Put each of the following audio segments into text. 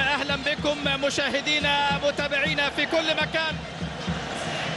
أهلا بكم مشاهدينا متابعينا في كل مكان.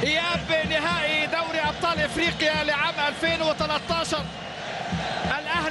إياب نهائي دوري أبطال إفريقيا لعام 2013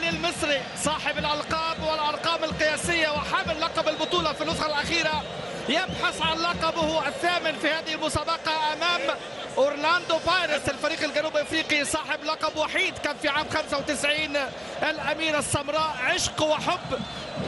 الاهلي المصري صاحب الألقاب والأرقام القياسية وحامل لقب البطولة في النسخة الأخيرة يبحث عن لقبه الثامن في هذه المسابقة أمام أورلاندو بايرتس الفريق الجنوب إفريقي صاحب لقب وحيد كان في عام 95 الاميره السمراء عشق وحب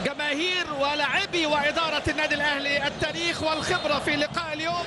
جماهير ولاعبي وإدارة النادي الأهلي التاريخ والخبرة في لقاء اليوم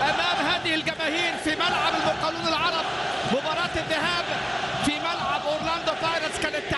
أمام هذه الجماهير في ملعب المقاولون العرب مباراة الذهاب في ملعب أورلاندو بايرتس كان التعادل ايجابي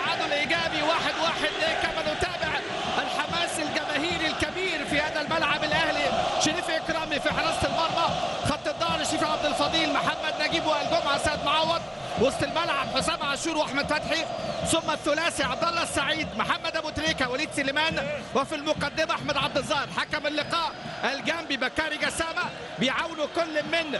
واحد واحد كما نتابع الحماس الجماهيري الكبير في هذا الملعب الأهلي. شريف إكرامي في حراسة المرمى. خط الظهر شريف عبد الفضيل محمد نجيب وائل جمعه سيد معوض. وسط الملعب حسام عاشور وأحمد فتحي ثم الثلاثي عبد الله السعيد محمد أبو تريكة وليد سليمان وفي المقدمة أحمد عبد الظاهر حكم اللقاء الجنبي بكاري جسامة بيعاونوا كل من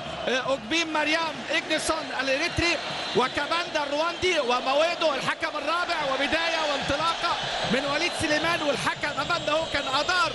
اوجبين مريم إجنسون الإريتري وكاماندا الرواندي ومويدو الحكم الرابع وبداية وانطلاقة من وليد سليمان والحكم امامنا هو كان أدار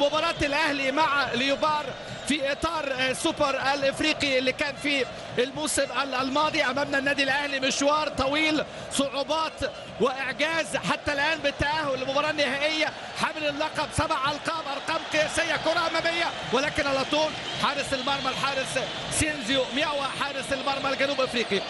مباراة الأهلي مع ليوبار في إطار سوبر الإفريقي اللي كان في الموسم الماضي أمامنا النادي الأهلي. مشوار طويل صعوبات وإعجاز حتى الآن بالتأهل للمباراه النهائيه حامل اللقب سبع ألقاب أرقام قياسية كرة أمامية. ولكن على طول حارس المرمى الحارس سينزيو مياوا حارس المرمى الجنوب إفريقي.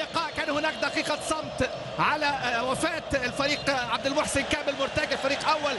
اللقاء كان هناك دقيقة صمت على وفاة الفريق عبد المحسن كامل مرتجى فريق أول.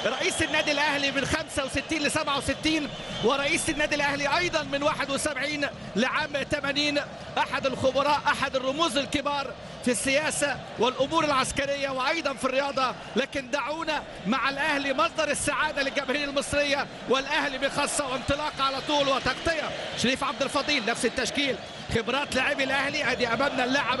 رئيس النادي الأهلي من 65 ل 67 ورئيس النادي الأهلي أيضا من 71 لعام 80 أحد الخبراء أحد الرموز الكبار في السياسة والأمور العسكرية وأيضا في الرياضة. لكن دعونا مع الأهلي مصدر السعادة للجماهير المصرية والأهلي بخاصة وانطلاق على طول. وتغطية شريف عبد الفضيل نفس التشكيل. خبرات لاعبي الاهلي ادي امامنا اللاعب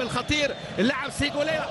الخطير اللاعب سيجو ليلا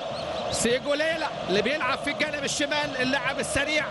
سيجو ليلا اللي بيلعب في الجانب الشمال اللاعب السريع.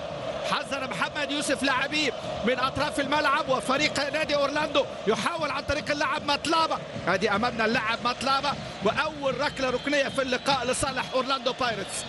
حذر محمد يوسف لاعبيه من اطراف الملعب وفريق نادي اورلاندو. يحاول عن طريق اللاعب مطلابة. ادي امامنا اللاعب مطلابة. واول ركلة ركنية في اللقاء لصالح اورلاندو بايرتس.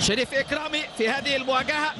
شريف اكرامي في هذه المواجهة.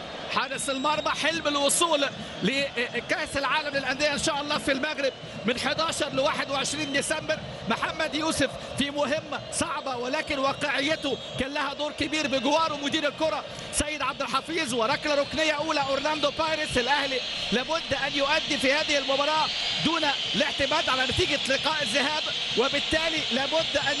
حارس المرمى حلم الوصول لكأس العالم للأندية إن شاء الله في المغرب من 11 ل 21 ديسمبر. محمد يوسف في مهمه صعبة ولكن واقعيته كان لها دور كبير بجواره مدير الكرة سيد عبد الحفيظ. وركلة ركنية أولى أورلاندو بايرتس الأهلي. لابد أن يؤدي في هذه المباراة دون الاعتماد على نتيجة لقاء الذهاب وبالتالي لابد أن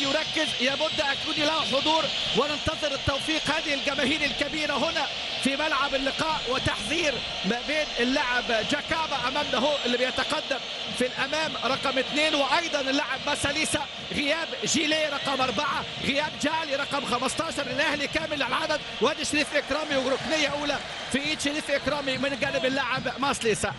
يركز لابد أن يكون له حضور. وننتظر التوفيق هذه الجماهير الكبيرة هنا في ملعب اللقاء. وتحذير ما بين اللاعب جاكابا امامنا هو اللي بيتقدم في الأمام رقم اثنين وأيضا اللاعب مساليسا غياب جيلي رقم أربعة غياب جالي رقم 15 الاهلي كامل العدد وادي شريف إكرامي وركنيه أولى. في ايد شريف إكرامي من جانب اللاعب ماسليسا.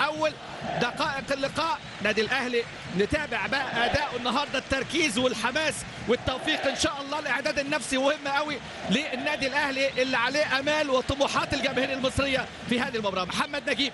أول دقائق اللقاء. نادي الأهلي نتابع بقى أداء النهارده التركيز والحماس والتوفيق إن شاء الله. الإعداد النفسي مهم قوي للنادي الأهلي اللي عليه أمال وطموحات الجماهير المصرية في هذه المباراة. محمد نجيب.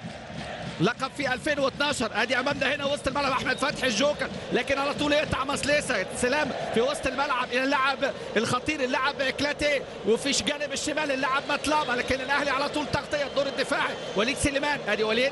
لقب في 2012 أدي أمامنا هنا وسط الملعب أحمد فتحي الجوكر لكن على طول يقطع ماسليسا سلام في وسط الملعب. إلى اللاعب الخطير اللاعب كلاتي وفي جانب الشمال اللاعب مطلبه لكن الأهلي على طول تغطية الدور الدفاعي. وليد سليمان أدي وليد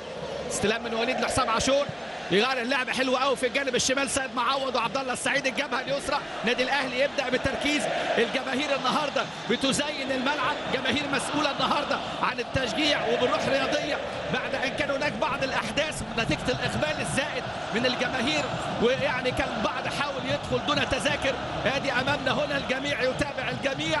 استلام من وليد لحسام عاشور. يغير اللعب حلو قوي في الجانب الشمال. سيد معوض وعبد الله السعيد الجبهة اليسرى. نادي الأهلي يبدأ بالتركيز. الجماهير النهارده بتزين الملعب. جماهير مسؤولة النهارده عن التشجيع وبالروح رياضيه بعد أن كان هناك بعض الأحداث نتيجة الإقبال الزائد من الجماهير ويعني كان البعض حاول يدخل دون تذاكر. ادي أمامنا هنا الجميع يتابع الجميع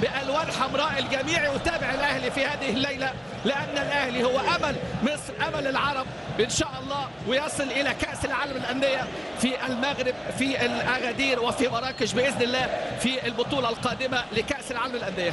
بألوان حمراء. الجميع يتابع الأهلي في هذه الليلة لأن الأهلي هو أمل مصر أمل العرب. إن شاء الله ويصل إلى كأس العالم للأندية في المغرب في الأغادير وفي مراكش بإذن الله في البطولة القادمة لكأس العالم للأندية.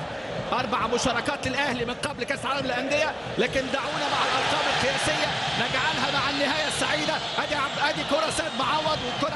أربع مشاركات للأهلي من قبل كأس العالم للأندية لكن دعونا مع الأرقام القياسية. نجعلها مع النهاية السعيدة. أدي أدي كرة سيد معوض وكره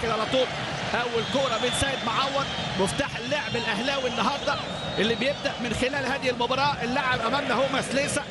لكن على طول. أول كرة من سيد معوض مفتاح اللعب الأهلاوي النهارده اللي بيبدأ من خلال هذه المباراة. اللاعب أمامنا هو مسليسا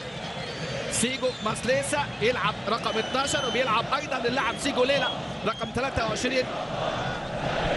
سيجو ماسليسا يلعب رقم 12 وبيلعب أيضا اللاعب سيجو ليلا رقم 23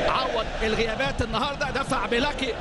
عوض الغيابات النهارده دفع بلاكي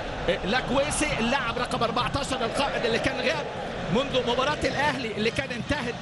لاكويسي اللاعب رقم 14 القائد اللي كان غاب منذ مباراة الأهلي اللي كان انتهت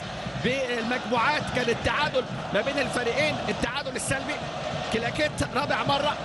بالمجموعات كان التعادل ما بين الفريقين التعادل السلبي. كلاكيت رابع مرة.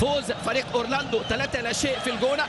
فوز فريق أورلاندو 3 لا شيء في الجونة.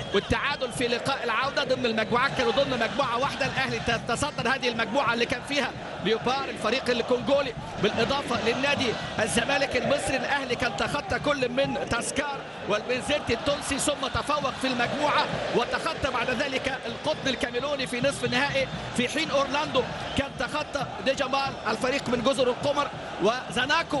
والتعادل في لقاء العودة ضمن المجموعات كانوا ضمن مجموعة واحدة. الأهلي تصدر هذه المجموعة اللي كان فيها ليوبار الفريق الكونغولي. بالإضافة للنادي الزمالك المصري الأهلي كان تخطى كل من تاسكار والبنزرتي التونسي ثم تفوق في المجموعة وتخطى بعد ذلك القطن الكاميروني في نصف النهائي. في حين أورلاندو كان تخطى ديجامال الفريق من جزر القمر. وزناكو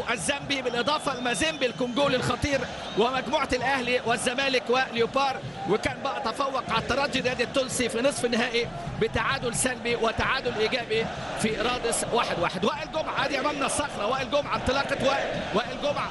الزامبي بالإضافة لمازيمبي الكونغولي الخطير ومجموعة الأهلي والزمالك وليوبار. وكان بقى تفوق على الترجي النادي التونسي في نصف النهائي بتعادل سلبي وتعادل إيجابي في رادس واحد واحد. وائل جمعة ادي أمامنا الصخرة. وائل جمعة انطلاقة وائل. وائل جمعة.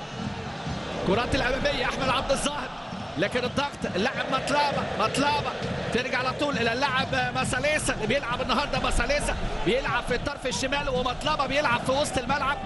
كرات الأمامية. أحمد عبد الظاهر. لكن الضغط اللاعب مطلابة. مطلابة. ترجع على طول إلى اللاعب ماساليسا اللي بيلعب النهارده ماساليسا بيلعب في الطرف الشمال ومطلبه بيلعب في وسط الملعب.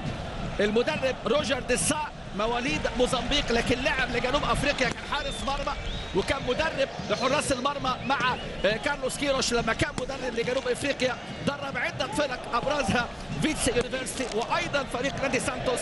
المدرب روجر ديسا. مواليد موزمبيق لكن لعب لجنوب أفريقيا كان حارس مرمى وكان مدرب لحراس المرمى مع كارلوس كيروش. لما كان مدرب لجنوب إفريقيا درب عدة فرق أبرزها فيتس يونيفرسيتي وأيضا فريق نادي سانتوس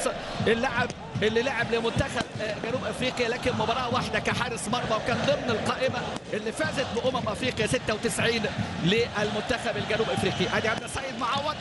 اللاعب اللي لعب لمنتخب جنوب إفريقيا لكن مباراة واحدة كحارس مرمى وكان ضمن القائمة اللي فازت بأمم أفريقيا 96 للمنتخب الجنوب إفريقي. أدي عندنا سيد معوض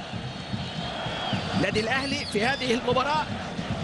نادي الأهلي في هذه المباراة.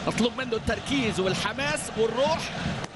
مطلوب منه التركيز والحماس والروح.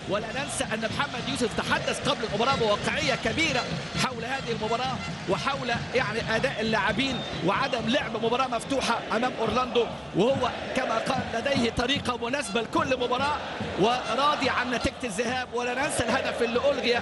ولا ننسى أن محمد يوسف تحدث قبل المباراة بواقعية كبيرة حول هذه المباراة وحول يعني أداء اللاعبين وعدم لعب مباراة مفتوحة أمام أورلاندو. وهو كما قال لديه طريقة مناسبة لكل مباراة وراضي عن نتيجة الذهاب. ولا ننسى الهدف اللي ألغي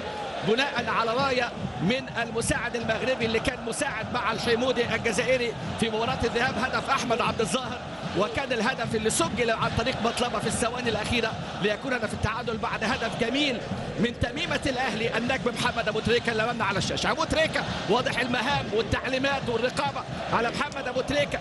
بناء على راية من المساعد المغربي اللي كان مساعد مع الحمودي الجزائري في مباراة الذهاب. هدف أحمد عبد الظاهر. وكان الهدف اللي سجل عن طريق مطلبه في الثواني الاخيره ليكون هدف التعادل بعد هدف جميل من تميمة الأهلي النجم محمد أبو تريكة اللي امامنا على الشاشة. أبو تريكة واضح المهام والتعليمات والرقابة على محمد أبو تريكة.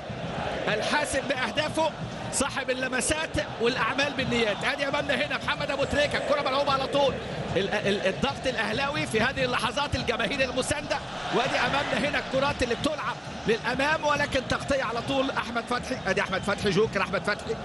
الحاسم بأهدافه صاحب اللمسات والأعمال بالنيات. ادي امامنا هنا محمد أبو تريكة الكرة ملعوبة على طول. الضغط الأهلاوي في هذه اللحظات الجماهير المساندة. وادي امامنا هنا الكرات اللي بتلعب. للأمام ولكن تغطية على طول. أحمد فتحي أدي أحمد فتحي جوكر أحمد فتحي.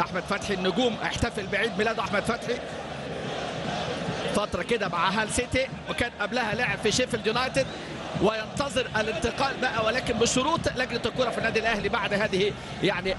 أحمد فتحي النجوم احتفل بعيد ميلاد أحمد فتحي. فترة كده مع هال سيتي وكان قبلها لعب في شيفيلد يونايتد. وينتظر الانتقال بقى ولكن بشروط لجنة الكرة في النادي الأهلي بعد هذه يعني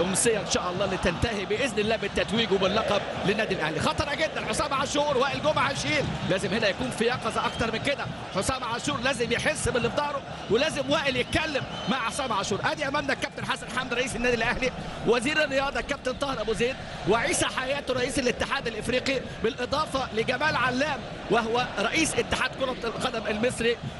الأمسية إن شاء الله اللي تنتهي بإذن الله بالتتويج وباللقب للنادي الأهلي. خطره جدا حسام عاشور وائل جمعة هيشيل لازم هنا يكون في يقظة أكتر من كده. حسام عاشور لازم يحس باللي في ظهره ولازم وائل يتكلم مع حسام عاشور. أدي أمامنا الكابتن حسن حمد رئيس النادي الأهلي وزير الرياضة الكابتن طاهر أبو زيد وعيسى حياته رئيس الاتحاد الإفريقي بالإضافة لجمال علام وهو رئيس اتحاد كرة القدم المصري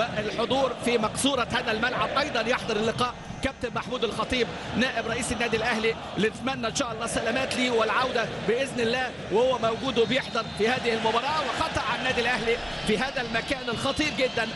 والحضور في مقصورة هذا الملعب. أيضا يحضر اللقاء كابتن محمود الخطيب نائب رئيس النادي الأهلي نتمنى إن شاء الله سلامات ليه والعودة بإذن الله وهو موجود وبيحضر في هذه المباراة. وخطأ على النادي الأهلي في هذا المكان الخطير جدا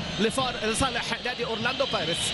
لصالح نادي أورلاندو بايرتس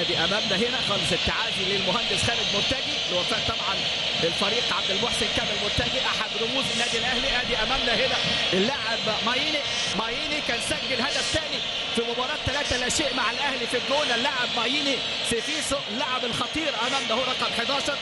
ادي أمامنا هنا. خالص التعازي للمهندس خالد مرتجي. لوفاه طبعا الفريق عبد المحسن كامل مرتجي أحد رموز النادي الأهلي. ادي أمامنا هنا اللاعب مايني. مايني كان سجل هدف ثاني في مباراة 3 لا شيء مع الأهلي في الجونه اللاعب مايني سيفيسو اللاعب الخطير أمامنا هو رقم 11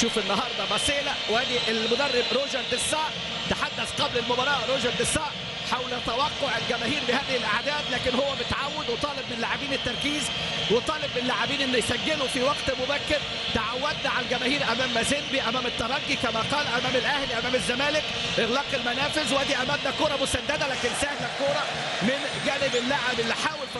شوف النهارده باسيلا وادي المدرب روجر ديسا تحدث قبل المباراة روجر ديسا حول توقع الجماهير بهذه الاعداد لكن هو متعود وطالب من اللاعبين التركيز وطالب من اللاعبين ان يسجلوا في وقت مبكر تعودنا على الجماهير امام مازيمبي امام الترجي كما قال امام الاهلي امام الزمالك اغلاق المنافذ وادي امامنا كره مسدده لكن سهله الكره من جانب اللاعب اللي حاول في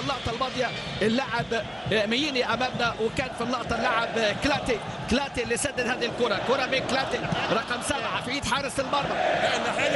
اللقطه الماضيه اللاعب مييني امامنا وكان في اللقطه اللاعب كلاتي كلاتي اللي سدد هذه الكره كره من كلاتي رقم سبعه في ايد حارس المرمى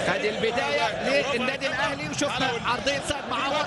هذه البدايه للنادي الاهلي وشفنا عرضيه سعد معوض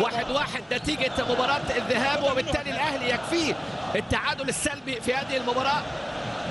واحد. واحد نتيجة مباراة الذهاب وبالتالي الأهلي يكفيه التعادل السلبي في هذه المباراة.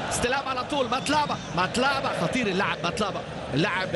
استلام على طول مطلابة مطلابة خطير اللاعب مطلابة. اللاعب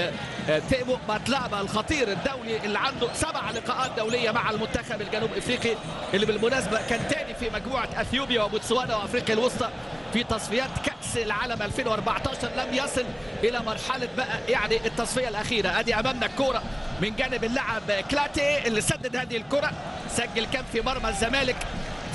تيمو مطلابة الخطير الدولي اللي عنده سبع لقاءات دولية مع المنتخب الجنوب إفريقي اللي بالمناسبة كان تاني في مجموعة أثيوبيا وبوتسوانا وأفريقيا الوسطى. في تصفيات كأس العالم 2014 لم يصل إلى مرحلة بقى يعني التصفية الأخيرة. أدي أمامنا الكورة من جانب اللاعب كلاتي اللي سدد هذه الكرة. سجل كان في مرمى الزمالك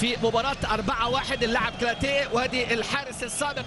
في مباراة 4-1 اللاعب كلاتيه وهذه الحارس السابق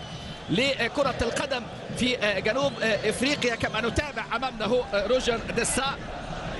لكرة القدم في جنوب إفريقيا. كما نتابع أمامنا هو روجر ديسا.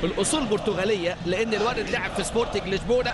الأصول البرتغاليه لأن الوالد لعب في سبورتنج لشبونة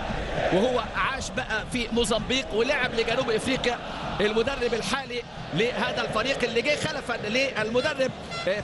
وهو عاش بقى في موزمبيق ولعب لجنوب إفريقيا المدرب الحالي لهذا الفريق اللي جه خلفا للمدرب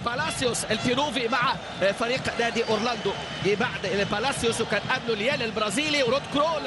بالاسيوس البيروفي مع فريق نادي أورلاندو. جه بعد بالاسيوس وكان قبله ليال البرازيلي ورود كرول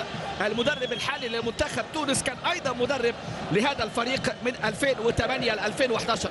المدرب الحالي لمنتخب تونس كان أيضا مدرب لهذا الفريق من 2008 ل 2011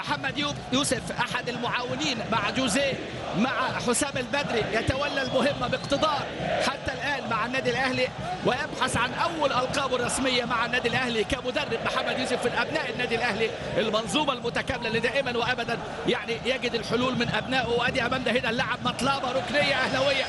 محمد يوسف أحد المعاونين مع جوزيه مع حسام البدري. يتولى المهمة باقتدار حتى الآن مع النادي الأهلي ويبحث عن أول القابه الرسميه مع النادي الأهلي كمدرب محمد يوسف من أبناء النادي الأهلي. المنظومة المتكاملة اللي دائما وابدا يعني يجد الحلول من ابنائه وأدي امامنا هنا. اللاعب مطلبه ركنية أهلاوية.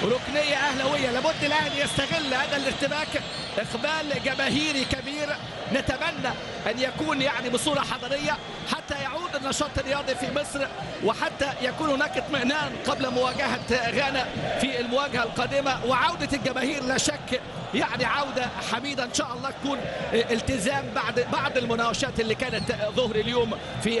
ركنية أهلاوية. لابد الاهلي يستغل هذا الارتباك. إقبال جماهيري كبير. نتمنى أن يكون يعني بصورة حضاريه حتى النشاط الرياضي في مصر وحتى يكون هناك اطمئنان قبل مواجهة غانا في المواجهة القادمة. وعودة الجماهير لا شك يعني عودة حميدة. إن شاء الله تكون التزام بعد بعد المناوشات اللي كانت ظهر اليوم في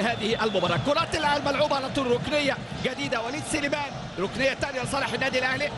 هذه المباراة. كرات الملعوبه على طول ركنية جديدة. وليد سليمان ركنية ثانية لصالح النادي الأهلي.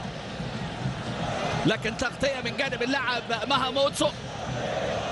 لكن تغطية من جانب اللاعب مهاموتسو.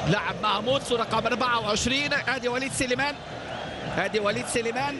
لاعب مهاموتسو رقم 24 آدي وليد سليمان. ادي وليد سليمان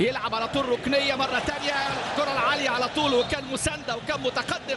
يلعب على طول ركنية مرة ثانية الكرة العالية على طول وكان مساندة وكان متقدم.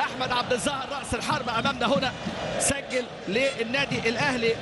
أحمد عبد الظاهر رأس الحرب أمامنا هنا سجل للنادي الأهلي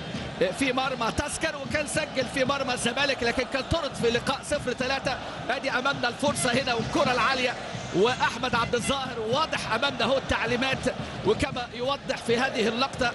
في مرمى تسكر وكان سجل في مرمى الزمالك لكن كان طرد في لقاء 0 3 ادي أمامنا الفرصة هنا والكرة العالية وأحمد عبد الظاهر واضح أمامنا هو التعليمات وكما يوضح في هذه اللقطة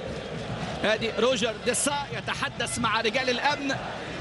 ادي روجر ديسا يتحدث مع رجال الأمن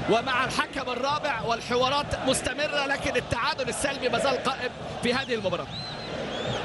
ومع الحكم الرابع والحوارات مستمرة لكن التعادل السلبي ما زال قائم في هذه المباراة.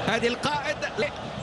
هذه القائد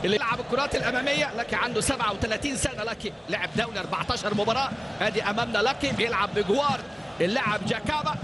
اللي يلعب الكرات الأمامية لكن عنده 37 سنة لكن لعب دولي 14 مباراة. ادي أمامنا لكي بيلعب بجوار اللاعب جاكابا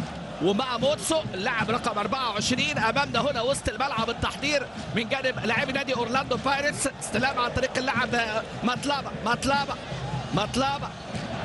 ومع موتسو اللاعب رقم 24 أمامنا هنا وسط الملعب التحضير من جانب لاعبي نادي أورلاندو بايرتس استلام عن طريق اللاعب مطلابا مطلابا مطلابا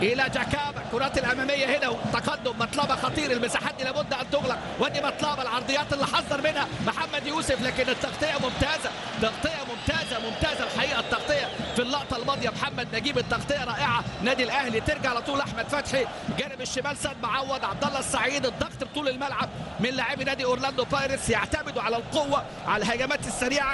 إلى جاكابا. الكرات الأمامية هنا. وتقدم مطلبه خطير. المساحات دي لابد أن تغلق. ودي مطلبه العرضيات اللي حذر منها محمد يوسف لكن التغطية ممتازة. تغطية ممتازة. ممتازة الحقيقة. التغطية في اللقطة الماضية محمد نجيب التغطية رائعة. نادي الأهلي ترجع على طول احمد فتحي. جانب الشمال سيد معوض عبد الله السعيد. الضغط بطول الملعب من لاعبي نادي أورلاندو بايرتس يعتمدوا على القوة على الهجمات السريعة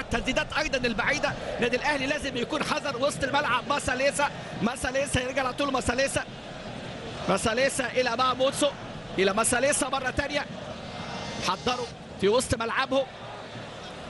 التسديدات أيضا البعيدة. نادي الأهلي لازم يكون حذر وسط الملعب. ماساليسا ماساليسا يرجع على طول. ماساليسا مساليسا إلى ماموتسو إلى مساليسا مرة ثانية حضروا في وسط ملعبه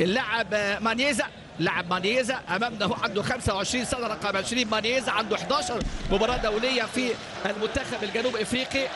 اللاعب مانيزا. لاعب مانيزا أمامنا هو عنده 25 سنة رقم 20 مانيزا عنده 11 مباراة دولية في المنتخب الجنوب إفريقي.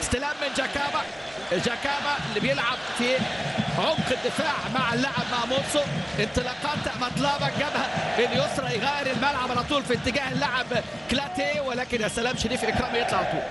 استلام من جاكابا. جاكابا اللي بيلعب في عمق الدفاع مع اللاعب ماموتسو. انطلاقات مطلبه جابها اليسرى يغير الملعب على طول في اتجاه اللاعب كلاتي ولكن يا سلام شريف إكرامي يطلع على طول.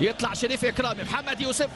يطلع شريف إكرامي. محمد يوسف.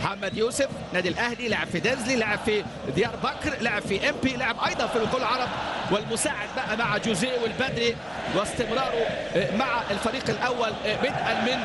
محمد يوسف نادي الأهلي لعب في ديزلي لعب في ديار بكر لعب في إم بي لعب أيضا في الكل العرب. والمساعد بقى مع جوزيه والبدري واستمراره مع الفريق الأول بدءا من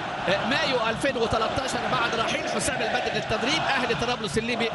مايو 2013 بعد رحيل حسام البدري للتدريب أهلي طرابلس الليبي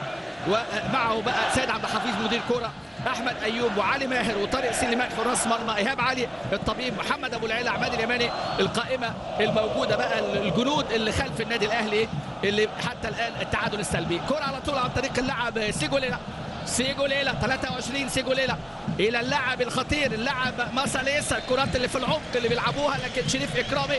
ومعه بقى سيد عبد الحفيظ مدير كورة. أحمد أيوب وعلي ماهر وطارق سليمان حراس مرمى. إيهاب علي الطبيب محمد أبو العيلة عماد اليماني القائمة الموجودة بقى الجنود اللي خلف النادي الأهلي اللي حتى الآن التعادل السلبي. كرة على طول عن طريق اللاعب سيجوليلا سيجوليلا 23 سيجوليلا إلى اللاعب الخطير اللاعب ماساليسا الكرات اللي في العمق اللي بيلعبوها لكن شريف إكرامي.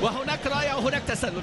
وهناك رايه وهناك تسلل.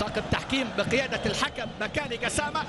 طاقم تحكيم بقيادة الحكم مكاني جسامة.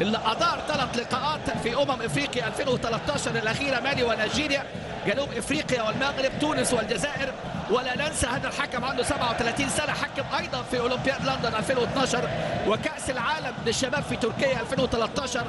اللي ادار ثلاث لقاءات في أمم إفريقيا 2013 الأخيرة مالي ونيجيريا جنوب إفريقيا والمغرب تونس والجزائر. ولا ننسى هذا الحكم عنده 37 سنة حكم أيضا في أولمبياد لندن 2012 وكأس العالم للشباب في تركيا 2013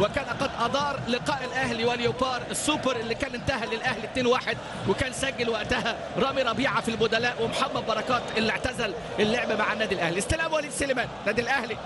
وكان قد ادار لقاء الأهلي واليوبار السوبر اللي كان انتهى للأهلي 2-1 وكان سجل وقتها رامي ربيعة في البدلاء ومحمد بركات اللي اعتزل اللعب مع النادي الأهلي. استلام وليد سليمان نادي الأهلي.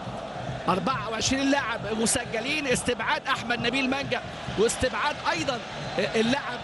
24 لاعب مسجلين استبعاد أحمد نبيل مانجا واستبعاد أيضا اللاعب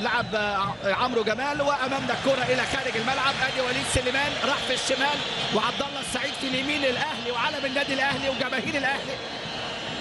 لاعب عمرو جمال وأمامنا الكرة إلى خارج الملعب أدي وليد سليمان راح في الشمال وعبد الله السعيد في اليمين للاهلي وعلم النادي الأهلي وجماهير الأهلي.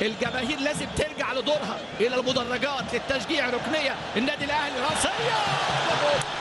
الجماهير لازم ترجع لدورها إلى المدرجات للتشجيع ركنية. النادي الأهلي راسية.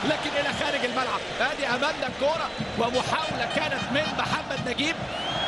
لكن إلى خارج الملعب. ادي امامنا الكوره ومحاولة كانت من محمد نجيب.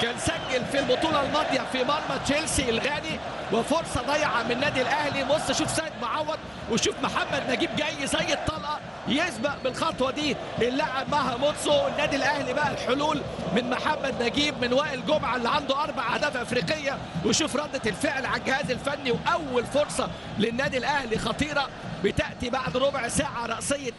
كان سجل في البطولة الماضية في مرمى تشيلسي الغاني وفرصة ضيعه من النادي الأهلي. بص شوف سيد معوض. وشوف محمد نجيب جاي زي الطلقة. يسبق بالخطوة دي اللاعب مها موتسو النادي الأهلي بقى الحلول من محمد نجيب من وائل جمعة اللي عنده أربع أهداف أفريقية. وشوف ردة الفعل على الجهاز الفني وأول فرصة للنادي الأهلي خطيرة. بتأتي بعد ربع ساعة رأسية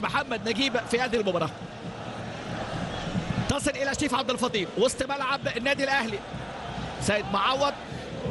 محمد نجيب في هذه المباراة. تصل إلى شريف عبد الفضيل وسط ملعب النادي الأهلي. سيد معوض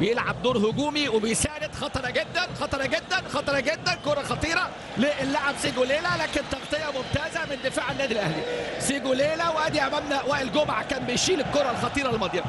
بيلعب دور هجومي وبيساند. خطرة جدا خطرة جدا خطرة جدا. كرة خطيرة للاعب سيجو ليلا لكن تغطية ممتازة من دفاع النادي الأهلي. سيجو ليلا وأدي أمامنا وائل جمعة كان بيشيل الكرة الخطيرة الماضية.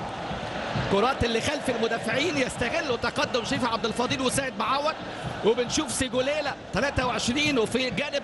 كرات اللي خلف المدافعين يستغلوا تقدم شريف عبد الفضيل وسيد معوض وبنشوف سيجوليلا 23 وفي جانب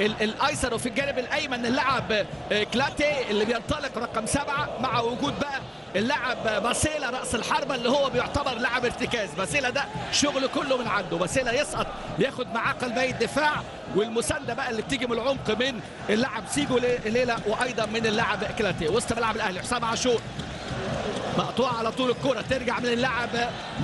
الأيسر وفي الجانب الأيمن اللاعب كلاتي اللي بينطلق رقم سبعة مع وجود بقى اللاعب باسيلا رأس الحربة اللي هو بيعتبر لاعب ارتكاز. باسيلا ده شغله كله من عنده. باسيلا يسقط ياخد معاه قلبي الدفاع والمساندة بقى اللي بتيجي من العمق من اللاعب سيجو ليلا وأيضا من اللاعب كلاتي وسط ملعب الأهلي حسام عاشور. مقطوعه على طول الكرة. ترجع من اللاعب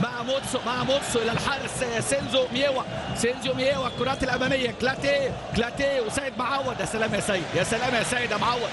ماموتسو ماموتسو إلى الحارس سينزو ميوا. سينزو ميوا الكرات الأمامية. كلاتي كلاتي وسيد معوض. يا سلام يا سيد يا سلام يا سيد يا معوض.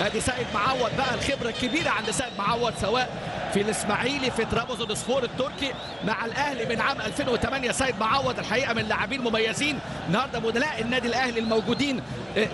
ادي سيد معوض بقى الخبرة الكبيرة عند سيد معوض سواء في الإسماعيلي في ترابزونسبور التركي مع الأهلي من عام 2008 سيد معوض الحقيقة من لاعبين مميزين. النهارده بدلاء النادي الأهلي الموجودين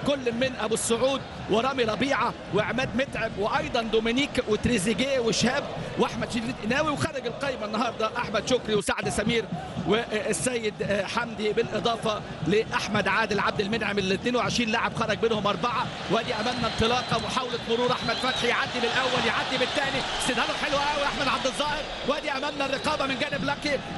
كل من أبو السعود ورامي ربيعة وعماد متعب وأيضا دومينيك وتريزيجيه. وشهاب وأحمد شريف قناوي وخرج القائمه النهارده أحمد شكري وسعد سمير والسيد حمدي بالإضافة لأحمد عادل عبد المنعم ال 22 لاعب خرج منهم أربعة وأدي أمامنا انطلاقة محاولة مرور أحمد فتحي يعدي بالأول يعدي بالثاني استدهاله حلو قوي أحمد عبد الظاهر وأدي أمامنا الرقابة من جانب لاكي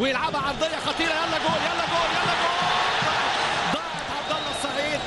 ويلعبها عرضية خطيرة يلا جول يلا جول يلا جول. ضاعت عبد الله السعيد.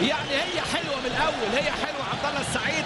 يعني هي حلوة من الأول هي حلوة عبد الله السعيد.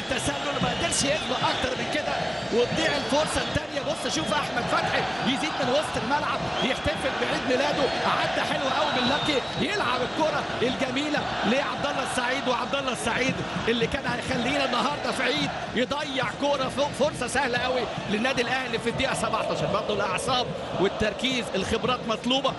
التسلل ما قدرش يسبق أكتر من كده. وتضيع الفرصة الثانية بص شوف أحمد فتحي يزيد من وسط الملعب يحتفل بعيد ميلاده. عدى حلو قوي من لاكي يلعب الكرة الجميلة لعبد الله السعيد وعبد الله السعيد اللي كان هيخلينا النهارده في عيد يضيع كورة فوق. فرصة سهلة قوي للنادي الأهلي في الدقيقة 17 برضه الأعصاب والتركيز الخبرات مطلوبة.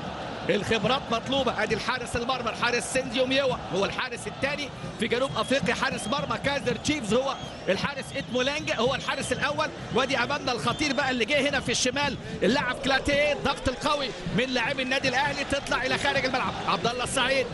الخبرات مطلوبة. ادي الحارس المرمى الحارس سينزيو ميوا هو الحارس الثاني في جنوب أفريقيا. حارس مرمى كايزر تشيفز هو الحارس. اتمولانج هو الحارس الأول. وادي أمامنا الخطير بقى اللي جه هنا في الشمال. اللاعب كلاتيه الضغط القوي من لاعبي النادي الأهلي. تطلع إلى خارج الملعب. عبد الله السعيد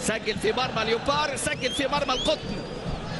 سجل في مرمى ليوبار سجل في مرمى القطن.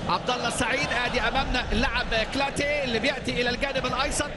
عبد الله السعيد ادي أمامنا اللاعب كلاتيه اللي بيأتي إلى الجانب الأيسر.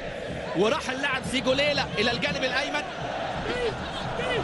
وراح اللاعب سيجوليلا إلى الجانب الأيمن.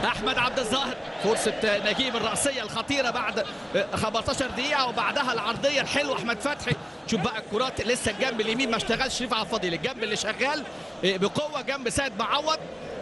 أحمد عبد الظاهر فرصة نجيب الرأسية الخطيرة بعد 15 دقيقة وبعدها العرضية الحلوة أحمد فتحي. شوف بقى الكرات لسه الجنب اليمين ما اشتغلش شريف عبد الفضيل الجنب اللي شغال بقوة جنب سيد معوض.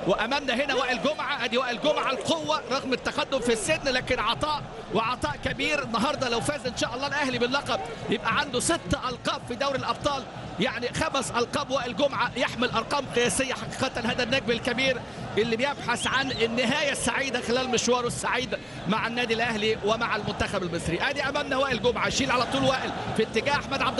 وأمامنا هنا وائل جمعة أدي وائل جمعة القوة رغم التقدم في السن لكن عطاء وعطاء كبير النهارده لو فاز إن شاء الله الأهلي باللقب يبقى عنده ست ألقاب في دوري الأبطال. يعني خمس ألقاب وائل جمعه يحمل أرقام قياسية حقيقة هذا النجم الكبير اللي بيبحث عن النهاية السعيدة خلال مشواره السعيد مع النادي الأهلي ومع المنتخب المصري. أدي امامنا وائل جمعه يشيل على طول وائل في اتجاه أحمد عبد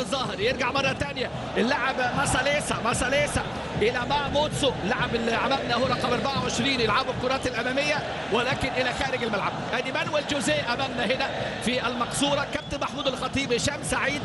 الظاهر. يرجع مرة ثانية اللاعب ماساليسا ماساليسا إلى مع موتسو. لاعب اللي امامنا هو رقم 24 يلعبوا الكرات الأمامية ولكن إلى خارج الملعب. أدي مانويل جوزيه أمامنا هنا في المقصورة. كابتن محمود الخطيب هشام سعيد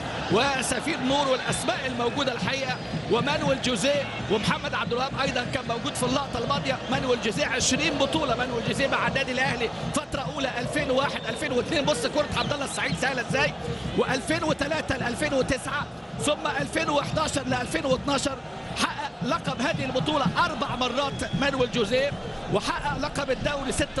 وسفير نور والأسماء الموجودة الحقيقة ومانويل جوزيه ومحمد عبد الوهاب أيضا كان موجود في اللقطة الماضية. مانويل جوزيه 20 بطولة. مانويل جوزيه مع النادي الأهلي فترة أولى 2001 2002 بص كرة عبد الله السعيد سهلة إزاي؟ و2003 ل 2009 ثم 2011 ل 2012 حقق لقب هذه البطولة أربع مرات مانويل جوزيه وحقق لقب الدوري ست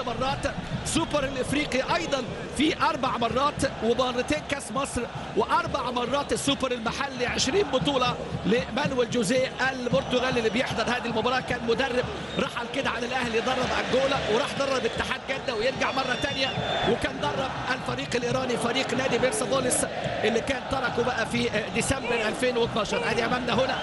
مرات سوبر الإفريقي أيضا في أربع مرات ومرتين كأس مصر وأربع مرات السوبر المحلي 20 بطولة لمانويل جوزيه البرتغالي اللي بيحضر هذه المباراة. كان مدرب رحل كده على الأهلي درب انجولا وراح درب اتحاد جدة ويرجع مرة ثانية وكان درب الفريق الإيراني فريق نادي بيرسابوليس اللي كان تركه بقى في ديسمبر 2012 ادي امامنا هنا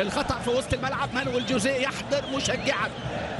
الخطأ في وسط الملعب مانويل جوزيه يحضر مشجعا.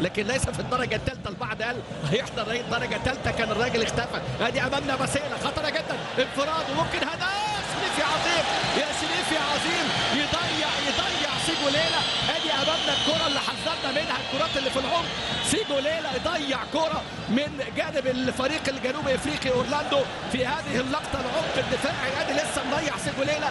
لكن ليس في الدرجة الثالثة البعض قال هيحضر الدرجه الثالثه كان الراجل اختفى. ادي امامنا باسيلا خطره جدا. انفراد وممكن هدف. شريف عظيم يا شريف عظيم. يضيع يضيع. سيجو ليلى ادي امامنا الكرة اللي حذرنا منها الكرات اللي في العمق. سيجو ليلى يضيع كرة من جانب الفريق الجنوبي إفريقي أورلاندو في هذه اللقطة. العمق الدفاعي ادي لسه مضيع سيجو ليلى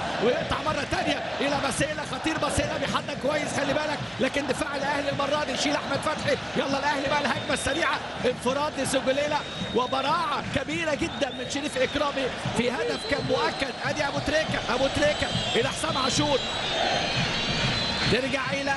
ويقطع مرة ثانية إلى باسيلا خطير باسيلا بيحضر كويس خلي بالك. لكن دفاع الأهلي المرة دي يشيل أحمد فتحي. يلا الأهلي بقى الهجمة السريعة. انفراد لسيجو ليلى وبراعة كبيرة جدا من شريف إكرامي في هدف كان مؤكد. ادي أبو تريكة أبو تريكة إلى حسام عاشور. نرجع إلى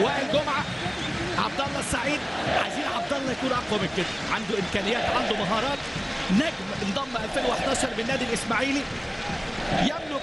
وائل جمعة. عبد الله السعيد عايزين عبد الله يكون أقوى من كده. عنده إمكانيات عنده مهارات. نجم انضم 2011 بالنادي الإسماعيلي. يملك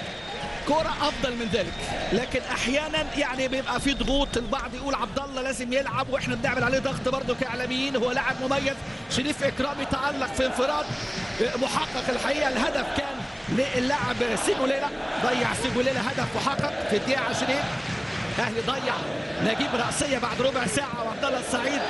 كرة أفضل من ذلك. لكن أحيانا يعني بيبقى في ضغوط. البعض يقول عبد الله لازم يلعب وإحنا بنعمل عليه ضغط برضه كإعلاميين. هو لاعب مميز. شريف إكرامي تألق في انفراد. محقق الحقيقة. الهدف كان للاعب سيجو ليلى ضيع سيجو ليلى هدف محقق في الدقيقة 20 أهلي ضيع. نجيب رأسية بعد ربع ساعة وعبد الله السعيد.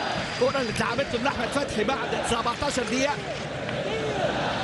الكره اللي اتلعبت له لاحمد فتحي بعد 17 دقيقة.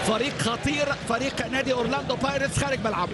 فريق خطير. فريق نادي أورلاندو بايرتس خارج ملعبه.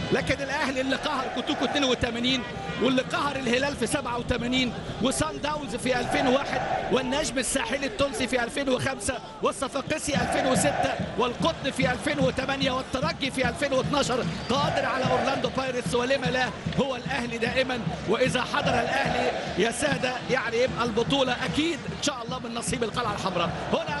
لكن الأهلي اللي قهر كوتوكو 82 واللي قهر الهلال في 87 وسان داونز في 2001 والنجم الساحلي التونسي في 2005 والصفاقسي 2006 والقطن في 2008 والترجي في 2012 قادر على أورلاندو بايرتس ولما لا هو الأهلي دائما. وإذا حضر الأهلي يا سادة يعني يبقى البطولة أكيد إن شاء الله من نصيب القلعة الحمراء. هنا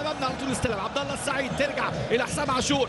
أمامنا على طول استلم. عبد الله السعيد ترجع إلى حسام عاشور.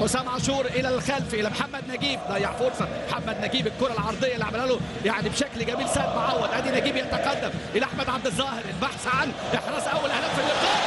حسام عاشور إلى الخلف إلى محمد نجيب. ضيع فرصة. محمد نجيب الكرة العرضية اللي عملها له يعني بشكل جميل. سيد معوض. أدي نجيب يتقدم. إلى أحمد عبد الظاهر. البحث عن إحراز أول هدف في اللقاء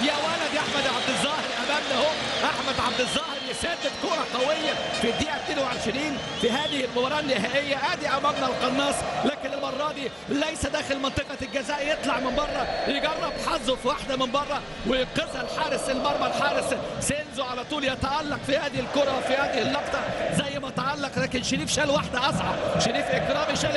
يا ولد يا أحمد عبد الظاهر. أمامنا اهو أحمد عبد الظاهر. يسدد كرة قوية في الدقيقة 22 في هذه المباراة النهائية. آدي أمامنا القناص لكن المرة دي ليس داخل منطقة الجزاء يطلع من بره يجرب حظه في واحدة من بره وينقذها الحارس المرمى الحارس سينزو على طول يتألق في هذه الكرة وفي هذه اللقطة زي ما تألق لكن شريف شال واحدة أصعب. شريف إكرامي شال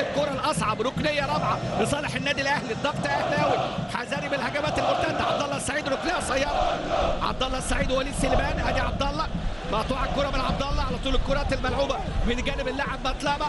الكرة الأصعب. ركنية رابعة لصالح النادي الأهلي. الضغط أهلاوي. حذاري بالهجمات المرتدة. عبد الله السعيد ركنية قصيره عبد الله السعيد ووليد سليمان. أدي عبد الله. مقطوعة الكرة من عبد الله على طول الكرات الملعوبة من جانب اللاعب مطلبه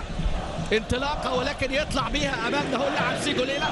انطلاقة ولكن يطلع بيها امامنا هو اللاعب سيجو ليلا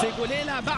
سيجو ليلا مع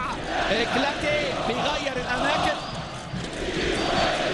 كلاتي بيغير الأماكن.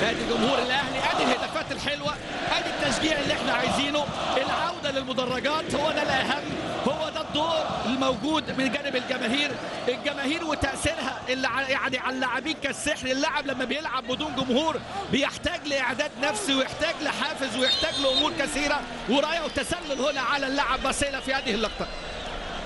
ادي جمهور الأهلي. أدي الهتافات الحلوة. أدي التشجيع اللي إحنا عايزينه. العودة للمدرجات هو ده الأهم. هو ده الدور الموجود من جانب الجماهير الجماهير وتأثيرها اللي يعني على اللاعبين كالسحر. اللاعب لما بيلعب بدون جمهور بيحتاج لإعداد نفسي ويحتاج لحافز ويحتاج لأمور كثيرة ورأيه وتسلل هنا على اللاعب باسيلا في هذه اللقطة.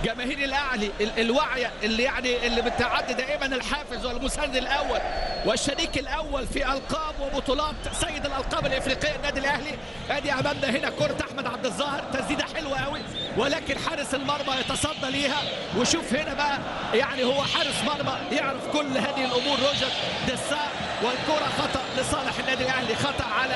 جماهير الأهلي الواعيه اللي يعني اللي بتعد دائما الحافز والمساند الأول والشريك الأول في ألقاب وبطولات سيد الألقاب الإفريقية النادي الأهلي. أدي أمامنا هنا كرة أحمد عبد الظاهر تسديدة حلوة قوي ولكن حارس المرمى يتصدى ليها. وشوف هنا بقى يعني هو حارس مرمى يعرف كل هذه الأمور. روجر دسا والكرة خطأ لصالح النادي الأهلي خطأ على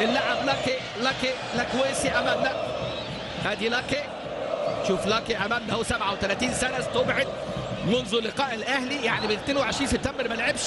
اللاعب لاكي لاكي لاكويسي أمامنا. ادي لاكي شوف لاكي امامنا هو 37 سنة استبعد منذ لقاء الأهلي يعني من 22 سبتمبر ما لعبش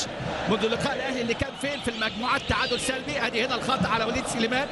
منذ لقاء الأهلي اللي كان فين؟ في المجموعات تعادل سلبي. ادي هنا الخطا على وليد سليمان.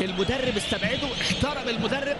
المدرب استبعده احترم المدرب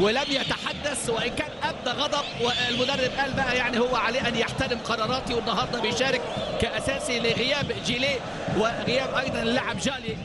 ولم يتحدث وإن كان ابدى غضب والمدرب قال بقى يعني هو عليه أن يحترم قراراتي والنهارده بيشارك كأساسي لغياب جيليه وغياب أيضا اللاعب جالي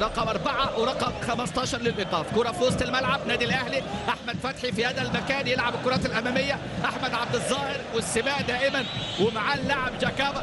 رقم أربعة ورقم 15 للإيقاف. كرة في وسط الملعب نادي الأهلي. أحمد فتحي في هذا المكان يلعب الكرات الأمامية. أحمد عبد الظاهر والسباق دائما. ومعاه اللاعب جاكابا.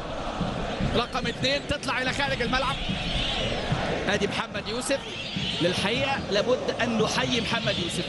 رقم اثنين تطلع إلى خارج الملعب. ادي محمد يوسف. للحقيقة لابد أن نحيي محمد يوسف.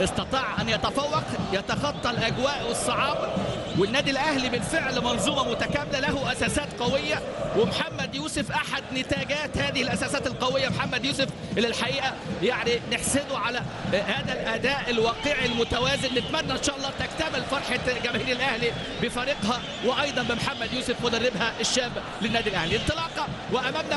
استطاع أن يتفوق يتخطى الأجواء والصعاب. والنادي الأهلي بالفعل منظومة متكاملة له أساسات قوية. ومحمد محمد يوسف أحد نتاجات هذه الأساسات القوية. محمد يوسف اللي الحقيقة يعني نحسده على هذا الأداء الواقعي المتوازن. نتمنى إن شاء الله تكتمل فرحة جماهير الأهلي بفريقها وأيضا بمحمد يوسف مدربها الشاب للنادي الأهلي. انطلاقة وامامنا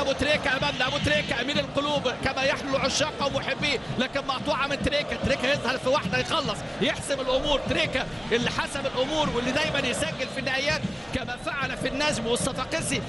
أبو تريكة امامنا أبو تريكة امير القلوب كما يحلو عشاقه ومحبيه. لكن مقطوعة من تريكة تريكة يظهر في واحدة يخلص يحسم الأمور. تريكة اللي حسم الأمور واللي دايما يسجل في النهايات كما فعل في النجم والصفاقسي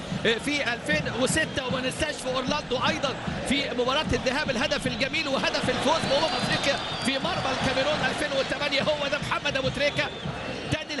في 2006 وما ننساش في أورلاندو أيضا في مباراة الذهاب الهدف الجميل وهدف الفوز بأمم أفريقيا في مرمى الكاميرون 2008 هو ده محمد أبو تريكة. تاني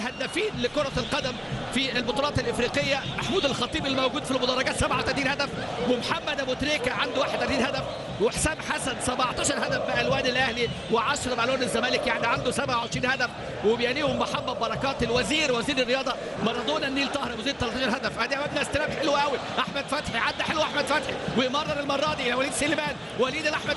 الهدافين لكرة القدم في البطولات الإفريقية. محمود الخطيب الموجود في المدرجات 37 هدف. ومحمد أبو تريكة عنده 31 هدف. وحسام حسن 17 هدف بألوان الأهلي و10 بألوان الزمالك. يعني عنده 27 هدف. وبيليهم محمد بركات الوزير وزير الرياضة مارادونا النيل طاهر وزير 13 هدف. أدي امامنا استلام حلو قوي أحمد فتحي عدى حلو أحمد فتحي. ويمرر المرة دي لوليد سليمان. وليد احمد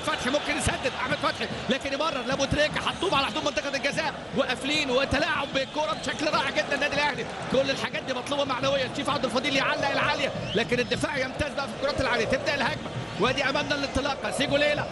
فتحي ممكن يسدد أحمد فتحي لكن يمرر. لأبو تريكة حطوهم على حدود منطقة الجزاء. وقافلين وتلاعب بالكره بشكل رائع جدا النادي الأهلي. كل الحاجات دي مطلوبة معنويا. شريف عبد الفضيل يعلق العالية. لكن الدفاع يمتاز بقى في الكرات العالية. تبدأ الهجمة. وادي أمامنا الانطلاقة. سيجو ليلا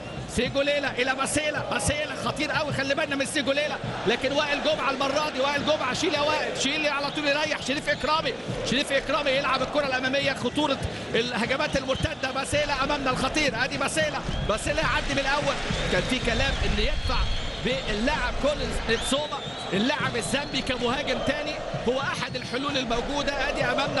سيجو ليلا إلى باسيلا. باسيلا خطير قوي خلي بالنا من سيجو ليلا لكن وائل جمعة المرة دي. وائل جمعة. شيل يا وائل. شيل على طول. يريح. شريف إكرامي. شريف إكرامي يلعب الكرة الأمامية. خطورة الهجمات المرتدة. باسيلا أمامنا الخطير. أدي باسيلا. باسيلا يعدي من الأول. كان في كلام ان يدفع باللاعب كولينز سوما اللاعب الزامبي كمهاجم تاني. هو أحد الحلول الموجودة. أدي أمامنا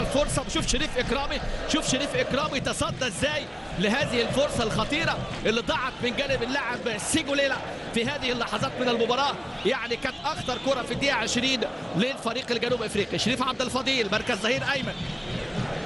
الفرصة. وشوف شريف إكرامي. شوف شريف إكرامي تصدى إزاي لهذه الفرصة الخطيرة اللي ضاعت من جانب اللاعب سيجو ليلا في هذه اللحظات من المباراة. يعني كانت أخطر كرة في الدقيقة 20 للفريق الجنوب إفريقي. شريف عبد الفضيل مركز ظهير أيمن.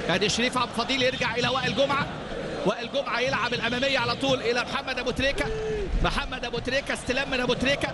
أدي شريف عبد الفضيل يرجع إلى وائل جمعة. وائل جمعه يلعب الأمامية على طول إلى محمد أبو تريكة. محمد أبو تريكة استلام من أبو تريكة.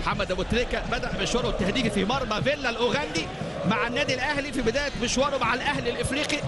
محمد أبو تريكة بدأ مشواره التهديفي في مرمى فيلا الأوغندي مع النادي الأهلي في بداية مشواره مع الأهلي الإفريقي.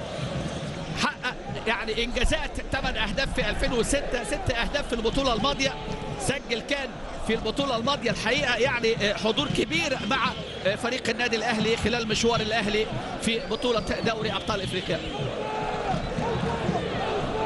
حقق يعني إنجازات 8 أهداف في 2006 6 أهداف في البطولة الماضية. سجل كان في البطولة الماضية الحقيقة يعني حضور كبير مع فريق النادي الأهلي خلال مشوار الأهلي في بطولة دوري أبطال إفريقيا.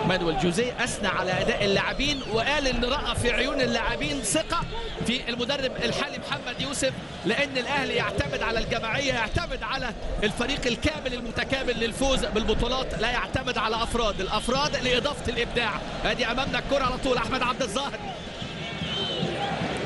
مانويل جوزيه أثنى على أداء اللاعبين وقال إن رأى في عيون اللاعبين ثقة في المدرب الحالي محمد يوسف لأن الأهلي يعتمد على الجماعية يعتمد على الفريق الكامل المتكامل للفوز بالبطولات لا يعتمد على أفراد الأفراد لإضافة الإبداع. ادي أمامنا الكرة على طول أحمد عبد الظاهر.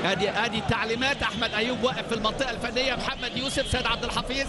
ادي ادي تعليمات أحمد أيوب واقف في المنطقة الفنية محمد يوسف سيد عبد الحفيظ.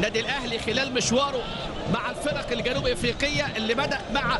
النادي الأهلي خلال مشواره مع الفرق الجنوب إفريقية اللي بدأ مع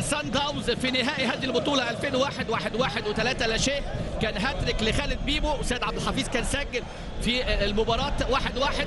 سان داونز في نهائي هذه البطولة 2001 1 1 و3 لا شيء. كان هاتريك لخالد بيبو وسيد عبد الحفيظ كان سجل في المباراة 1 1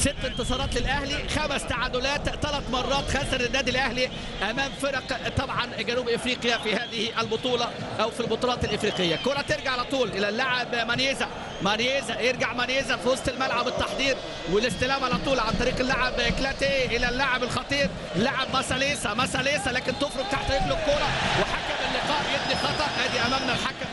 ست انتصارات للأهلي خمس تعادلات ثلاث مرات خسر النادي الأهلي أمام فرق طبعا جنوب إفريقيا في هذه البطولة أو في البطولات الإفريقية. كرة ترجع على طول إلى اللاعب مانيزا مانيزا يرجع مانيزا في وسط الملعب التحضير والاستلام على طول عن طريق اللاعب كلاتي إلى اللاعب الخطير اللاعب ماساليسا. ماساليسا لكن تفرق تحت رجله الكرة وحكم اللقاء يدي خطأ. ادي أمامنا الحكم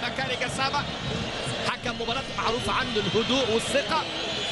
مكاري جسامه حكم مباراة معروف عنه الهدوء والثقة.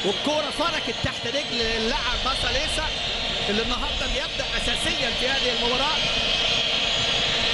والكورة فركت تحت رجل اللاعب ماساليسا اللي النهارده بيبدأ اساسيا في هذه المباراة.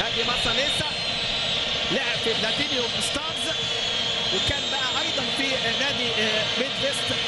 ادي ماساليسا لعب في بلاتينيوم ستارز وكان بقى أيضا في نادي ميد فيست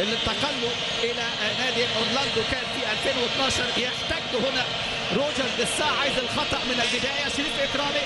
اللي انتقلوا إلى نادي أورلاندو كان في 2012 يحتج هنا روجر دسا عايز الخطأ من البداية. شريف إكرامي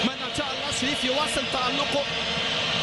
اتمنى إن شاء الله شريف يواصل تألقه.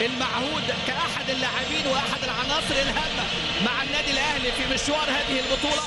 المعهود كأحد اللاعبين وأحد العناصر الهامة مع النادي الأهلي في مشوار هذه البطولة.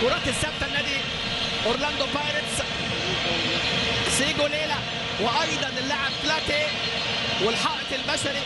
كرات الثابتة النادي أورلاندو بايرتس سيجو ليلا وأيضا اللاعب كلاتي والحائط البشري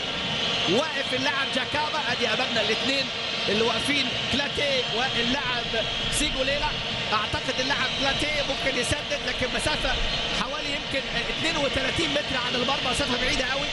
واقف اللاعب جاكابا. أدي امامنا الاثنين اللي واقفين كلاتي واللاعب سيجو ليلا. أعتقد اللاعب كلاتي ممكن يسدد لكن مسافة حوالي يمكن 32 متر عن المرمى مسافه بعيدة قوي.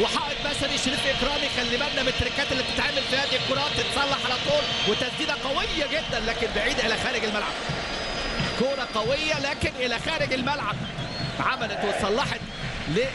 وحائط بشري شريف إكرامي خلي بالنا من التريكات اللي بتتعمل في هذه الكرات تتصلح على طول وتسديدة قوية جدا لكن بعيده إلى خارج الملعب. كوره قوية لكن إلى خارج الملعب. عملت وصلحت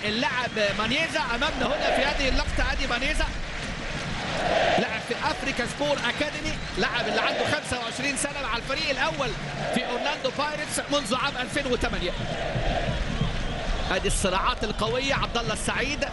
للاعب مانيزا. أمامنا هنا في هذه اللقطة أدي مانيزا. لاعب في أفريكا سبور أكاديمي. لاعب اللي عنده 25 سنة مع الفريق الأول في أورلاندو بايرتس منذ عام 2008 ادي الصراعات القوية. عبد الله السعيد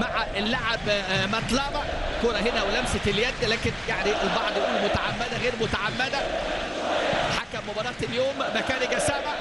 مع اللاعب آه، ماتلابا كرة هنا ولمسة اليد لكن يعني البعض يقول متعمدة غير متعمدة. حكم مباراة اليوم مكاري جسامة.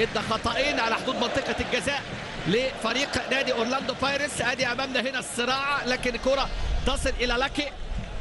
ادى خطأين على حدود منطقة الجزاء لفريق نادي أورلاندو بايرتس أدي أمامنا هنا الصراع لكن الكرة تصل إلى لاكي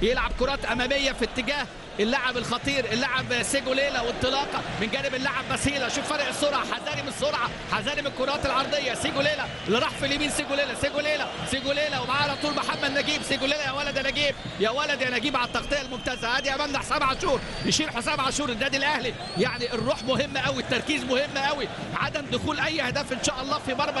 يلعب كرات أمامية في اتجاه اللاعب الخطير اللاعب سيجوليلا وانطلاقه من جانب اللاعب باسيلا. شوف فرق السرعة حذاري من السرعة حذاري من الكرات العرضية. سيجوليلا اللي راح في اليمين سيجوليلا سيجوليلا سيجوليلا. ومعاه على طول محمد نجيب سيجوليلا. يا ولد يا نجيب يا ولد يا نجيب على التغطية الممتازة. ادي امامنا حسام عاشور يشيل حسام عاشور النادي الأهلي يعني الروح مهمة قوي التركيز مهم قوي عدم دخول أي أهداف إن شاء الله في مرمى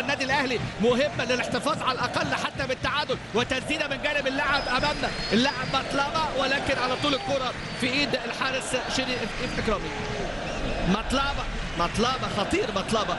النادي الأهلي مهمة للاحتفاظ على الأقل حتى بالتعادل وتسديده من جانب اللاعب أمامنا. اللاعب مطلبه ولكن على طول الكرة في إيد الحارس شريف اكرامي مطلبه مطلبه خطير مطلبه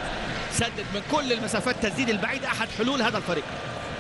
سدد من كل المسافات تسديد البعيد أحد حلول هذا الفريق.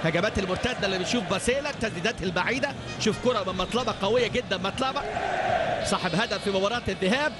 هجمات المرتدة اللي بنشوف باسيلا التسديدات البعيدة. شوف كرة من مطلبه قوية جدا مطلبه صاحب هدف في مباراة الذهاب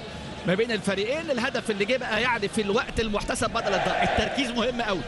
ما بين الفريقين. الهدف اللي جه بقى يعني في الوقت المحتسب بدل الضغط التركيز مهم قوي.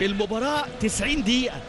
المباراة 90 دقيقة.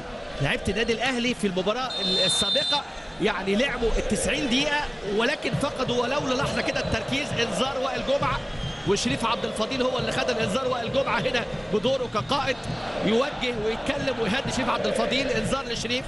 لعبت النادي الأهلي في المباراة السابقة. يعني لعبوا ال 90 دقيقة ولكن فقدوا ولو للحظه كده التركيز إنذار وائل جمعة. وشريف عبد الفضيل هو اللي خد الإنذار وائل جمعة هنا بدوره كقائد يوجه ويتكلم ويهدي شريف عبد الفضيل. إنذار لشريف.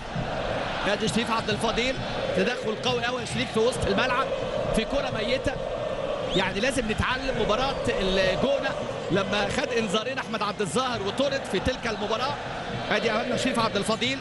هادي شريف عبد الفضيل. تدخل قوي قوي شريف في وسط الملعب في كرة ميتة. يعني لازم نتعلم مباراة الجونة. لما خد إنذارين أحمد عبد الظاهر وطرد في تلك المباراة ادي امامنا شريف عبد الفضيل.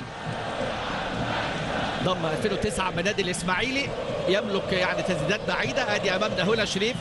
ضم 2009 من نادي الإسماعيلي يملك يعني تسديدات بعيدة. ادي أمامنا هنا شريف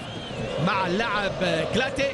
مع اللاعب كلاتي.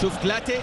شوف كلاتي.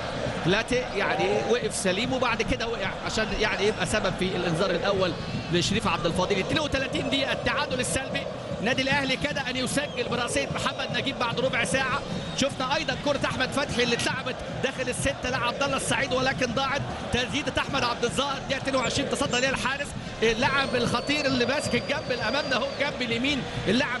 كلاتي يعني وقف سليم وبعد كده وقع عشان يعني يبقى سبب في الإنذار الأول لشريف عبد الفضيل 32 دقيقة التعادل السلبي. النادي الأهلي كاد أن يسجل برأسية محمد نجيب بعد ربع ساعة. شفنا أيضا كرة أحمد فتحي اللي اتلعبت داخل الستة لعبد الله السعيد ولكن ضاعت تسديده أحمد عبد الظاهر. دقيقة 22 تصدى ليها الحارس اللاعب الخطير اللي ماسك الجنب اللي امامنا اهو الجنب اليمين. اللاعب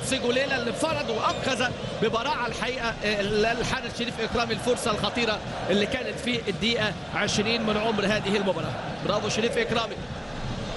سيجوليلا اللي فرض وأنقذ ببراعة الحقيقة الحارس شريف اكرامي الفرصة الخطيرة اللي كانت في الدقيقة 20 من عمر هذه المباراة. برافو شريف إكرامي.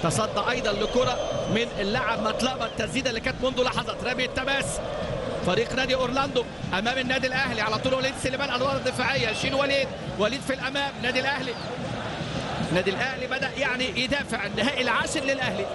تصدى أيضا لكرة من اللاعب مطلبة التسديده اللي كانت منذ لحظات رمي التماس فريق نادي أورلاندو أمام النادي الأهلي. على طول وليد سليمان أدوار الدفاعية. يشيل وليد. وليد في الأمام. نادي الأهلي. النادي الأهلي بدأ يعني يدافع. النهائي العاشر للأهلي.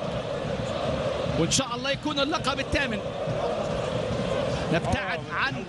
وإن شاء الله يكون اللقب الثامن. نبتعد عن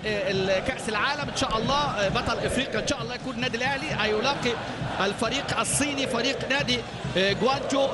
كاس العالم. إن شاء الله بطل إفريقيا إن شاء الله يكون النادي الأهلي. هيلاقي الفريق الصيني فريق نادي جوانجو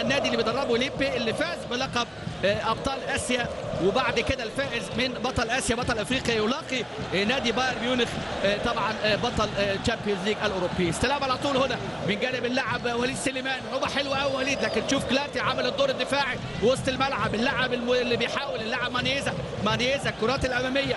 النادي اللي بيدربه ليبي اللي فاز بلقب أبطال آسيا وبعد كده الفائز من بطل آسيا بطل أفريقيا يلاقي نادي بايرن ميونخ طبعا بطل تشامبيونز ليج الأوروبي. استلام على طول هنا من جانب اللاعب وليد سليمان. هو حلو قوي وليد لكن شوف كلاتي عمل الدور الدفاعي وسط الملعب. اللاعب اللي بيحاول اللاعب مانيزا مانيزا الكرات الأمامية.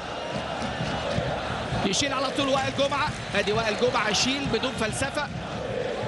يشيل على طول وائل جمعة. أدي وائل جمعة يشيل بدون فلسفة.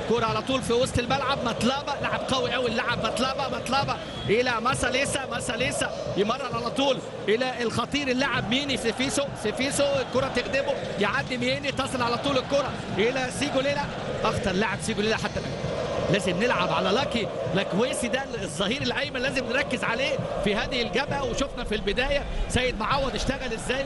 كرة على طول في وسط الملعب. ماتلابا لاعب قوي قوي اللاعب. ماتلابا ماتلابا. إلى ماساليسا ماساليسا. يمرر على طول إلى الخطير اللاعب ميني سيفيسو. سيفيسو الكرة تخدمه يعدي ميني تصل على طول الكرة إلى سيجوليلا. أخطر لاعب سيجوليلا حتى الآن. لازم نلعب على لاكي لاكويسي ده الظهير الأيمن لازم نركز عليه في هذه الجبهة. وشفنا في البداية سيد معوض اشتغل إزاي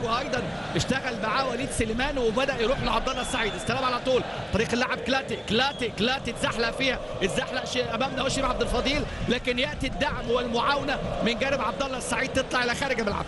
وأيضا اشتغل معاه وليد سليمان وبدأ يروح لعبد الله السعيد. استلام على طول طريق اللاعب كلاتي كلاتي كلاتي اتزحلق فيها اتزحلق أمامنا هو شريف عبد الفضيل. لكن يأتي الدعم والمعاونة من جانب عبد الله السعيد تطلع إلى خارج الملعب.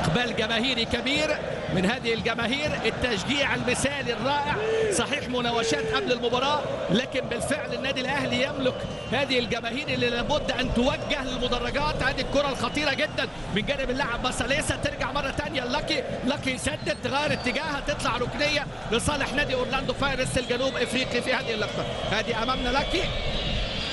إقبال جماهيري كبير. من هذه الجماهير التشجيع المثالي الرائع. صحيح مناوشات قبل المباراة لكن بالفعل النادي الأهلي يملك هذه الجماهير اللي لابد أن توجه للمدرجات. هذه الكرة الخطيرة جدا من جانب اللاعب باساليسا. ترجع مرة ثانية لاكي لاكي يسدد تغير اتجاهها. تطلع ركنية لصالح نادي أورلاندو بايرتس الجنوب إفريقي في هذه اللقطة. هذه أمامنا. لاكي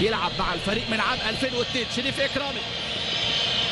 يلعب مع الفريق من عام 2002 شريف إكرامي.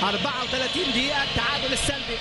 34 دقيقة. التعادل السلبي.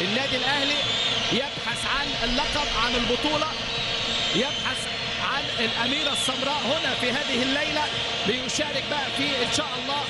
النادي الأهلي يبحث عن اللقب عن البطولة يبحث عن الأميرة السمراء هنا في هذه الليلة ليشارك بقى في إن شاء الله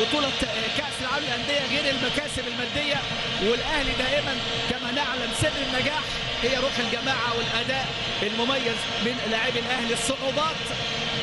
بطولة كأس العالم للأندية غير المكاسب المادية. والأهلي دائما كما نعلم سر النجاح هي روح الجماعة والأداء المميز من لاعبي الأهلي الصعوبات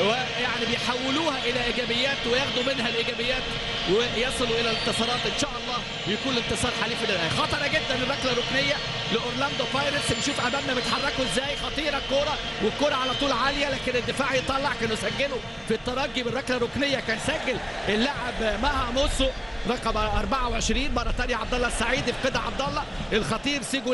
ويعني بيحولوها إلى إيجابيات وياخدوا منها الإيجابيات ويصلوا إلى الانتصارات إن شاء الله. يكون الانتصار حليف للاهلي خطرة جدا الركله الركنيه لأورلاندو بايرتس. نشوف امامنا بيتحركوا إزاي. خطيرة الكورة والكورة على طول عالية لكن الدفاع يطلع. كانوا سجلوا في الترجي بالركلة الركنية. كان سجل اللاعب مهاموتسا. رقم 24 مرة ثانية عبد الله السعيد يفقدها عبد الله. الخطير سيجو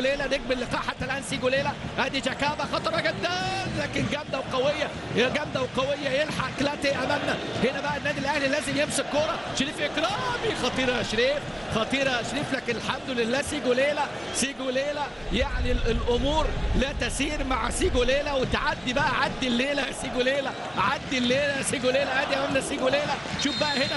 ليلا نجم اللقاء حتى الآن سيجو ليلا ادي جاكابا خطرة جدا لكن جامدة وقوية جامدة وقوية. يلحق كلاتي امامنا هنا بقى النادي الأهلي لازم يمسك كورة. شريف إكرامي خطيرة يا شريف خطيرة يا شريف. لكن الحمد لله سيجو ليلا سيجو ليلا يعني الأمور لا تسير مع سيجو ليلا وتعدي بقى عدي الليلة يا سيجو ليلا عدي الليلة يا سيجو ليلا ادي امامنا سيجو ليلا شوف بقى هنا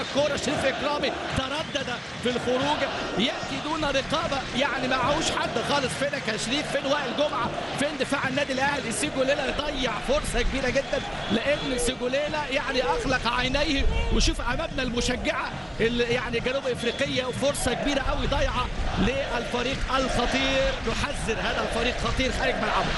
الكورة شريف إكرامي ترى تردد في الخروج. يأتي دون رقابة يعني معهوش حد خالص. فينك يا شريف فين وائل جمعة؟ فين دفاع النادي الأهلي؟ سيجوليلا يضيع فرصة كبيرة جدا لأن سيجوليلا يعني أغلق عينيه. وشوف أمامنا المشجعة اللي يعني جنوب إفريقية وفرصة كبيرة قوي ضايعة للفريق الخطير. نحذر هذا الفريق خطير خارج ملعبه.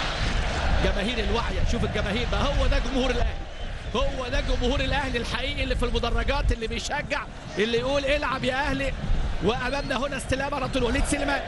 جماهير الوعيه شوف الجماهير ده هو ده جمهور الأهلي؟ هو ده جمهور الأهلي الحقيقي اللي في المدرجات اللي بيشجع اللي يقول العب يا أهلي. وأمامنا هنا استلام على طول وليد سليمان.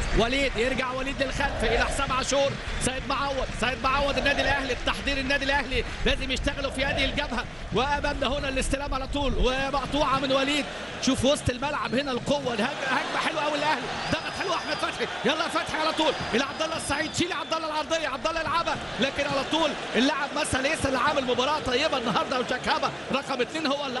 وليد يرجع وليد للخلف إلى حسام عاشور. سيد معوض سيد معوض النادي الأهلي التحضير النادي الأهلي. لازم يشتغلوا في هذه الجبهة. وامامنا هنا الاستلام على طول ومقطوعة من وليد. شوف وسط الملعب هنا القوة هجمة حلوة قوي الاهلي ضغط حلو أحمد فتحي. يلا فتحي على طول. إلى عبد الله السعيد. شيل عبد الله العرضيه عبد الله يلعبها لكن على طول اللاعب مثلا ليس اللي عامل مباراه طيبة. النهارده وجاكابا رقم اثنين هو اللي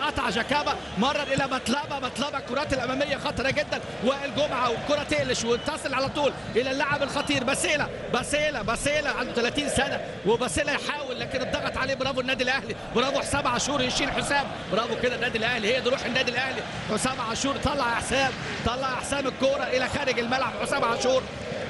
قطع جاكابا. مرر إلى مطلبة. مطلبة الكرات الأمامية خطرة جدا. وائل جمعه والكره تقلش وتصل على طول إلى اللاعب الخطير. باسيلا باسيلا باسيلا عنده 30 سنة وباسيلا يحاول لكن الضغط عليه برافو النادي الأهلي. برافو حسام عاشور يشيل حسام. برافو كده النادي الأهلي. هي دي روح النادي الأهلي. حسام عاشور طلع حسام طلع حسام الكورة إلى خارج الملعب. حسام عاشور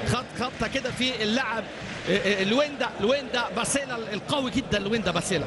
خط خبطة كده في اللاعب الويندا الويندا باسيلا القوي جدا الويندا باسيلا.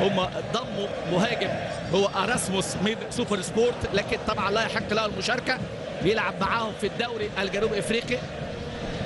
هم ضموا مهاجم هو أراسموس من سوبر سبورت لكن طبعا لا يحق له المشاركة. بيلعب معاهم في الدوري الجنوب إفريقي.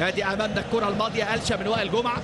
ادي أمامنا الكرة الماضية قلشة من وائل جمعة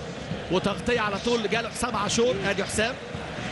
وتغطية على طول جاله حسام عاشور. ادي حسام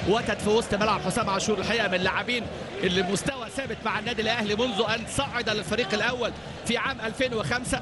وتد في وسط ملعب حسام عاشور الحقيقة من اللاعبين اللي مستوى ثابت مع النادي الأهلي منذ أن صعد للفريق الأول في عام 2005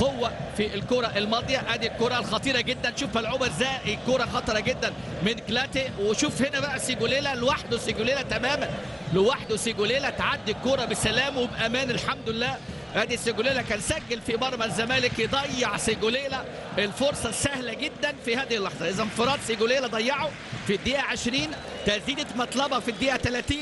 قوة في الكرة الماضية. ادي الكرة الخطيرة جدا. شوف ملعوبة إزاي الكرة خطرة جدا من كلاتي. وشوف هنا بقى سيجوليلا لوحده. سيجوليلا تماما. لوحده سيجوليلا تعدي الكرة بسلام وبأمان. الحمد لله. ادي سيجوليلا كان سجل في مرمى الزمالك يضيع سيجوليلا. الفرصة السهلة جدا في هذه اللحظة. إذا انفراد سيجوليلا ضيعه في الدقيقة 20 تسديدة مطلبة في الدقيقة 30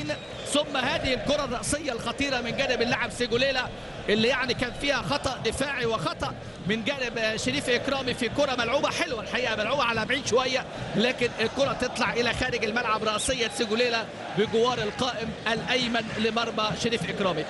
ثم هذه الكرة الرأسية الخطيرة من جانب اللاعب سيجوليلا اللي يعني كان فيها خطأ دفاعي وخطأ من جانب شريف إكرامي في كرة ملعوبة. حلوة الحقيقة ملعوبة على بعيد شوية لكن الكرة تطلع إلى خارج الملعب. رأسية سيجوليلا بجوار القائم الأيمن لمرمى شريف إكرامي.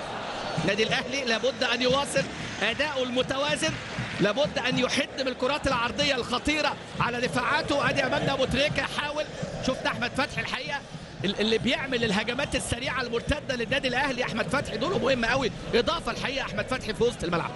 النادي الأهلي لابد أن يواصل اداؤه المتوازن لابد أن يحد من الكرات العرضية الخطيرة على دفاعاته. أدي امامنا أبو تريكة حاول. شفت أحمد فتحي الحقيقة اللي بيعمل الهجمات السريعة المرتدة للنادي الأهلي. أحمد فتحي دوره مهم قوي إضافة الحقيقة أحمد فتحي في وسط الملعب.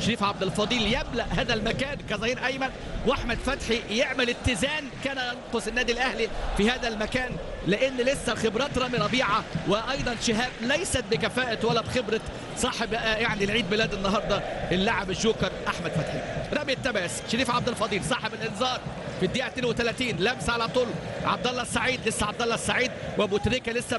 شريف عبد الفضيل يملأ هذا المكان كظهير أيمن وأحمد فتحي يعمل اتزان كان ينقص النادي الأهلي في هذا المكان لأن لسه خبرات رامي ربيعة وأيضا شهاب ليست بكفاءة ولا بخبرة صاحب يعني العيد ميلاد النهارده اللاعب الجوكر أحمد فتحي. رامي التباس شريف عبد الفضيل صاحب الإنذار. في الدقيقة 32 لمسه على طول عبد الله السعيد لسه عبد الله السعيد وأبو تريكة لسه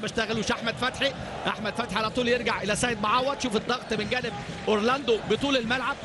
ما اشتغلوش أحمد فتحي؟ أحمد فتحي على طول يرجع إلى سيد معوض شوف الضغط من جانب أورلاندو بطول الملعب.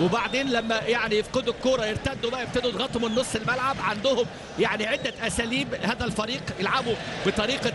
وبعدين لما يعني يفقدوا الكورة يرتدوا بقى يبتدوا يضغطوا من نص الملعب. عندهم يعني عدة أساليب هذا الفريق يلعبوا بطريقة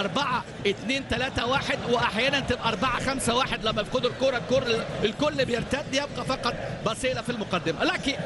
4 2 3 1 وأحيانا تبقى 4 5 1 لما يفقدوا الكره الكل الكل بيرتد يبقى فقط باسيلا في المقدمة. لكي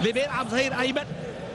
اللي بيلعب ظهير أيمن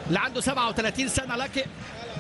اللي عنده 37 سنة لكي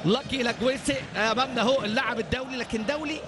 لكي لاجويسي امامنا آه، هو اللاعب الدولي لكن دولي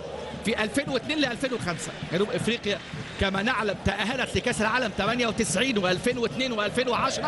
في 2002 ل 2005 جنوب إفريقيا كما نعلم تأهلت لكأس العالم 98 و2002 و2010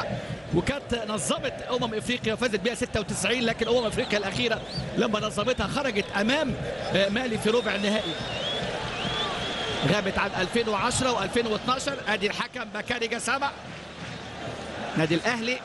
وكانت نظمت أمم إفريقيا وفازت بها 96 لكن أمم إفريقيا الأخيرة لما نظمتها خرجت أمام مالي في ربع النهائي. غابت عن 2010 و2012 أدي الحكم بكاري جسامة. نادي الأهلي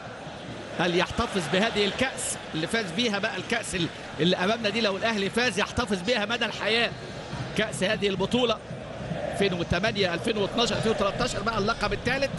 هل يحتفظ بهذه الكأس اللي فاز بيها بقى الكأس اللي أمامنا دي؟ لو الأهلي فاز يحتفظ بيها مدى الحياة. كأس هذه البطولة 2008 2012 2013 بقى اللقب الثالث.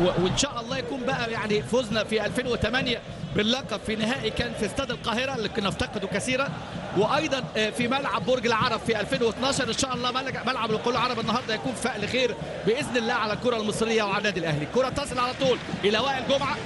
وإن شاء الله يكون بقى يعني فوزنا في 2008 باللقب في نهائي كان في استاد القاهرة اللي كنا نفتقده كثيرا. وأيضا في ملعب برج العرب في 2012 إن شاء الله ملعب القول العرب النهارده يكون فأل خير بإذن الله على الكرة المصرية وعلى النادي الأهلي. الكره تصل على طول إلى وائل جمعة.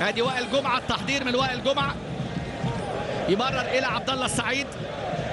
ادي وائل جمعة التحضير من وائل جمعة. يمرر إلى عبد الله السعيد.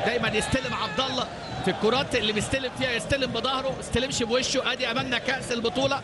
دايما يستلم عبد الله في الكرات اللي بيستلم فيها يستلم بظهره ما يستلمش بوشه. أدي أمامنا كأس البطولة.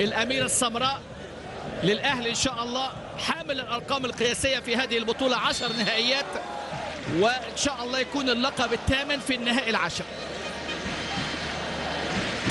الاميره السمراء للأهلي إن شاء الله حامل الأرقام القياسية في هذه البطولة. 10 نهائيات وإن شاء الله يكون اللقب الثامن في النهائي العاشر.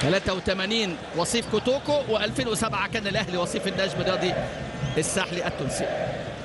83 وصيف كوتوكو و2007 كان الأهلي وصيف النجم الرياضي الساحلي التونسي.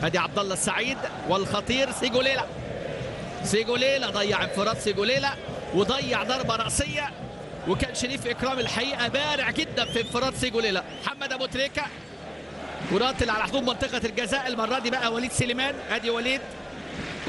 ادي عبد الله السعيد والخطير. سيجوليلا سيجوليلا ضيع انفراد سيجوليلا وضيع ضربة رأسية. وكان شريف إكرام الحقيقة بارع جدا في انفراد سيجوليلا. محمد أبو تريكة كرات اللي على حدود منطقة الجزاء. المرة دي بقى وليد سليمان أدي وليد.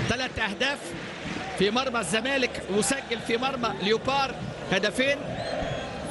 ثلاث أهداف في مرمى الزمالك وسجل في مرمى ليوبار هدفين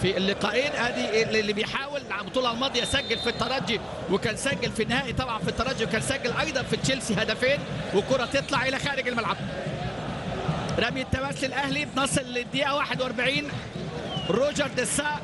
في اللقاءين. أدي اللي بيحاول على البطولة الماضية سجل في الترجي وكان سجل في النهائي طبعا في الترجي وكان سجل أيضا في تشيلسي هدفين وكرة تطلع إلى خارج الملعب. رمي التماس للأهلي. بنصل للدقيقة 41 روجر دسا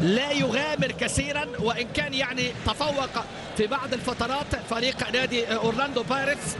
لا يغامر كثيرا وإن كان يعني تفوق في بعض الفترات فريق نادي أورلاندو بايرتس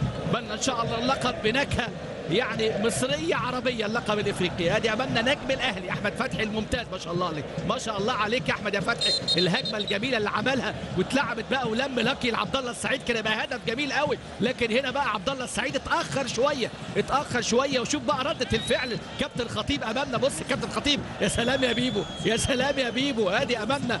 بل إن شاء الله اللقب بنكهة يعني مصرية عربية اللقب الإفريقي. ادي أمامنا نجم الأهلي أحمد فتحي الممتاز. ما شاء الله عليك. ما شاء الله عليك يا أحمد يا فتحي. الهجمة الجميلة اللي عملها واتلعبت بقى ولم لكي لعبد الله السعيد. كان يبقى هدف جميل قوي. لكن هنا بقى عبد الله السعيد اتأخر شوية اتأخر شوية. وشوف بقى ردة الفعل كابتن خطيب أمامنا. بص كابتن خطيب يا سلام يا بيبو يا سلام يا بيبو. ادي أمامنا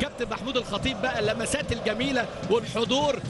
كابتن محمود الخطيب بقى اللمسات الجميلة والحضور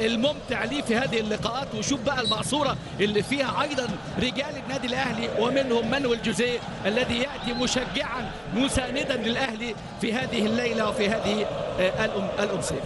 الممتع ليه في هذه اللقاءات. وشوف بقى المقصورة اللي فيها أيضا رجال النادي الأهلي ومنهم مانويل جوزيه الذي يأتي مشجعا مساندا للأهلي في هذه الليلة وفي هذه الأم الأمسية.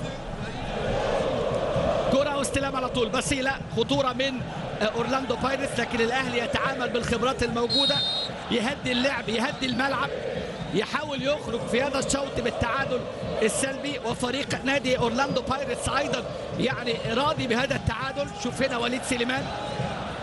كرة واستلام على طول. بس لا خطورة من أورلاندو بايرتس لكن الأهلي يتعامل بالخبرات الموجودة. يهدي اللعب يهدي الملعب. يحاول يخرج في هذا الشوط بالتعادل السلبي. وفريق نادي أورلاندو بايرتس أيضا يعني راضي بهذا التعادل. شوف هنا وليد سليمان.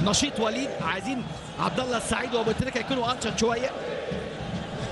نشيط وليد عايزين عبد الله السعيد وأبو تريكة يكونوا أنشط شوية.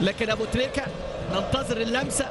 لكن أبو تريكة ننتظر اللمسة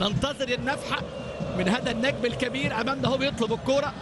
ننتظر النفحة من هذا النجم الكبير. امامنا هو بيطلب الكورة.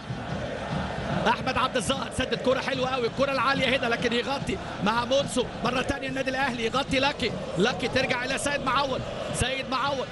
أحمد عبد الظاهر سدد كورة حلوة قوي الكورة العالية هنا لكن يغطي ماموتسو مرة ثانية النادي الأهلي يغطي لاكي لاكي ترجع إلى سيد معوض. سيد معوض.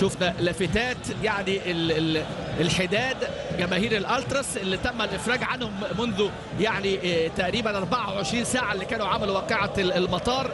شفنا لافتات يعني ال ال الحداد جماهير الألتراس اللي تم الإفراج عنهم منذ يعني تقريبا 24 ساعة اللي كانوا عملوا واقعة المطار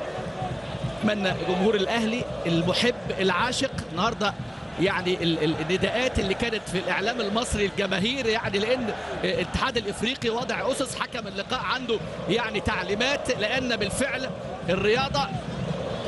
اتمنى جمهور الأهلي المحب العاشق. النهارده يعني النداءات اللي كانت في الإعلام المصري الجماهير يعني لأن الاتحاد الإفريقي وضع أسس حكم اللقاء عنده يعني تعليمات لأن بالفعل الرياضة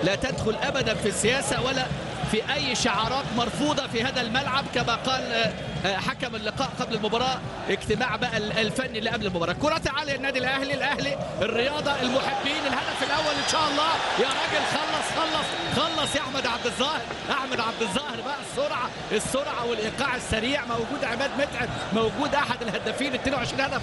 لا تدخل ابدا في السياسة ولا في أي شعارات مرفوضة في هذا الملعب كما قال حكم اللقاء قبل المباراة اجتماع بقى الفني اللي قبل المباراة. كرة عالية النادي الأهلي الأهلي الرياضة المحبين الهدف الأول إن شاء الله. يا راجل خلص خلص خلص يا أحمد عبد الظاهر. أحمد عبد الظاهر بقى السرعة السرعة والإيقاع السريع. موجود عماد متعب موجود أحد الهدافين 22 هدف.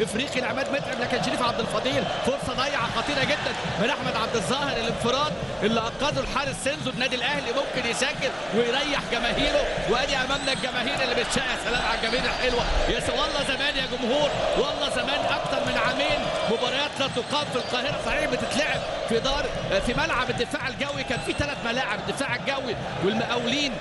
إفريقي لعماد متعب لكن شريف عبد الفضيل. فرصة ضيعه خطيرة جدا من أحمد عبد الظاهر. الانفراد اللي أنقذه الحارس سينزو النادي الأهلي ممكن يسجل ويريح جماهيره. وادي امامنا الجماهير اللي بتشقى سلام على الجماهير الحلوة. يا والله زمان يا جمهور والله زمان أكتر من عامين مباريات لا تقام في القاهرة. صحيح بتتلعب في دار في ملعب الدفاع الجوي. كان في ثلاث ملاعب الدفاع الجوي والمقاولين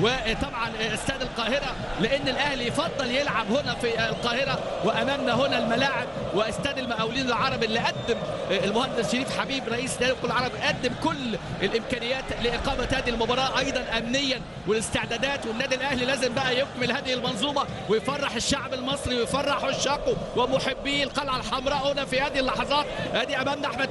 وطبعا استاد القاهرة لأن الأهلي يفضل يلعب هنا في القاهرة. وأمامنا هنا الملاعب واستاد المقاولين العربي اللي قدم المهندس شريف حبيب رئيس نادي العربي قدم كل الإمكانيات لإقامة هذه المباراة. أيضا امنيا والاستعدادات والنادي الأهلي لازم بقى يكمل هذه المنظومة ويفرح الشعب المصري ويفرح عشاقه ومحبي القلعة الحمراء هنا في هذه اللحظات. أدي امامنا أحمد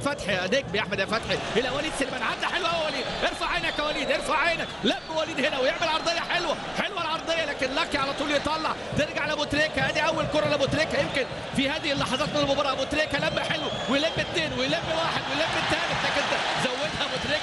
فتحي أديك يا أحمد يا فتحي. إلى وليد سليمان عدى حلوة قوي وليد. ارفع عينك يا وليد ارفع عينك. لم وليد هنا ويعمل عرضية حلوة حلوة العرضية لكن لكي على طول يطلع. ترجع لأبو تريكة أدي أول كرة لأبو تريكة. يمكن في هذه اللحظات من المباراة أبو تريكة لم حلو ويلم اثنين ويلم واحد ويلم الثالث. لكن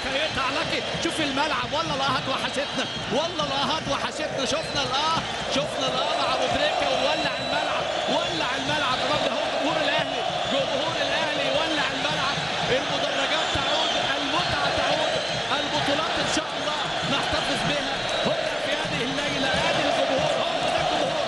زودها ابو تريكه يقطع لكي شوف الملعب. والله الاهات وحشتنا. والله الاهات وحشتنا. شفنا الاه شفنا الاه مع أبو تريكه وولع الملعب. ولع الملعب. امام هو جمهور الاهلي جمهور الأهلي ولع الملعب. المدرجات تعود. المتعة تعود. البطولات إن شاء الله نحتفظ بها. هنا في هذه الليلة. ادي الجمهور. هو ده الجمهور.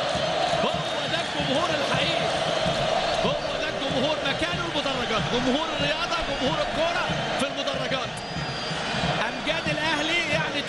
هو ده الجمهور الحقيقي. هو ده الجمهور. مكان المدرجات جمهور الرياضة. جمهور الكورة في المدرجات امجاد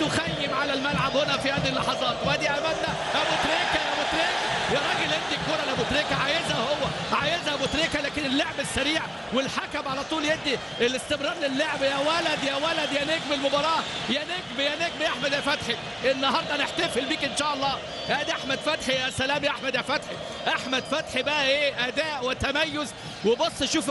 تخيم على الملعب هنا في هذه اللحظات. وادي أمامنا ابو تريكه يا ابو تريكه يا راجل ادي الكرة لابو تريكه عايزها هو عايزها ابو تريكه لكن اللعب السريع والحكم على طول يدي الاستمرار للعب. يا ولد يا ولد يا نجم المباراة يا نجم يا نجم يا أحمد يا فتحي. النهارده نحتفل بيك إن شاء الله. أدي أحمد فتحي يا سلام يا أحمد يا فتحي. أحمد فتحي بقى إيه؟ أداء وتميز وبص شوف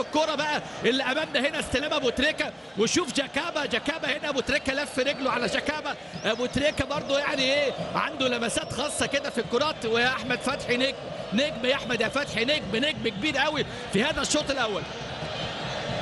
الكرة بقى اللي امامنا هنا استلام أبو تريكة. وشوف جاكابا جاكابا هنا أبو تريكة لف رجله على جاكابا. أبو تريكة برضه يعني إيه عنده لمسات خاصة كده في الكرات. ويا أحمد فتحي نجم نجم يا أحمد يا فتحي نجم نجم كبير قوي في هذا الشوط الأول.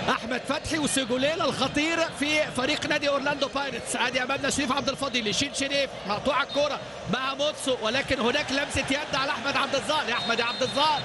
أحمد فتحي وسيجوليلا الخطير في فريق نادي أورلاندو بايرتس. أدي امامنا شريف عبد الفضيل يشيل شريف مقطوعه الكوره ماموتسو ولكن هناك لمسة يد على أحمد عبد الظاهر. يا أحمد يا عبد الظاهر.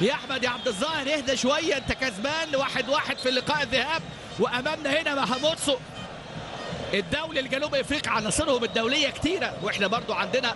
يا أحمد يا عبد الظاهر اهدى شوية. أنت كسبان واحد واحد في اللقاء الذهاب. وأمامنا هنا ماموتسو الدولي الجنوب إفريقي. عناصرهم الدولية كتيرة. وإحنا برضو عندنا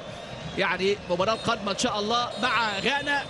يعني مباراة قادمة إن شاء الله مع غانا.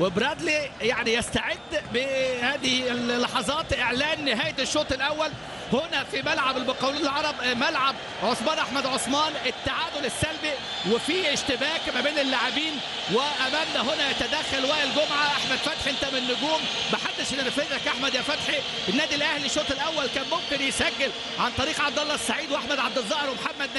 وبرادلي يعني يستعد بهذه اللحظات إعلان نهاية الشوط الأول. هنا في ملعب المقاولين العرب ملعب عثمان أحمد عثمان التعادل السلبي وفي اشتباك ما بين اللاعبين. وامامنا هنا يتدخل وائل جمعة أحمد فتحي انت من النجوم. محدش ينفذك يا أحمد يا فتحي. النادي الأهلي الشوط الأول كان ممكن يسجل عن طريق عبد الله السعيد وأحمد عبد الظاهر ومحمد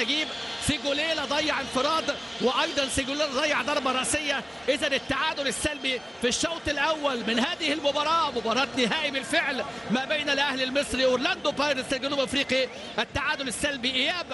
نجيب. سيجوليلا ضيع انفراد وأيضا سيجوليلا ضيع ضربة رأسية. اذا التعادل السلبي في الشوط الأول من هذه المباراة مباراة نهائي بالفعل ما بين الأهلي المصري أورلاندو بايرتس الجنوب افريقي التعادل السلبي إياب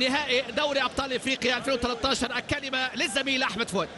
نهائي دوري أبطال إفريقيا 2013 الكلمة للزميل أحمد فؤاد.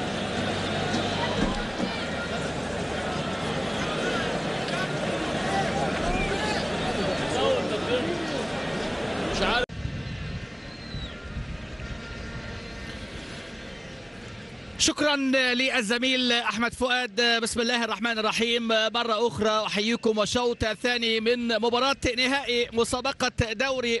للزميل أحمد فؤاد. بسم الله الرحمن الرحيم. مرة أخرى أحييكم وشوط ثاني من مباراة نهائي مسابقة دوري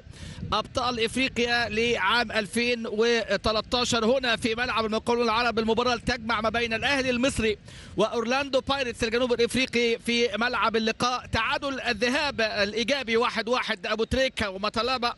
أبطال إفريقيا لعام 2013 هنا في ملعب المقاولون العرب المباراة تجمع ما بين الأهلي المصري وأورلاندو بايرتس الجنوب الإفريقي في ملعب اللقاء. تعادل الذهاب الإيجابي واحد واحد ابو تريكة ومطلبة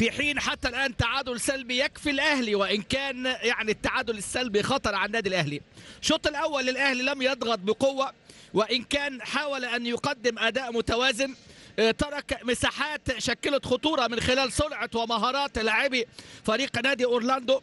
في حين حتى الآن تعادل سلبي يكفي الأهلي وإن كان يعني التعادل السلبي خطر على النادي الأهلي. الشوط الأول للأهلي لم يضغط بقوة وإن كان حاول أن يقدم أداء متوازن ترك مساحات شكلت خطورة من خلال سرعة ومهارات لاعبي فريق نادي أورلاندو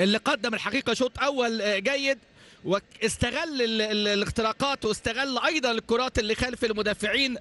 اللي قدم الحقيقة شوط أول جيد واستغل ال- ال- الاختراقات واستغل أيضا الكرات اللي خلف المدافعين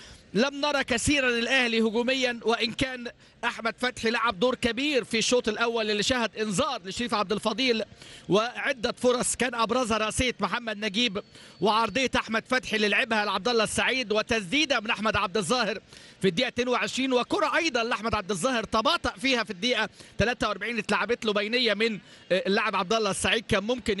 لم نرى كثيرا الاهلي هجوميا وإن كان أحمد فتحي لعب دور كبير في الشوط الأول اللي شهد إنذار لشريف عبد الفضيل وعدة فرص. كان ابرزها راسيه محمد نجيب وعرضية أحمد فتحي اللي لعبها لعبد الله السعيد وتسديدة من أحمد عبد الظاهر في الدقيقة 22 وكرة أيضا لأحمد عبد الظاهر تباطأ فيها في الدقيقة 43 اتلعبت له بينية من اللاعب عبد الله السعيد. كان ممكن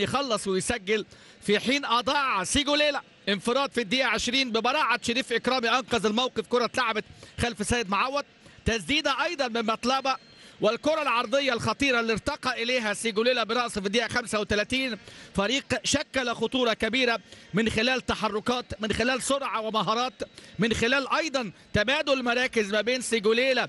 يخلص ويسجل في حين أضاع سيجوليلا انفراد في الدقيقة 20 ببراعه شريف إكرامي أنقذ الموقف. كرة اتلعبت خلف سيد معوض. تسديدة أيضا من مطلبة والكرة العرضية الخطيرة اللي ارتقى إليها سيجوليلا برأس في الدقيقة 35 فريق شكل خطورة كبيرة من خلال تحركات من خلال سرعة ومهارات من خلال أيضا تبادل مراكز ما بين سيجوليلا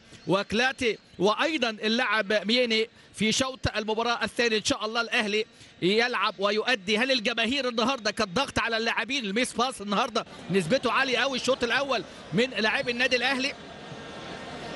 وكلاتي وأيضا اللاعب ميني في شوط المباراة الثاني. إن شاء الله الأهلي يلعب ويؤدي. هل الجماهير النهارده كانت ضغط على اللاعبين؟ ال miss pass النهارده نسبته عالية قوي الشوط الأول من لاعبي النادي الأهلي.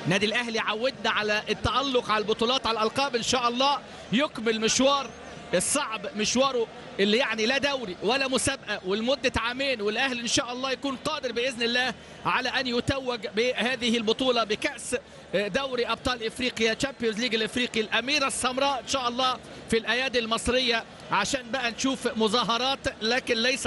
نادي الأهلي عودنا على التألق على البطولات على الألقاب إن شاء الله. يكمل مشوار الصعب مشواره اللي يعني لا دوري ولا مسابقة ولمده عامين والأهلي إن شاء الله يكون قادر بإذن الله على أن يتوج بهذه البطولة بكأس دوري أبطال إفريقيا Champions League الإفريقي الأميرة السمراء إن شاء الله في الأيادي المصرية عشان بقى نشوف مظاهرات لكن ليس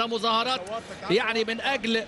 مظاهرات يعني من أجل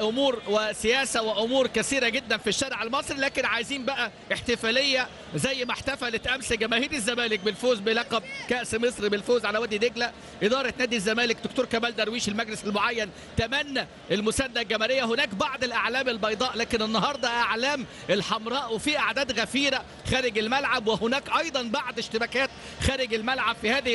أمور وسياسة وأمور كثيرة جدا في الشارع المصري لكن عايزين بقى احتفالية زي ما احتفلت أمس جماهير الزمالك بالفوز بلقب كأس مصر بالفوز على وادي دجلة إدارة نادي الزمالك دكتور كمال درويش المجلس المعين تمنى المساندة الجماهيرية. هناك بعض الأعلام البيضاء لكن النهارده أعلام الحمراء وفي أعداد غفيرة خارج الملعب. وهناك أيضا بعض اشتباكات خارج الملعب في هذه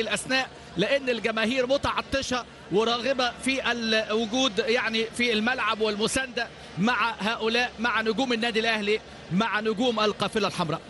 الأثناء لأن الجماهير متعطشة وراغبة في الوجود يعني في الملعب والمساندة مع هؤلاء مع نجوم النادي الأهلي مع نجوم القافلة الحمراء.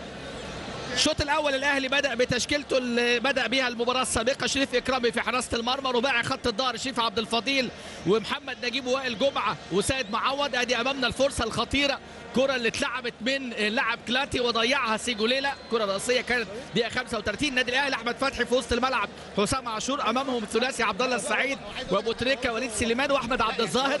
الشوط الأول الأهلي بدأ بتشكيلته اللي بدأ بها المباراة السابقة. شريف إكرامي في حراسة المرمى رباعي خط الظهر شريف عبد الفضيل ومحمد نجيب وائل جمعة وسيد معوض. أدي أمامنا الفرصة الخطيرة. كرة اللي اتلعبت من لاعب كلاتي وضيعها سيجوليلا كرة رأسية كانت دقيقة 35 النادي الأهلي أحمد فتحي في وسط الملعب. حسام عاشور أمامهم الثلاثي عبد الله السعيد وأبو تريكة وليد سليمان وأحمد عبد الظاهر.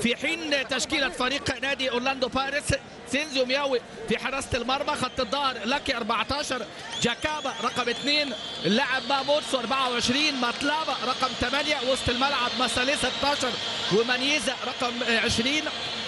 في حين تشكيلة فريق نادي أورلاندو بايرتس سينزو مييوا في حراسة المرمى. خط الظهر لاكي 14 جاكابا رقم 2 اللاعب ماموتسو 24 مطلابا رقم 8 وسط الملعب مسالي 16 ومانيزا رقم 20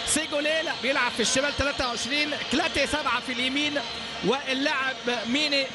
سيجوليلا بيلعب في الشمال 23 كلاتي 7 في اليمين واللاعب ميني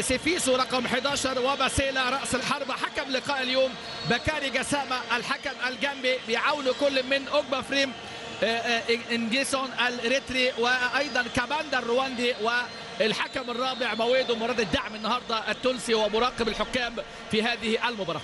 سيفيسو رقم 11 وباسيلا رأس الحربة. حكم لقاء اليوم بكاري جسامة الحكم الجامبي بيعاون كل من أوجبا مريم إنجيسوم الاريتري وأيضا كاباندا الرواندي والحكم الرابع مويدو مراد الدعم النهارده التونسي ومراقب الحكام في هذه المباراة.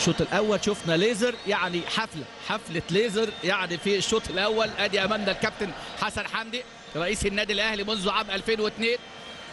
الشوط الأول. شفنا ليزر يعني حفله حفلة ليزر يعني في الشوط الأول. أدي امامنا الكابتن حسن حمدي رئيس النادي الأهلي منذ عام 2002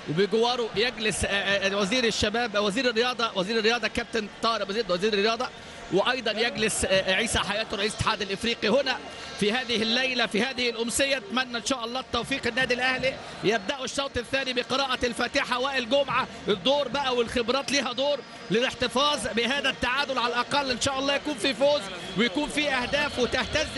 وبجواره يجلس وزير الشباب وزير الرياضة وزير الرياضة كابتن طارق زيد وزير الرياضة وأيضا يجلس عيسى حياته رئيس الاتحاد الإفريقي هنا في هذه الليلة في هذه الأمسية. أتمنى إن شاء الله التوفيق النادي الأهلي. يبداوا الشوط الثاني بقراءة الفاتحة وائل جمعة. الدور بقى والخبرات ليها دور للاحتفاظ بهذا التعادل على الأقل. إن شاء الله يكون في فوز ويكون في أهداف وتهتز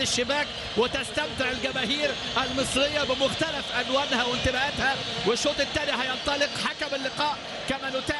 الشباك وتستمتع الجماهير المصرية بمختلف ألوانها وانتماءاتها والشوط الثاني هينطلق حكم اللقاء كما نتابع.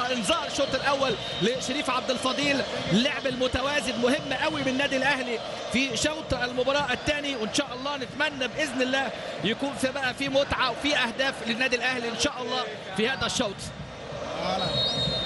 اعطى انذار الشوط الأول لشريف عبد الفضيل. اللعب المتوازن مهم قوي من النادي الاهلي في شوط المباراة الثاني وإن شاء الله نتمنى بإذن الله يكون في بقى في متعة وفي أهداف للنادي الأهلي إن شاء الله في هذا الشوط.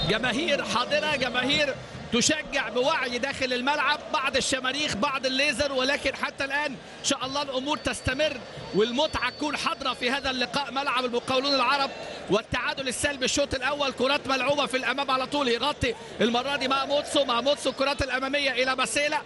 جماهير حاضرة جماهير تشجع بوعي داخل الملعب. بعض الشماريخ بعض الليزر ولكن حتى الآن إن شاء الله الأمور تستمر والمتعة تكون حاضرة في هذا اللقاء. ملعب المقاولون العرب والتعادل السلبي الشوط الأول كرات ملعوبة في الأمام على طول. يغطي المرة دي ماموتسو ماموتسو الكرات الأمامية إلى باسيلا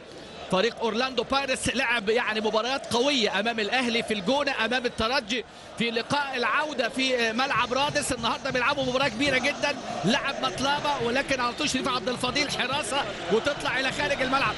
فريق أورلاندو بايرتس لعب يعني مباريات قوية أمام الأهلي في الجونة أمام الترجي في لقاء العودة في ملعب رادس. النهارده بيلعبوا مباراة كبيرة جدا لعب مطلبه ولكن على طول شريف عبد الفضيل حراسة وتطلع إلى خارج الملعب.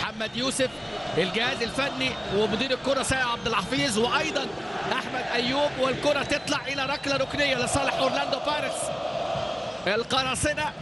محمد يوسف الجهاز الفني ومدير الكرة سيد عبد الحفيظ وأيضا أحمد أيوب والكرة تطلع إلى ركلة ركنية لصالح أورلاندو بايرتس القراصنة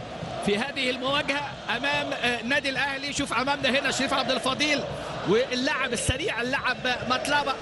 في هذه المواجهة أمام نادي الأهلي. شوف أمامنا هنا شريف عبد الفضيل واللاعب السريع اللاعب مطلبه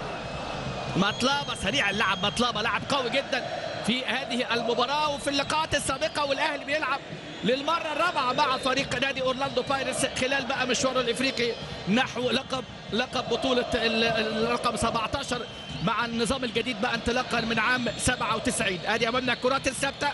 مطلبه سريع اللاعب مطلبه لاعب قوي جدا في هذه المباراة. وفي اللقاءات السابقة والأهلي بيلعب للمرة الرابعة مع فريق نادي أورلاندو بايرتس خلال بقى مشواره الإفريقي نحو لقب لقب بطولة الرقم 17 مع النظام الجديد بقى انطلاقا من عام 97 أدي أمامنا الكرات الثابتة.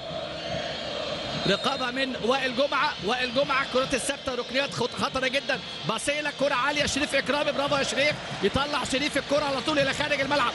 رقابة من وائل جمعة. وائل جمعة كرات الثابتة ركنيات خط- خطرة جدا. باسيلا كرة عالية. شريف إكرامي برافو يا شريف. يطلع شريف الكرة على طول إلى خارج الملعب.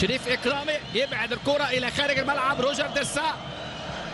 شريف إكرامي يبعد الكرة إلى خارج الملعب. روجر ديسا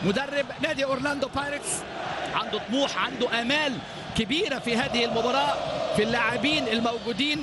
مدرب نادي أورلاندو بايرتس عنده طموح عنده آمال كبيرة في هذه المباراة في اللاعبين الموجودين.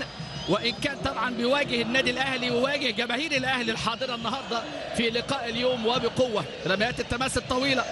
وإن كان طبعا بيواجه النادي الأهلي ويواجه جماهير الأهلي الحاضرة النهارده في لقاء اليوم وبقوة. رميات التماس الطويلة.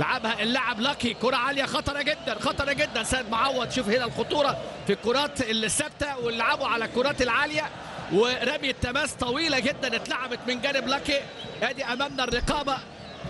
لعبها اللاعب لاكي كرة عالية خطرة جدا خطرة جدا. سيد معوض شوف هنا الخطورة في الكرات الثابتة واللعبوا على الكرات العالية. ورمي التماس طويلة جدا اتلعبت من جانب لاكي أدي أمامنا الرقابة.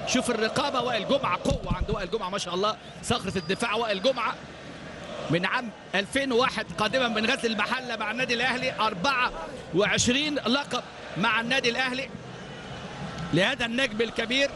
شوف الرقابة وائل جمعة قوة عند وائل جمعة ما شاء الله. صخرة الدفاع وائل جمعة. من عام 2001 قادما من غزل المحلة مع النادي الأهلي. 24 لقب مع النادي الأهلي لهذا النجم الكبير.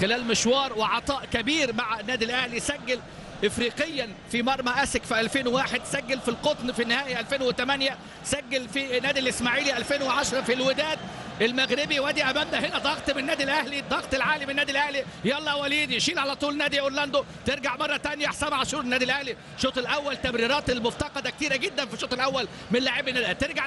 خلال مشوار وعطاء كبير مع النادي الأهلي سجل افريقيا في مرمى اسك في 2001 سجل في القطن في النهائي 2008 سجل في نادي الإسماعيلي 2010 في الوداد المغربي. وادي امامنا هنا ضغط من النادي الأهلي الضغط العالي من النادي الأهلي. يلا وليد يشيل على طول نادي أورلاندو ترجع مرة ثانية حسام عاشور النادي الأهلي. الشوط الأول تمريرات المفتقدة كتيرة جدا في الشوط الأول من لاعبي. ترجع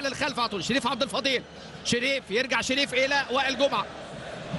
للخلف على طول. شريف عبد الفضيل. شريف يرجع شريف إلى وائل جمعة.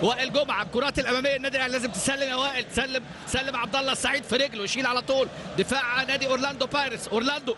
وائل جمعة الكرات الأمامية النادي الأهلي لازم تسلم يا وائل. تسلم سلم عبد الله السعيد في رجله يشيل على طول. دفاع نادي أورلاندو بايرتس أورلاندو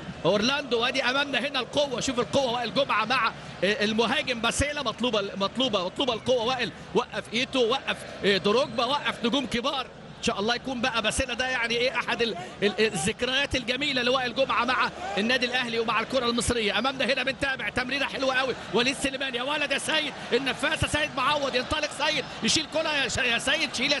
أورلاندو وادي أمامنا هنا القوة. شوف القوة وائل جمعة مع المهاجم باسيلا. مطلوبة مطلوبة مطلوبة القوة. وائل وقف إيتو وقف دروجبا وقف نجوم كبار. إن شاء الله يكون بقى باسيلا ده يعني إيه أحد ال- ال- الذكريات الجميلة لوائل جمعه مع النادي الأهلي ومع الكرة المصرية. أمامنا هنا بنتابع تمريرة حلوة قوي وليد سليمان يا ولد يا سيد النفاسه سيد معوض ينطلق سيد يشيل كرة يا سيد شيل يا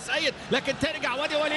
سيد. لكن ترجع وادي وليد.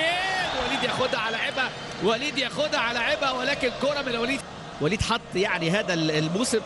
وليد ياخدها على عبها وليد ياخدها على عبها ولكن كرة من وليد. وليد حط يعني هذا ال- الموسم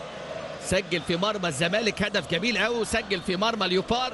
سجل في مرمى الزمالك هدف جميل قوي وسجل في مرمى اليوبار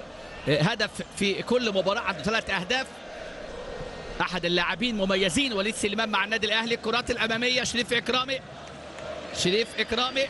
آه، هدف في كل مباراة عنده ثلاث أهداف. أحد اللاعبين مميزين وليد سليمان مع النادي الأهلي. الكرات الأمامية شريف إكرامي. شريف إكرامي.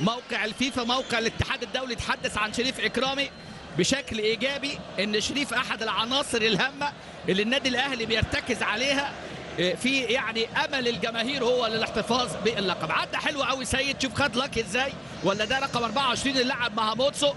موقع الفيفا موقع الاتحاد الدولي. تحدث عن شريف إكرامي بشكل إيجابي إن شريف أحد العناصر الهامة اللي النادي الأهلي بيرتكز عليها آه، في يعني أمل الجماهير هو للاحتفاظ باللقب. عدى حلو قوي سيد شوف خد لك إزاي؟ ولا ده رقم 24 اللي لعب مع موتسو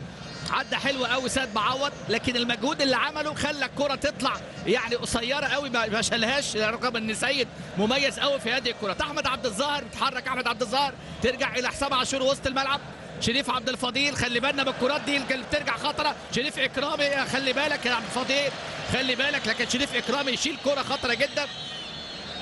عدى حلو قوي سيد معوض لكن المجهود اللي عمله خلى الكرة تطلع يعني قصيرة قوي ما شالهاش رغم إن سيد مميز قوي في هذه الكرة. أحمد عبد الظاهر بيتحرك أحمد عبد الظاهر ترجع إلى حسام عاشور وسط الملعب. شريف عبد الفضيل خلي بالنا من الكرات دي اللي بترجع خطرة. شريف إكرامي خلي بالك يا عبد الفضيل خلي بالك لكن شريف إكرامي يشيل كرة خطرة جدا.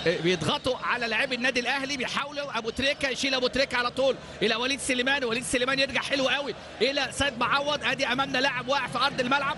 بيضغطوا على لاعبي النادي الاهلي بيحاولوا ابو تريكة يشيل ابو تريكة على طول. إلى وليد سليمان وليد سليمان يرجع حلو قوي. إلى سيد معوض ادي امامنا لاعب واقع في ارض الملعب.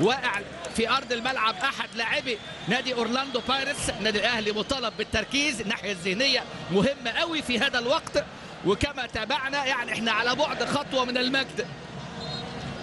واقع في ارض الملعب احد لاعبي نادي اورلاندو بايرتس النادي الاهلي مطالب بالتركيز الناحية الذهنية مهمة قوي في هذا الوقت. وكما تابعنا يعني إحنا على بعد خطوة من المجد.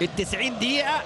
ال 90 دقيقة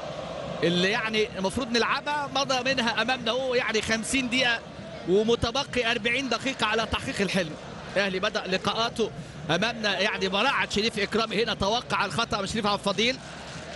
اللي يعني المفروض نلعبها مضى منها أمامنا هو يعني 50 دقيقة. ومتبقي 40 دقيقة على تحقيق الحلم. الأهلي بدأ لقاءاته أمامنا يعني براعه شريف إكرامي. هنا توقع الخطأ من شريف عبد الفضيل.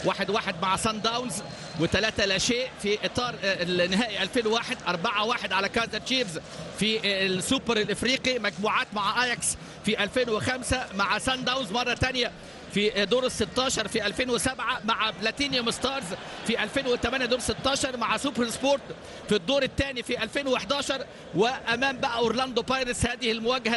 واحد واحد مع سان داونز وثلاثة لا شيء في إطار آه، النهائي 2001 4 واحد على كازر تشيفز في آه، السوبر الإفريقي. مجموعات مع آياكس في 2005 مع سان داونز مرة تانية. في دور ال 16 في 2007 مع بلاتينيوم ستارز في 2008 دور 16 مع سوبر سبورت في الدور الثاني في 2011 وأمام بقى أورلاندو بايرتس هذه المواجهة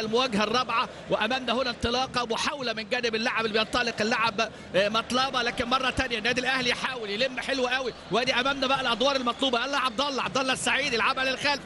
المواجهة الرابعة. وأمامنا هنا انطلاقة محاولة من جانب اللاعب اللي بينطلق اللاعب ماتلابا لكن مرة ثانية النادي الأهلي يحاول يلم حلو قوي. وأدي أمامنا بقى الأدوار المطلوبة. يلا عبد الله عبد الله السعيد يلعبها للخلف.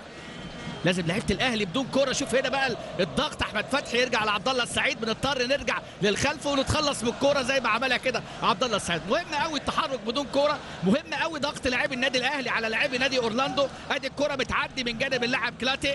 لازم لعيبة الأهلي بدون كورة. شوف هنا بقى الضغط. أحمد فتحي يرجع لعبد الله السعيد. بنضطر نرجع للخلف ونتخلص من الكورة زي ما عملها كده عبد الله السعيد. مهم قوي التحرك بدون كورة. مهم قوي ضغط لاعبي النادي الأهلي على لاعبي نادي أورلاندو. أدي الكورة بتعدي من جانب اللاعب كلاتي.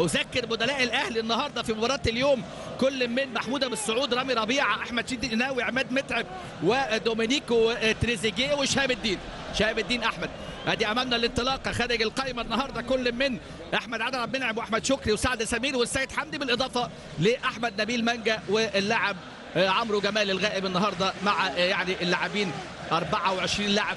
أذكر بدلاء الأهلي النهارده في مباراة اليوم كل من محمود أبو السعود رامي ربيعة أحمد شديد الناوي عماد متعب ودومينيكو تريزيجيه وشهاب الدين. شهاب الدين أحمد. ادي أمامنا الانطلاقة خارج القائمة النهارده كل من أحمد عادل عبد المنعم وأحمد شكري وسعد سمير والسيد حمدي بالإضافة لأحمد نبيل منجا واللاعب عمرو جمال الغائب النهارده مع يعني اللاعبين 24 لاعب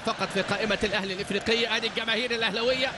فقط في قائمة الأهلي الإفريقية. ادي الجماهير الأهلاوية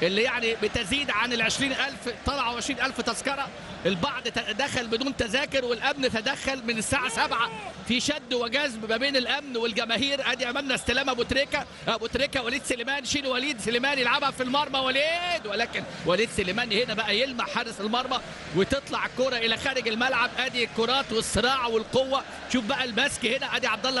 اللي يعني بتزيد عن ال 20000 طلعوا 20000 تذكرة. البعض دخل بدون تذاكر والأمن تدخل من الساعة 7 في شد وجذب ما بين الأمن والجماهير. أدي أمامنا استلام أبو تريكة. أبو تريكة وليد سليمان. شيل وليد سليمان يلعبها في المرمى. وليد ولكن وليد سليمان هنا بقى يلمح حارس المرمى وتطلع الكره إلى خارج الملعب. أدي الكرات والصراع والقوة. شوف بقى المسك هنا. أدي عبد الله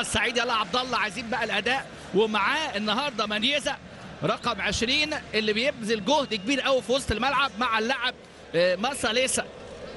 السعيد. يلا عبد الله عايزين بقى الأداء. ومعاه النهارده منيزه رقم 20 اللي بيبذل جهد كبير قوي في وسط الملعب مع اللاعب ماسا ليسا.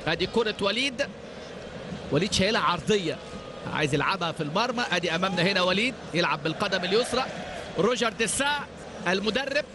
ادي كرة وليد. وليد شايلها عرضية. عايز يلعبها في المرمى. أدي أمامنا هنا وليد. يلعب بالقدم اليسرى. روجر ديسا المدرب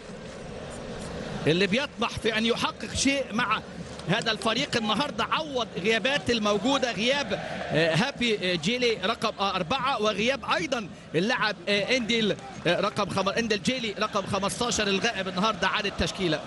اللي بيطمح في أن يحقق شيء مع هذا الفريق النهارده عوض غيابات الموجودة غياب هابي جيلي رقم أربعة وغياب أيضا اللاعب إنديل رقم خم... إنديل جيلي رقم 15 الغائب النهارده عن التشكيلة.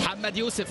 محمد يوسف.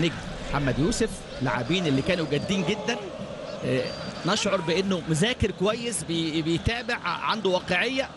نجم محمد يوسف لاعبين اللي كانوا جادين جدا نشعر بإنه مذاكر كويس بيتابع عنده واقعية.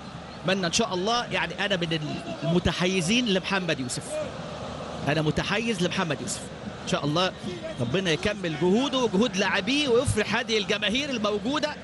اتمنى إن شاء الله يعني أنا من المتحيزين لمحمد يوسف. أنا متحيز لمحمد يوسف. إن شاء الله ربنا يكمل جهوده وجهود لاعبيه ويفرح هذه الجماهير الموجودة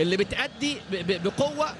اللي بتأدي بقوة.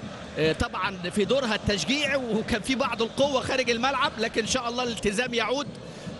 طبعا في دورها التشجيع وكان في بعض القوة خارج الملعب لكن إن شاء الله الالتزام يعود.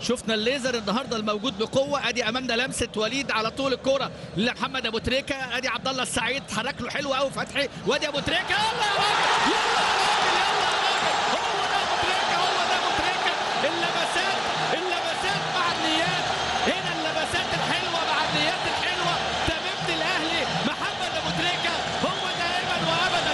شفنا الليزر النهارده الموجود بقوة. أدي أمامنا لمسة وليد على طول الكورة لمحمد أبو تريكة. أدي عبد الله السعيد حرك له حلو قوي فتحي. وأدي أبو تريكة. يلا يا راجل يلا يا راجل يلا يا راجل هو ده ابو تريكه هو ده ابو تريكه اللمسات اللمسات مع النيات هنا اللمسات الحلوه مع النيات الحلوه تميمه الاهلي محمد ابو تريكه هو دائما وابدا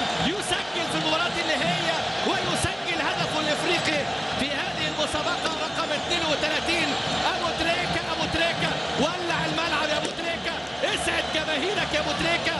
يسجل في المباراه اللي هي ويسجل هدفه الافريقي في هذه المسابقه رقم 32 ابو تريكه ابو تريكه ولع الملعب يا ابو تريكه اسعد جماهيرك يا ابو تريكه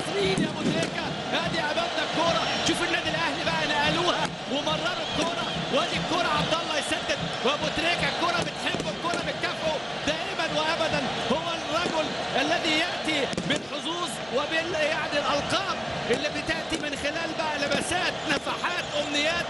فرح المصريين يا أبو تريكة. ادي امامنا الكورة. شوف النادي الأهلي بقى نقلوها ومرروا الكورة. وأدي الكورة عبد الله يسدد. وأبو تريكة الكورة بتحبه الكورة بتكافئه. دائما وابدا هو الرجل الذي يأتي بالحظوظ وبال يعني الالقاب اللي بتأتي من خلال بقى لمسات نفحات أمنيات.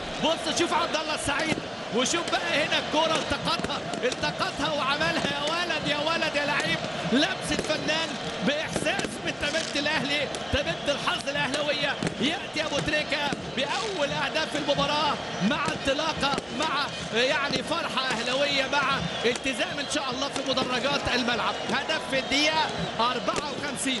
بص شوف عبد الله السعيد وشوف بقى هنا الكورة التقطها التقطها وعملها. يا ولد يا ولد يا لعيب. لمسه فنان بإحساس من الأهلي تمد الحظ الأهلاوية. يأتي أبو تريكة بأول أهداف المباراة مع انطلاقة مع يعني فرحة أهلاوية مع التزام إن شاء الله في مدرجات الملعب. هدف في الدقيقة 54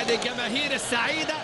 ادي الجماهير السعيدة.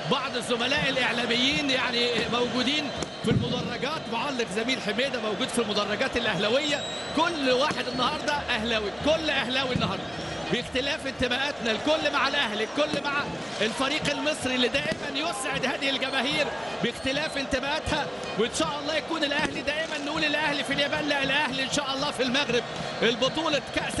بعض الزملاء الإعلاميين يعني موجودين في المدرجات. معلق زميل حميدة موجود في المدرجات الأهلاوية. كل واحد النهارده أهلاوي كل أهلاوي النهارده. باختلاف انتماءاتنا الكل مع الأهلي الكل مع الفريق المصري اللي دائما يسعد هذه الجماهير باختلاف انتماءاتها. وإن شاء الله يكون الأهلي دائما نقول الأهلي في اليابان لا الأهلي إن شاء الله في المغرب. البطولة كأس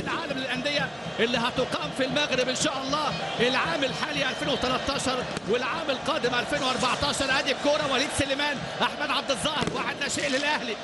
العالم للأندية اللي هتقام في المغرب إن شاء الله. العام الحالي 2013 والعام القادم 2014 ادي الكورة وليد سليمان أحمد عبد الظاهر واحد ناشئ للأهلي.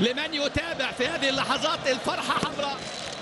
لمن يتابع في هذه اللحظات الفرحة حمراء.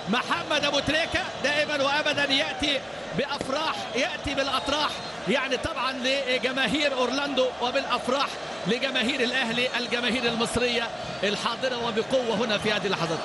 محمد أبو تريكة دائما وابدا يأتي بأفراح يأتي بالأطراح. يعني طبعا لجماهير أورلاندو وبالأفراح لجماهير الأهلي الجماهير المصرية الحاضرة وبقوة هنا في هذه اللحظات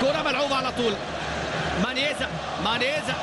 كرة ملعوبة على طول. مانيزا مانيزا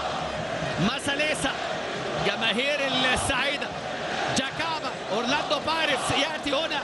ماساليسا جماهير السعيدة. أورلاندو باريس يأتي هنا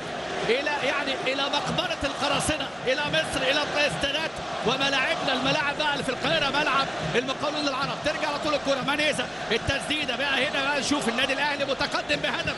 إلى يعني إلى مقبرة القراصنة إلى مصر إلى الاستادات وملاعبنا الملاعب بقى في القاهرة ملعب المقاولون العرب ترجع على طول الكره مانيزا التسديدة بقى هنا بقى. نشوف النادي الأهلي متقدم بهدف.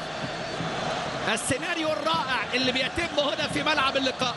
السيناريو الرائع اللي بيتم هنا في ملعب اللقاء.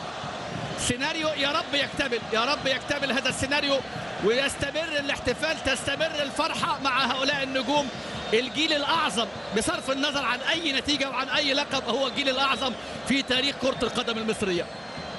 سيناريو يا رب يكتمل يا رب يكتمل هذا السيناريو ويستمر الاحتفال تستمر الفرحة مع هؤلاء النجوم الجيل الأعظم بصرف النظر عن أي نتيجة وعن أي لقب هو الجيل الأعظم في تاريخ كرة القدم المصرية.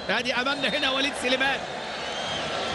ادي أمامنا هنا وليد سليمان.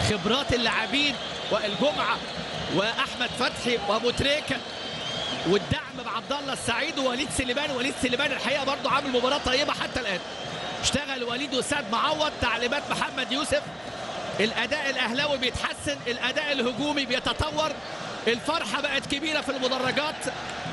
خبرات اللاعبين وائل جمعه وأحمد فتحي وأبو تريكة والدعم بعبد الله السعيد ووليد سليمان. وليد سليمان الحقيقة برضه عامل مباراة طيبة حتى الآن. اشتغل وليد وساد معوض تعليمات محمد يوسف. الأداء الأهلاوي بيتحسن الأداء الهجومي بيتطور. الفرحة بقت كبيرة في المدرجات.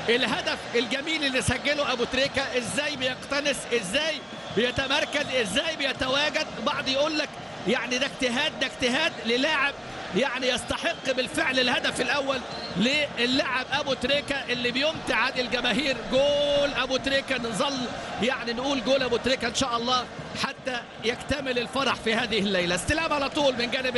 الهدف الجميل اللي سجله أبو تريكة إزاي بيقتنص إزاي بيتمركز إزاي بيتواجد. بعض يقول لك يعني ده اجتهاد ده اجتهاد للاعب يعني يستحق بالفعل الهدف الأول للاعب أبو تريكة اللي بيمتع الجماهير. جول أبو تريكة نظل يعني نقول جول أبو تريكة إن شاء الله. حتى يكتمل الفرح في هذه الليلة. استلام على طول من جانب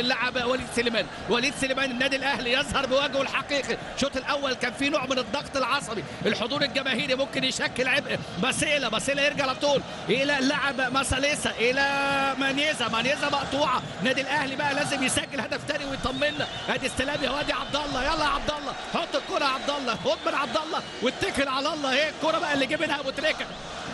اللاعب وليد سليمان. وليد سليمان النادي الأهلي يظهر بوجهه الحقيقي. الشوط الأول كان في نوع من الضغط العصبي. الحضور الجماهيري ممكن يشكل عبء. باسيلا باسيلا يرجع على طول إلى اللاعب ماساليسا إلى مانيزا مانيزا مقطوعة. النادي الأهلي بقى لازم يسجل هدف ثاني ويطمنا أدي استلام يا وادي عبد الله. يلا يا عبد الله. حط الكرة يا عبد الله. خد من عبد الله. واتكل على الله. إيه الكرة بقى اللي جه منها أبو تريكة؟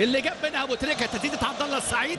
اللي جاب منها أبو تريكة تسديده عبد الله السعيد.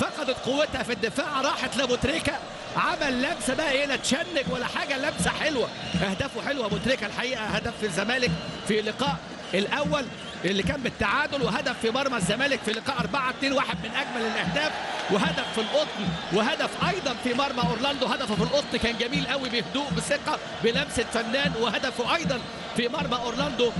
فقدت قوتها في الدفاع راحت لأبو تريكة. عمل لمسة بقى إيه لا تشنج ولا حاجة لمسة حلوة. أهدافه حلوة أبو تريكة الحقيقة هدف في الزمالك في لقاء الأول اللي كان بالتعادل وهدف في مرمى الزمالك في لقاء 4 2 واحد من أجمل الأهداف. وهدف في القطن وهدف أيضا في مرمى أورلاندو. هدفه في القطن كان جميل قوي بهدوء بثقة بلمسة فنان. وهدفه أيضا في مرمى أورلاندو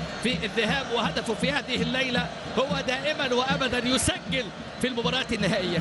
في الذهاب وهدفه في هذه الليلة هو دائما وأبدا يسجل في المباريات النهائية.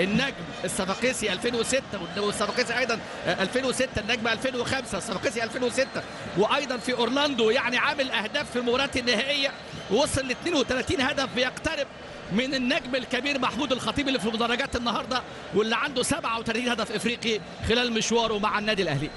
النجم الصفاقسي 2006 والصفاقسي أيضا 2006 النجم 2005 الصفاقسي 2006 وأيضا في أورلاندو يعني عامل أهداف في المباريات النهائية. وصل ل 32 هدف بيقترب من النجم الكبير محمود الخطيب اللي في المدرجات النهارده واللي عنده 37 هدف إفريقي خلال مشواره مع النادي الأهلي.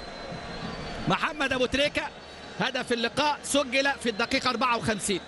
محمد أبو تريكة هدف اللقاء سجل في الدقيقة 54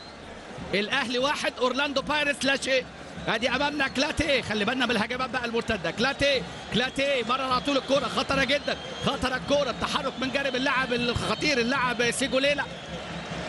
الأهلي واحد أورلاندو بايرتس لا شيء. ادي أمامنا كلاتي. خلي بالنا من الهجمات بقى المرتدة. كلاتي كلاتي مره على طول الكورة. خطرة جدا. خطرة الكورة. التحرك من جانب اللاعب الخطير اللاعب سيجوليلا.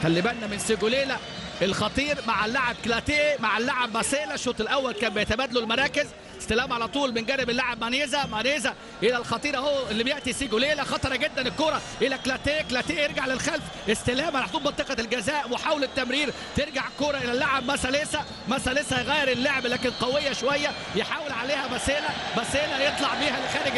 خلي بالنا من سيجوليلا. الخطير مع اللاعب كلاتي مع اللاعب ماسيلا. الشوط الأول كان بيتبادلوا المراكز. استلام على طول من جانب اللاعب مانيزا. مانيزا إلى الخطير أهو اللي بيأتي سيجوليلا خطره جدا الكره إلى كلاتي كلاتي يرجع للخلف. استلام على حدود منطقة الجزاء. محاولة تمرير. ترجع الكره إلى اللاعب ماساليسا. ماساليسا يغير اللعب لكن قوية شوية. يحاول عليها باسيلا باسيلا يطلع بيها لخارج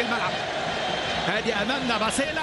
الملعب. ادي أمامنا باسيلا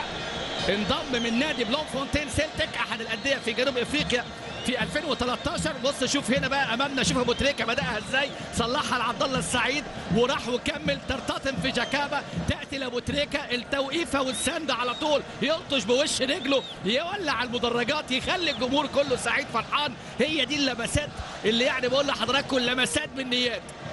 انضم من نادي بلوم فونتين سيلتك أحد الأندية في جنوب إفريقيا. في 2013 بص شوف هنا بقى أمامنا شوف أبو تريكة بدأها إزاي صلحها لعبد الله السعيد وراح وكمل ترتطم في جاكابا تأتي لأبو تريكة التوقيفة والسند على طول يلطش بوش رجله يولع المدرجات يخلي الجمهور كله سعيد فرحان هي دي اللمسات اللي يعني بقول لحضراتكم لمسات بالنيات.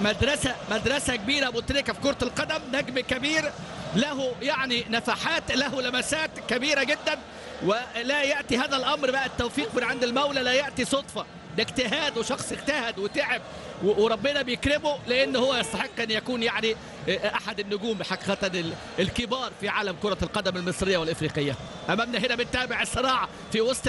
مدرسة مدرسة كبيرة أبو تريكة في كرة القدم نجم كبير له يعني نفحات له لمسات كبيرة جدا ولا يأتي هذا الأمر. بقى التوفيق من عند المولى لا يأتي صدفة. ده اجتهاد وشخص اجتهد وتعب وربنا بيكرمه لأن هو يستحق أن يكون يعني أحد النجوم حقيقة الكبار في عالم كرة القدم المصرية والإفريقية. أمامنا هنا بنتابع الصراع في وسط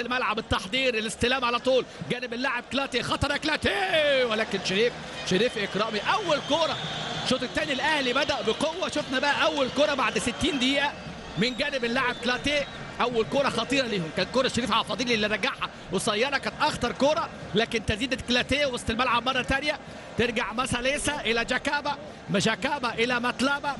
الملعب التحضير الاستلام على طول. جانب اللاعب كلاتي خطر كلاتي! ولكن شريف شريف إكرامي أول كوره الشوط الثاني الأهلي بدأ بقوة. شفنا بقى أول كوره بعد 60 دقيقة من جانب اللاعب كلاتي. أول كوره خطيرة ليهم. كانت كوره شريف عبد الفضيل اللي رجعها. قصيرة كانت أخطر كوره لكن تسديده كلاتيه وسط الملعب مرة ثانية ترجع مساليسا إلى جاكابا. جاكابا إلى مطلبة.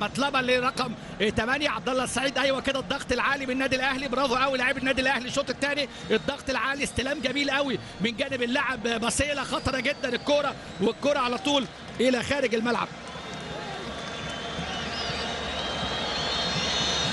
مطلبة اللي رقم 8 عبد الله السعيد. أيوه كده الضغط العالي من النادي الأهلي. برافو قوي لاعب النادي الأهلي. الشوط الثاني الضغط العالي. استلام جميل قوي من جانب اللاعب باسيلا. خطرة جدا الكوره والكوره على طول إلى خارج الملعب.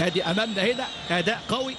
ادي أمامنا هنا أداء قوي.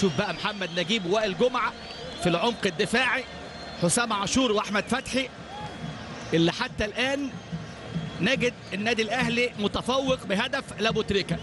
شوف بقى محمد نجيب وائل جمعة في العمق الدفاعي حسام عاشور وأحمد فتحي اللي حتى الآن نجد النادي الأهلي متفوق بهدف لأبو تريكة.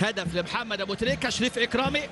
هدف لمحمد أبو تريكة شريف إكرامي.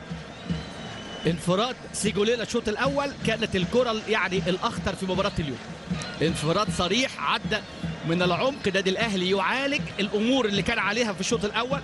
انفراد سيجوليلا الشوط الأول كانت الكرة يعني الأخطر في مباراة اليوم. انفراد صريح عدى من العمق النادي الأهلي يعالج الأمور اللي كان عليها في الشوط الأول.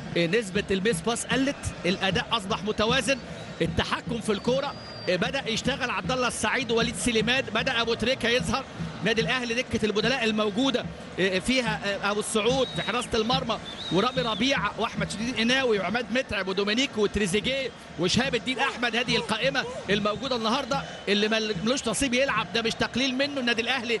نسبة ال miss pass قلت الأداء أصبح متوازن التحكم في الكورة بدأ يشتغل عبد الله السعيد ووليد سليمان. بدأ أبو تريكة يظهر. نادي الأهلي دكة البدلاء الموجودة فيها أبو السعود في حراسة المرمى ورامي ربيعة وأحمد شديد القناوي وعماد متعب ودومينيك وتريزيجيه وشهاب الدين أحمد. هذه القائمة الموجودة النهارده اللي ملوش نصيب يلعب. ده مش تقليل منه. النادي الأهلي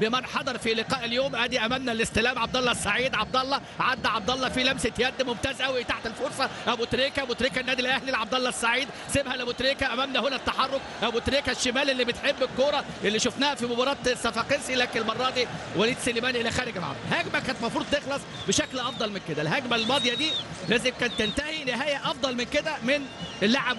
بمن حضر في لقاء اليوم. أدي امامنا الاستلام. عبد الله السعيد عبد الله عدى عبد الله في لمسة يد ممتاز قوي تحت الفرصة. أبو تريكة أبو تريكة النادي الأهلي لعبد الله السعيد. سيبها لأبو تريكة. امامنا هنا التحرك. ابو تريكة الشمال اللي بتحب الكورة اللي شفناها في مباراة الصفاقسي لكن المرة دي وليد سليمان إلى خارج الملعب. هجمة كانت المفروض تخلص بشكل أفضل من كده. الهجمة الماضية دي لازم كانت تنتهي نهاية أفضل من كده من اللاعب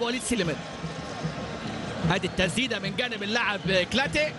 وليد سليمان ادي التسديدة من جانب اللاعب كلاتي.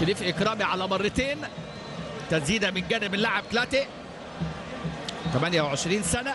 شريف إكرامي على مرتين. تسديدة من جانب اللاعب كلاتي. 28 سنة.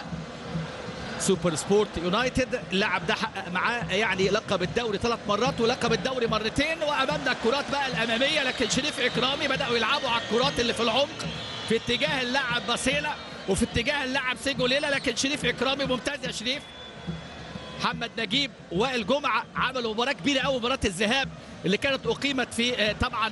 سوبر سبورت يونايتد. اللاعب ده حقق معاه يعني لقب الدوري ثلاث مرات ولقب الدوري مرتين. وأمامنا الكرات بقى الأمامية. لكن شريف إكرامي بدأوا يلعبوا على الكرات اللي في العمق. في اتجاه اللاعب باسيلا وفي اتجاه اللاعب سيجو ليلا لكن شريف إكرامي ممتاز يا شريف. محمد نجيب وائل جمعة عملوا مباراة كبيرة قوي مباراة الذهاب اللي كانت أقيمت في طبعا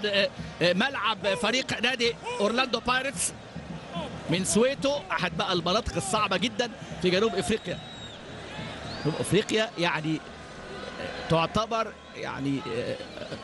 ملعب فريق نادي أورلاندو بايرتس. من سويتو. أحد بقى المناطق الصعبة جدا في جنوب إفريقيا. جنوب إفريقيا يعني تعتبر يعني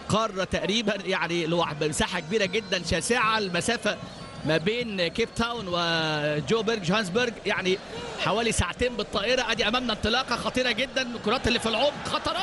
قارة تقريبا يعني مساحة كبيرة جدا شاسعة. المسافة ما بين كيب تاون وجوبرج جوهانسبرج يعني حوالي ساعتين بالطائرة. أدي أمامنا انطلاقة خطيرة جدا. الكرات اللي في العمق خطرة.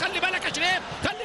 خلي بالك يا شريف. خلي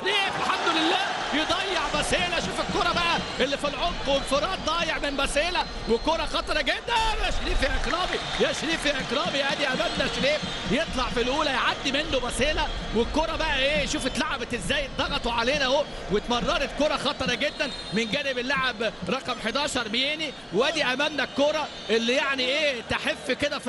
شريف الحمد لله. يضيع باسيلا. شوف الكرة بقى اللي في العمق وانفراد ضايع من باسيلا. وكرة خطرة جدا. يا شريف يا إكرامي. يا شريف يا إكرامي. أدي امامنا شريف يطلع في الأولى يعدي منه باسيلا. والكرة بقى إيه؟ شوف اتلعبت إزاي؟ ضغطوا علينا اهو واتمررت كرة خطرة جدا. من جانب اللاعب رقم 11 ميني وادي أمامنا الكرة اللي يعني إيه تحف كده في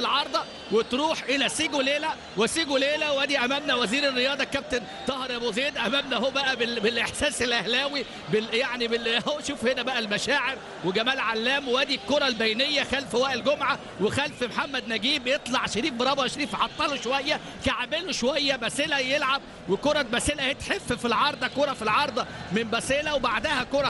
العارضة وتروح إلى سيجو ليلا وسيجو ليلا وادي أمامنا وزير الرياضة الكابتن طاهر أبو زيد. أمامنا اهو بقى بال... بالإحساس الأهلاوي بال... يعني بال... اهو شوف هنا بقى المشاعر. وجمال علام وادي الكرة البينية خلف وائل جمعة وخلف محمد نجيب. يطلع شريف برافو يا شريف عطله شوية كعبله شوية باسيلا يلعب وكرة باسيلا اهي تحف في العارضة كرة في العارضة من باسيلا وبعدها كرة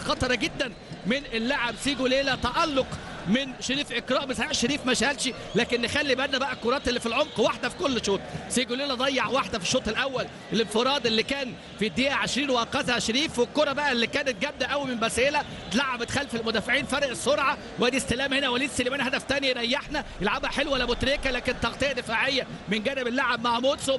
خطرة جدا من اللاعب سيجو ليلا تألق من شريف اكرامي صحيح شريف ما شالش لكن نخلي بالنا بقى الكرات اللي في العمق واحدة في كل شوط. سيجو ليلا ضيع واحدة في الشوط الأول الانفراد اللي كان في الدقيقة 20 وأنقذها شريف. والكرة بقى اللي كانت جامدة قوي من باسيلا اتلعبت خلف المدافعين فرق السرعة. وادي استلام هنا وليد سليمان هدف ثاني يريحنا. يلعبها حلوة لابو تريكه لكن تغطية دفاعية من جانب اللاعب محمودسو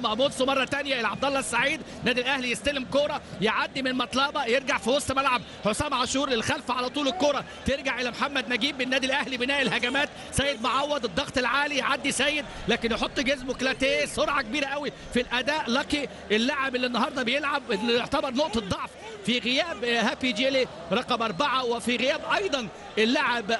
محمودسو مرة ثانية إلى عبد الله السعيد نادي الأهلي يستلم كوره يعدي من مطلبة يرجع في وسط ملعب حسام عاشور للخلف على طول. الكوره ترجع إلى محمد نجيب من النادي الأهلي. بناء الهجمات. سيد معوض الضغط العالي يعدي سيد لكن يحط جسمه كلاتيه. سرعة كبيرة قوي في الأداء. لاكي اللاعب اللي النهارده بيلعب اللي يعتبر نقطة ضعف في غياب هابي جيلي رقم أربعة وفي غياب أيضا اللاعب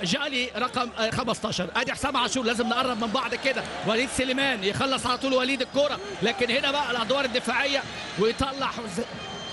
جالي رقم 15 أدي حسام عاشور لازم نقرب من بعض كده. وليد سليمان يخلص على طول وليد الكرة لكن هنا بقى الأدوار الدفاعية ويطلع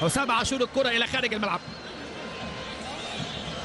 حسام عاشور الكرة إلى خارج الملعب.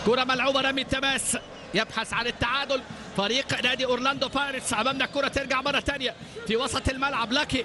كرة ملعوبة رمي التماس يبحث عن التعادل. فريق نادي أورلاندو بايرتس أمامنا الكره ترجع مرة ثانية في وسط الملعب. لاكي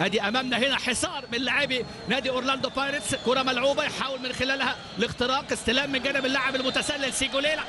ادي أمامنا هنا حصار من لاعبي نادي أورلاندو بايرتس كرة ملعوبة يحاول من خلالها الاختراق استلام من جانب اللاعب المتسلل سيجوليلا.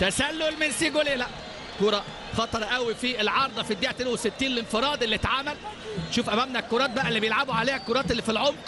تسلل من سيجوليلا. كرة خطر قوي في العارضة في الدقيقة 62 الانفراد اللي اتعمل. شوف أمامنا الكرات بقى اللي بيلعبوا عليها الكرات اللي في العمق.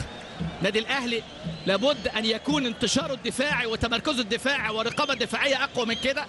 نادي الأهلي لابد أن يكون انتشاره الدفاعي وتمركزه الدفاعي ورقابة دفاعية أقوى من كده.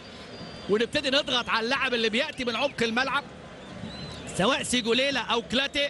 ونبتدي نضغط على اللاعب اللي بيأتي من عمق الملعب سواء سيجوليلا أو كلايتي.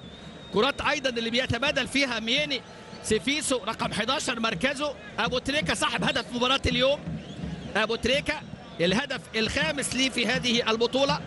كرات أيضا اللي بيتبادل فيها ميني سيفيسو رقم 11 مركزه. أبو تريكا صاحب هدف مباراة اليوم. أبو تريكا الهدف الخامس ليه في هذه البطولة.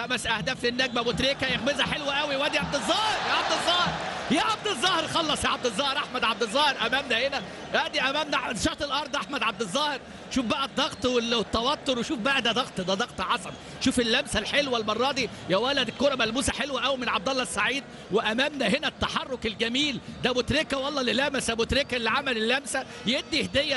خمس أهداف للنجم أبو تريكا يغمزها حلوة قوي وادي عبد الظاهر. يا عبد الظاهر. يا عبد الظاهر. خلص يا عبد الظاهر. أحمد عبد الظاهر أمامنا هنا. أدي أمامنا شاط الأرض. أحمد عبد الظاهر. شوف بقى الضغط والتوتر. وشوف بقى ده ضغط. ده ضغط عصبي. شوف اللمسة الحلوة المرة دي. يا ولد الكرة ملموسة. حلوة قوي من عبد الله السعيد. وأمامنا هنا التحرك الجميل. ده أبو تريكة. والله اللي لمس أبو تريكة اللي عمل اللمسة. يدي هدية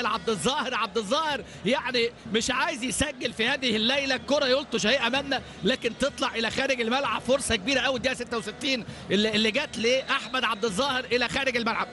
لعبد الظاهر. عبد الظاهر يعني مش عايز يسجل في هذه الليلة. الكرة يلطش أهي أمامنا. لكن تطلع إلى خارج الملعب. فرصة كبيرة قوي الدقيقة 66 اللي, اللي جت لأحمد عبد الظاهر إلى خارج الملعب.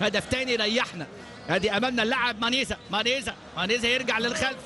هدف تاني ريحنا ادي أمامنا اللاعب مانيزا. مانيزا. مانيزا يرجع للخلف.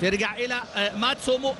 ترجع إلى آه، ماتسومو.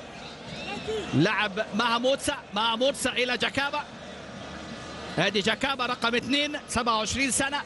لعب مع موتسا مع موتسا إلى جاكابا. ادي جاكابا رقم اثنين 27 سنة.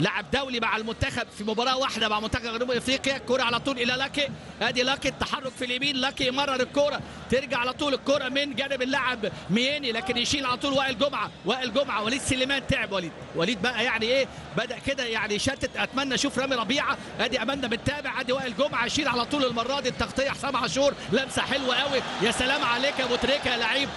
لاعب دولي مع المنتخب في مباراة واحدة مع منتخب جنوب إفريقيا. كرة على طول إلى لاكي أدي لاكي التحرك في اليمين. لاكي يمرر الكرة. ترجع على طول الكرة من جانب اللاعب مياني لكن يشيل على طول وائل جمعة. وائل جمعة وليد سليمان تعب. وليد وليد بقى يعني إيه؟ بدأ كده يعني يشتت. أتمنى أشوف رامي ربيعة. أدي امامنا بنتابع أدي وائل جمعة يشيل على طول المرة دي. التغطية حسام عاشور لمسة حلوة قوي يا سلام عليك يا أبو تريكة يا لعيب.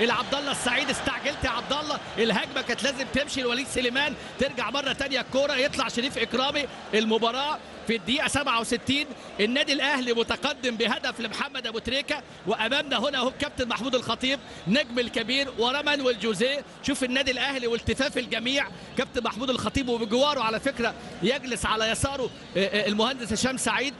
إلى عبد الله السعيد. استعجلت يا عبد الله. الهجمة كانت لازم تمشي لوليد سليمان. ترجع مرة ثانية الكورة. يطلع شريف إكرامي المباراة. في الدقيقة 67 النادي الأهلي متقدم بهدف لمحمد أبو تريكة وأمامنا هنا هو الكابتن محمود الخطيب نجم الكبير ورا مانويل جوزيه شوف النادي الأهلي والتفاف الجميع. كابتن محمود الخطيب وبجواره على فكرة يجلس على يساره آه، آه، المهندس هشام سعيد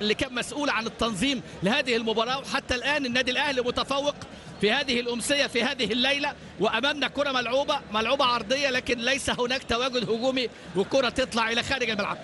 اللي كان مسؤول عن التنظيم لهذه المباراة. وحتى الآن النادي الأهلي متفوق في هذه الأمسية في هذه الليلة. وأمامنا كرة ملعوبة ملعوبة عرضية لكن ليس هناك تواجد هجومي والكرة تطلع إلى خارج الملعب.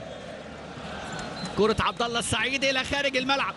كرة عبد الله السعيد إلى خارج الملعب.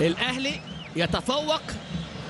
الأهلي يتفوق.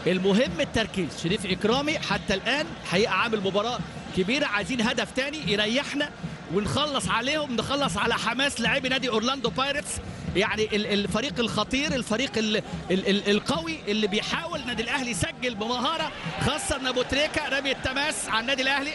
المهم التركيز. شريف إكرامي حتى الآن حقيقة عامل مباراة كبيرة عايزين هدف تاني يريحنا. ونخلص عليهم نخلص على حماس لاعبي نادي أورلاندو بايرتس. يعني ال- الفريق الخطير الفريق ال ال ال القوي اللي بيحاول النادي الأهلي يسجل بمهارة خاصة ان ابو تريكه رمي التماس على النادي الأهلي.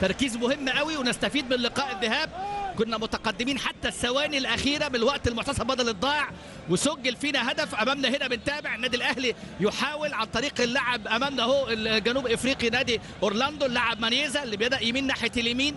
تركيز مهم قوي ونستفيد من لقاء الذهاب. كنا متقدمين حتى الثواني الأخيرة بالوقت المحتسب بدل الضائع. وسجل فينا هدف أمامنا هنا بنتابع. النادي الأهلي يحاول عن طريق اللعب أمامنا اهو الجنوب إفريقي نادي أورلاندو. اللاعب مانيزا اللي بدا يمين ناحية اليمين.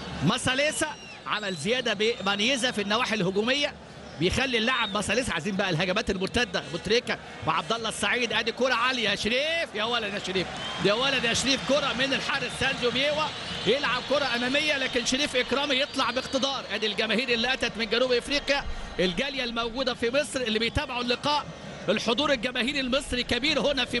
ماساليسا عمل زيادة بمانيزا في النواحي الهجومية. بيخلي اللاعب ماساليسا عايزين بقى الهجمات المرتدة. بوتريكا وعبد الله السعيد ادي كرة عالية. يا شريف يا ولد يا شريف. يا ولد يا شريف كرة من الحارس سانجو بيوا يلعب كرة أمامية لكن شريف إكرامي يطلع باقتدار. ادي الجماهير اللي أتت من جنوب إفريقيا الجالية الموجودة في مصر اللي بيتابعوا اللقاء. الحضور الجماهيري المصري كبير هنا في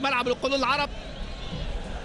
ملعب القلوب العرب.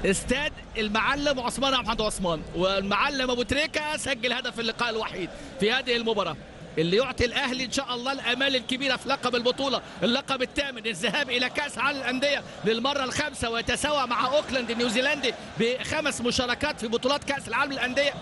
استاد المعلم عثمان عبد عثمان والمعلم أبو تريكة سجل هدف اللقاء الوحيد في هذه المباراة اللي يعطي الأهلي إن شاء الله الامال الكبيره في لقب البطولة اللقب الثامن الذهاب إلى كأس عالم الأندية للمرة الخامسة ويتساوى مع أوكلاند النيوزيلندي بخمس مشاركات في بطولات كأس العالم للأندية.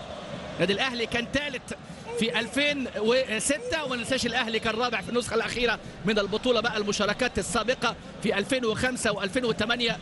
النادي الأهلي كان ثالث في 2006 وما ننساش الأهلي كان رابع في النسخة الأخيرة من البطولة بقى المشاركات السابقة في 2005 و2008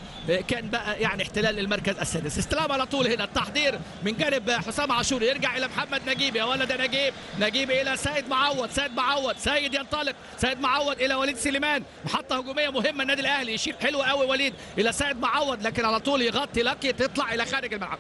كان بقى يعني احتلال المركز السادس. استلام على طول هنا التحضير من جانب حسام عاشور. يرجع إلى محمد نجيب. يا ولد يا نجيب نجيب إلى سيد معوض سيد معوض سيد ينطلق سيد معوض إلى وليد سليمان. محطة هجومية مهمة النادي الأهلي يشيل حلو قوي وليد إلى سيد معوض لكن على طول يغطي لكي تطلع إلى خارج الملعب.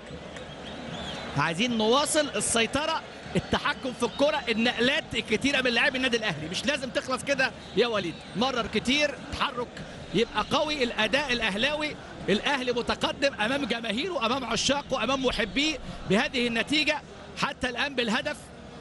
عايزين نواصل السيطرة التحكم في الكرة النقلات الكتيرة من لاعبي النادي الأهلي. مش لازم تخلص كده يا وليد. مرر كتير تحرك يبقى قوي الأداء الأهلاوي. الأهلي متقدم أمام جماهيره أمام عشاقه أمام محبيه. بهذه النتيجة حتى الآن بالهدف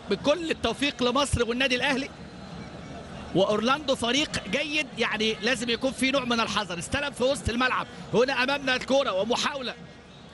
بكل التوفيق لمصر والنادي الأهلي. وأورلاندو فريق جيد يعني لازم يكون في نوع من الحذر. استلم في وسط الملعب. هنا أمامنا الكورة ومحاولة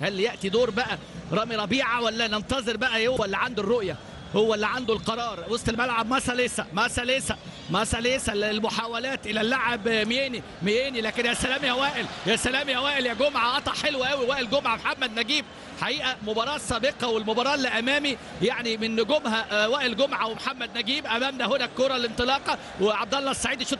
هل يأتي دور بقى رامي ربيعة ولا ننتظر بقى هو اللي عنده الرؤية؟ هو اللي عنده القرار وسط الملعب ماساليسا ماساليسا ماساليسا المحاولات إلى اللاعب مياني مياني. لكن يا سلام يا وائل يا سلام يا وائل. يا جمعة قطع حلو قوي وائل جمعة محمد نجيب. حقيقة مباراة سابقة والمباراة اللي أمامي يعني من نجومها آه، وائل جمعة ومحمد نجيب. امامنا هنا الكرة الانطلاقة. وعبد الله السعيد الشوط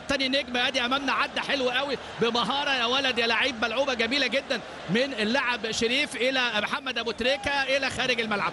الثاني نجم. أدي أمامنا عدى حلو قوي بمهارة يا ولد يا لعيب ملعوبة جميلة جدا. من اللاعب شريف إلى محمد أبو تريكة إلى خارج الملعب.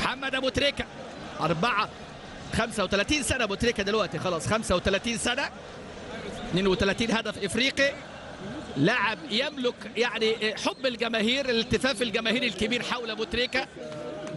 محمد أبو تريكة. أربعة. 35 سنة أبو تريكة دلوقتي. خلاص 35 سنة. 32 هدف إفريقي. لاعب يملك يعني حب الجماهير الالتفاف الجماهيري الكبير حول أبو تريكة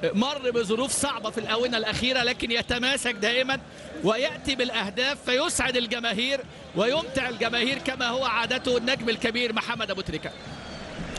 مر بظروف صعبة في الآونة الأخيرة لكن يتماسك دائما ويأتي بالأهداف فيسعد الجماهير ويمتع الجماهير كما هو عادته النجم الكبير محمد أبو تريكة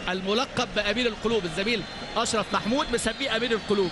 الملقب بأمير القلوب الزميل أشرف محمود مسميه أمير القلوب.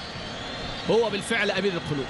هو بالفعل أمير القلوب.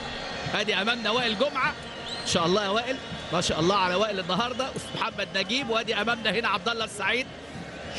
ادي امامنا وائل جمعة. إن شاء الله يا وائل. ما شاء الله على وائل النهارده. محمد نجيب وادي أمامنا هنا عبد الله السعيد.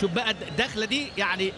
شوف بقى الدخلة دي يعني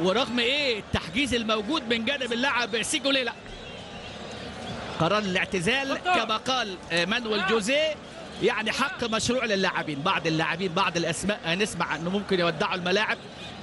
ورغم إيه التحجيز الموجود من جانب اللاعب سيجو ليلا قرار الاعتزال كما قال آه، مانويل جوزيه. يعني حق مشروع للاعبين بعض اللاعبين بعض الأسماء. هنسمع إنه ممكن يودعوا الملاعب.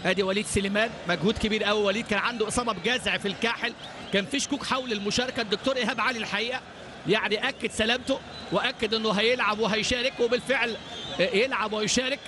ادي وليد سليمان مجهود كبير قوي وليد كان عنده إصابة بجزع في الكاحل. كان في شكوك حول المشاركة. الدكتور إيهاب علي الحقيقة يعني أكد سلامته وأكد إنه هيلعب وهيشارك وبالفعل يلعب ويشارك.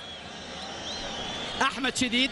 أحمد شديد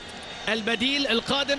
البديل القادم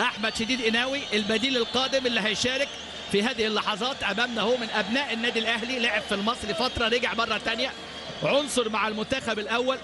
أحمد شديد قناوي البديل القادم اللي هيشارك في هذه اللحظات أمامنا هو من أبناء النادي الأهلي لعب في المصري فترة رجع مرة ثانية عنصر مع المنتخب الأول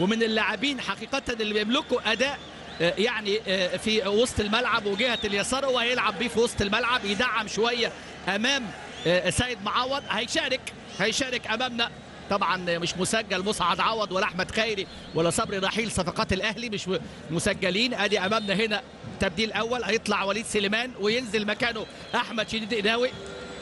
ومن اللاعبين حقيقة اللي بيملكوا أداء يعني آه، في وسط الملعب وجهة اليسار هو هيلعب بيه في وسط الملعب يدعم شوية أمام آه، سيد معوض. هيشارك هيشارك أمامنا. طبعا مش مسجل مسعد عوض ولا أحمد خيري ولا صبري رحيل صفقات الأهلي مش مسجلين. أدي أمامنا هنا تبديل أول هيطلع وليد سليمان وينزل مكانه أحمد شديد قناوي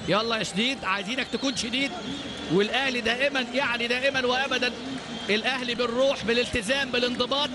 يلا يا شديد عايزينك تكون شديد. والأهلي دائما يعني دائما وابدا الأهلي بالروح بالالتزام بالانضباط.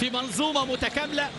في منظومة متكاملة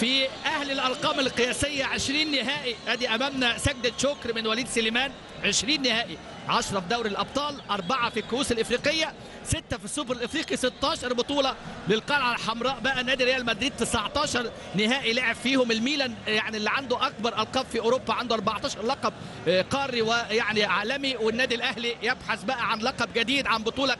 في أهل الأرقام القياسية 20 نهائي. أدي أمامنا سجدة شكر من وليد سليمان 20 نهائي. 10 في دوري الأبطال أربعة في الكؤوس الإفريقية 6 في السوبر الإفريقي 16 بطولة للقلعة الحمراء. بقى نادي ريال مدريد 19 نهائي لعب فيهم الميلان يعني اللي عنده أكبر ألقاب في أوروبا عنده 14 لقب آه، قاري ويعني عالمي. والنادي الأهلي يبحث بقى عن لقب جديد عن بطولة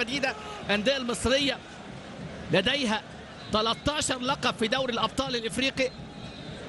جديدة. الأندية المصرية لديها 13 لقب في دوري الأبطال الإفريقي.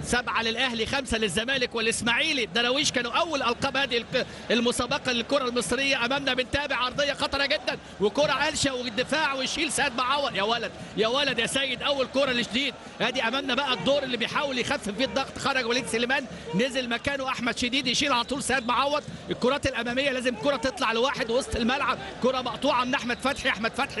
سبعة للأهلي خمسة للزمالك والإسماعيلي. الدراويش كانوا أول ألقاب هذه المسابقة للكرة المصرية أمامنا بنتابع عرضية خطرة جدا. وكرة قلشة والدفاع ويشيل سيد معوض يا ولد يا ولد يا سيد أول كرة لشديد أدي أمامنا بقى الدور اللي بيحاول يخفف فيه الضغط. خرج وليد سليمان نزل مكانه أحمد شديد يشيل على طول سيد معوض الكرات الأمامية لازم كرة تطلع لواحد وسط الملعب. كرة مقطوعة من أحمد فتحي. أحمد فتحي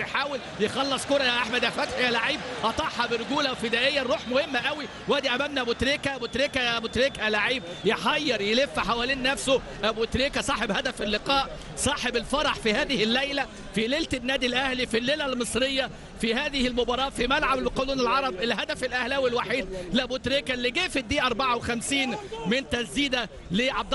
يحاول يخلص كرة. يا أحمد يا فتحي يا لعيب. قطعها برجولة وفدائية. الروح مهمة قوي. وادي أمامنا أبو تريكة أبو تريكة يا أبو تريكة لعيب يحير يلف حوالين نفسه. أبو تريكة صاحب هدف اللقاء صاحب الفرح في هذه الليلة في ليلة النادي الأهلي في الليلة المصرية في هذه المباراة في ملعب المقاولون العرب. الهدف الأهلاوي الوحيد لأبو تريكة اللي جه في الدقيقة 54 من تسديدة لعبد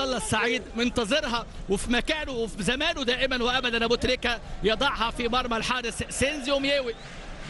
الله السعيد. منتظرها وفي مكانه وفي زمانه دائما وأبدا أبو تريكة يضعها في مرمى الحارس سينزيو ميوي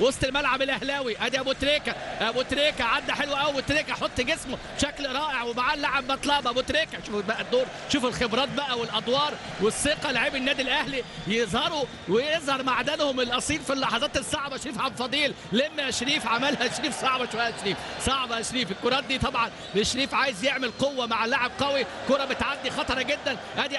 وسط الملعب الأهلاوي. أدي أبو تريكة. أبو تريكة عدى حلو قوي أبو تريكة حط جسمه بشكل رائع ومعاه اللاعب مطلب أبو تريكة شوفوا بقى الدور. شوفوا الخبرات بقى والأدوار والثقة. لاعبي النادي الأهلي يظهروا ويظهر معدنهم الأصيل في اللحظات الصعبة. شريف عبد الفضيل لم يا شريف عملها شريف. صعبة شوية يا شريف. صعبة يا شريف. الكرات دي طبعا شريف عايز يعمل قوة مع لاعب قوي. كرة بتعدي خطرة جدا. أدي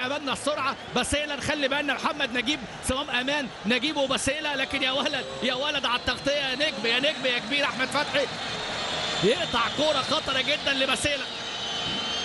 أمامنا السرعة. بسيله نخلي بالنا محمد نجيب صمام أمان نجيب وبسيله لكن يا ولد يا ولد على التغطيه يا نجم يا نجم يا كبير أحمد فتحي. يقطع كورة خطرة جدا لبسيله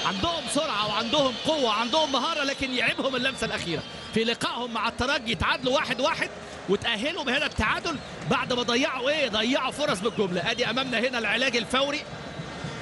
عندهم سرعة وعندهم قوة وعندهم مهارة لكن يعيبهم اللمسة الأخيرة. في لقائهم مع الترجي تعادلوا واحد واحد وتاهلوا بهذا التعادل بعد ما ضيعوا إيه؟ ضيعوا فرص بالجملة. أدي أمامنا هنا العلاج الفوري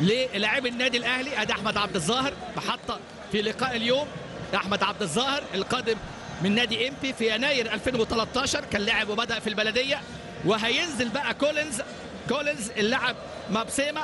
للاعب النادي الأهلي أدي أحمد عبد الظاهر محطة في لقاء اليوم. أحمد عبد الظاهر القادم من نادي إمبي في يناير 2013 كان لاعب وبدأ في البلدية وهينزل بقى كولينز. كولينز اللاعب مابسيما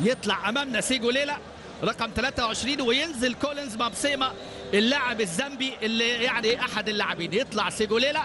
يطلع امامنا سيجو ليلا رقم 23 وينزل كولينز مابسيما اللاعب الزامبي اللي يعني أحد اللاعبين. يطلع سيجوليلا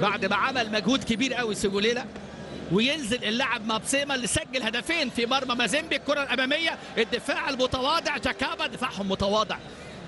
بعد ما عمل مجهود كبير قوي سيجوليلا وينزل اللاعب مابسيما اللي سجل هدفين في مرمى مازيمبي الكرة الأمامية. الدفاع المتواضع جاكابا دفاعهم متواضع.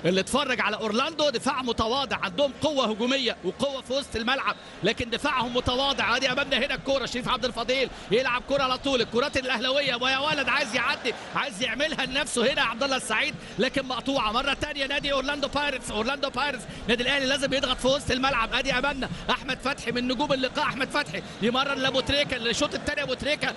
اللي اتفرج على أورلاندو دفاع متواضع عندهم قوة هجومية وقوة في وسط الملعب لكن دفاعهم متواضع. ادي امامنا هنا الكورة شريف عبد الفضيل يلعب كورة على طول. الكرات الأهلاوية ويا ولد عايز يعدي عايز يعملها لنفسه هنا عبد الله السعيد لكن مقطوعة. مرة ثانية نادي أورلاندو بايرتس أورلاندو بايرتس نادي الأهلي لازم يضغط في وسط الملعب. ادي امامنا أحمد فتحي من نجوم اللقاء. أحمد فتحي يمرر لابو تريكه الشوط الثاني ابو تريكه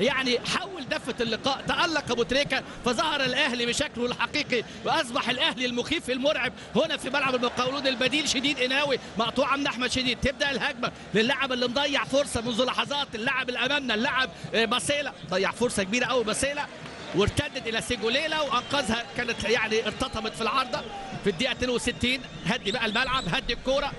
يعني حول دفة اللقاء. تألق ابو تريكه فظهر الأهلي بشكله الحقيقي وأصبح الأهلي المخيف. المرعب هنا في ملعب المقاولون البديل شديد قناوي مقطوعه من أحمد شديد تبدأ الهجمة للاعب اللي مضيع فرصة منذ لحظات اللاعب اللي امامنا اللاعب آه، باسيلا ضيع فرصة كبيرة قوي باسيلا وارتدت إلى سيجوليلا وأنقذها كانت يعني ارتطمت في العارضة في الدقيقة 62 هدي بقى الملعب هدي الكورة.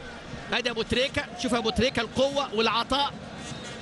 أدي أبو تريكة شوف أبو تريكة القوة والعطاء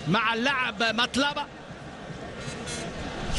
مع اللاعب مطلبة.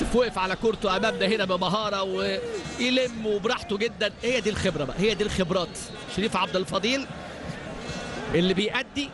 شوف وقف على كورته أمامنا هنا بمهارة ويلم وبراحته جدا. هي دي الخبرة بقى هي دي الخبرات. شريف عبد الفضيل اللي بيأدي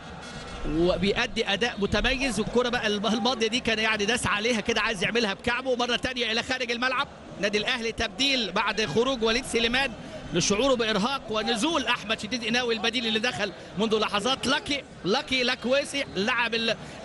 وبيأدي أداء متميز. والكرة بقى الماضية دي كان يعني داس عليها كده عايز يعملها بكعبه. مره تانية إلى خارج الملعب. نادي الأهلي تبديل بعد خروج وليد سليمان لشعوره بإرهاق ونزول أحمد شديد قناوي البديل اللي دخل منذ لحظات. لاكي لاكي لاكويسي اللاعب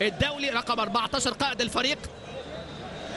الدولي رقم 14 قائد الفريق.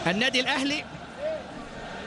النادي الأهلي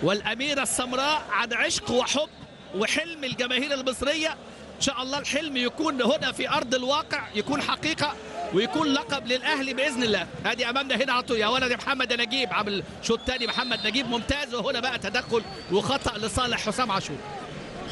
والأميرة السمراء عن عشق وحب وحلم الجماهير المصرية. إن شاء الله الحلم يكون هنا في أرض الواقع يكون حقيقة ويكون لقب للأهلي بإذن الله. ادي أمامنا هنا على يا ولد محمد نجيب عامل شوط تاني. محمد نجيب ممتاز. وهنا بقى تدخل وخطأ لصالح حسام عاشور.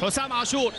حسام عاشور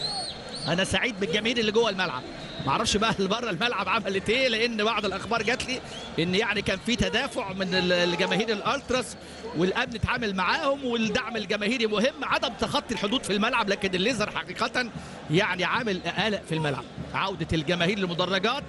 أنا سعيد بالجماهير اللي جوه الملعب. ما أعرفش بقى اللي بره الملعب عملت إيه لأن بعض الأخبار جات لي إن يعني كان في تدافع من الجماهير الألتراس والأمن اتعامل معاهم والدعم الجماهيري مهم عدم تخطي الحدود في الملعب لكن الليزر حقيقه يعني عامل قلق في الملعب. عودة الجماهير للمدرجات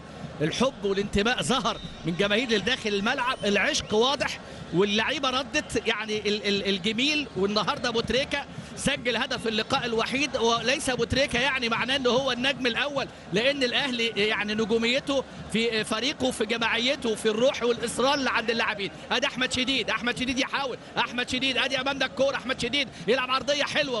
الحب والانتماء ظهر من جماهير داخل الملعب. العشق واضح واللعيبة ردت يعني الجميل. والنهاردة أبو تريكة سجل هدف اللقاء الوحيد. وليس أبو تريكة يعني معناه إنه هو النجم الأول لأن الأهلي يعني نجوميته في فريقه في جماعيته في الروح والإصرار اللي عند اللاعبين. أدي أحمد شديد أحمد شديد يحاول. أحمد شديد أدي أمامنا الكوره أحمد شديد يلعب عرضية حلوة.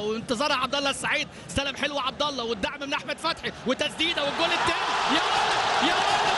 وانتظارها عبد الله السعيد. استلم حلو عبد الله والدعم من أحمد فتحي وتسديدة والجول الثاني يا ولد يا ولد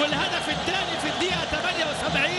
والهدف الثاني في الدقيقه 78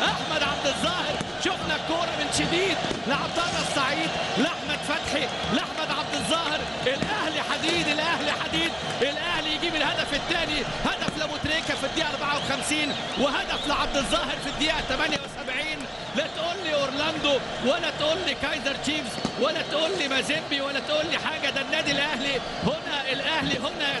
أحمد عبد الظاهر. شفنا الكوره من عبد الله السعيد لأحمد فتحي لاحمد عبد الظاهر. الاهلي حديد الاهلي حديد الاهلي يجيب الهدف الثاني هدف لابو تريكه في الدقيقة 54 وهدف لعبد الظاهر في الدقيقه 78 لا تقول لي أورلاندو ولا تقول لي كايزر تشيفز ولا تقول لي مازيمبي ولا تقول لي حاجة. ده النادي الأهلي هنا الأهلي هنا يا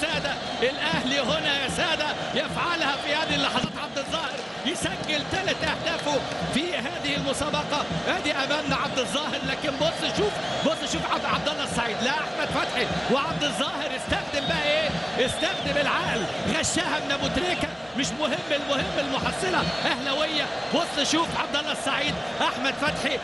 سادة الأهلي هنا يا سادة يفعلها في هذه اللحظات الظاهر يسجل ثلاث اهدافه في هذه المسابقة. ادي امامنا عبد الظاهر لكن بص شوف بص شوف عبد, عبد الله السعيد لا أحمد فتحي وعبد الظاهر استخدم بقى إيه؟ استخدم العقل غشها من أبو تريكة. مش مهم المهم المحصلة أهلاوية. بص شوف عبد الله السعيد أحمد فتحي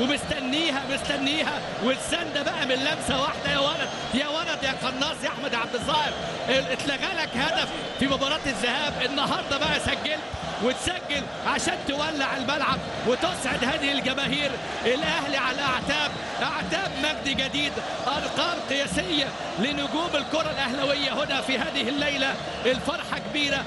ومستنيها مستنيها. والسنده بقى من لمسة واحدة. يا ولد يا ولد يا قناص يا أحمد عبد الظاهر اتلغى لك هدف في مباراة الذهاب. النهارده بقى سجلت وتسجل عشان تولع الملعب وتسعد هذه الجماهير. الأهلي على أعتاب أعتاب مجد جديد أرقام قياسية لنجوم الكرة الأهلاوية هنا في هذه الليلة. الفرحة كبيرة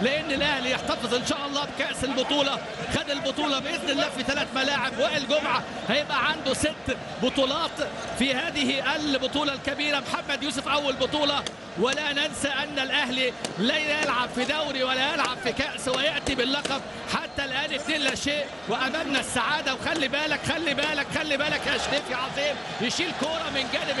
لأن الأهلي يحتفظ إن شاء الله بكأس البطولة. خد البطولة بإذن الله في ثلاث ملاعب. وائل جمعة هيبقى عنده ست بطولات في هذه البطولة الكبيرة. محمد يوسف أول بطولة. ولا ننسى أن الأهلي لا يلعب في دوري ولا يلعب في كأس ويأتي باللقب حتى الآن اثنين لا شيء. وأمامنا السعادة. وخلي بالك خلي بالك خلي بالك يا شريف عظيم. يشيل كورة من جانب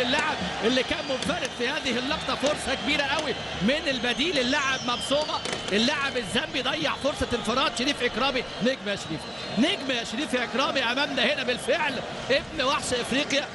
اللاعب اللي كان منفرد في هذه اللقطة. فرصة كبيرة قوي من البديل. اللاعب مبسوطة. اللاعب الزامبي ضيع فرصة انفراد. شريف إكرامي. نجم يا شريف. نجم يا شريف إكرامي أمامنا هنا بالفعل. ابن وحش إفريقيا.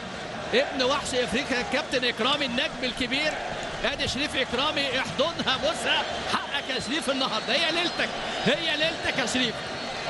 ابن وحش افريقيا الكابتن اكرامي النجم الكبير. ادي شريف اكرامي احضنها بصها حقك يا شريف النهارده. هي ليلتك هي ليلتك يا شريف.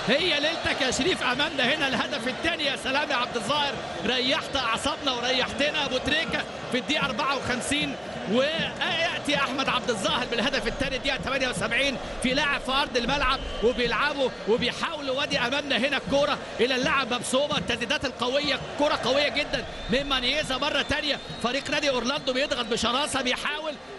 هي ليلتك يا شريف أمامنا هنا الهدف الثاني يا سلام يا عبد الظاهر. ريحت أعصابنا وريحتنا أبو تريكة في الدقيقة 54 ويأتي أحمد عبد الظاهر بالهدف الثاني الدقيقة 78 في لاعب في أرض الملعب وبيلعبوا وبيحاولوا وادي أمامنا هنا الكورة إلى اللاعب مبسومه التسديدات القوية كره قوية جدا. من مانيزا مرة ثانية فريق نادي أورلاندو بيضغط بشراسة بيحاول.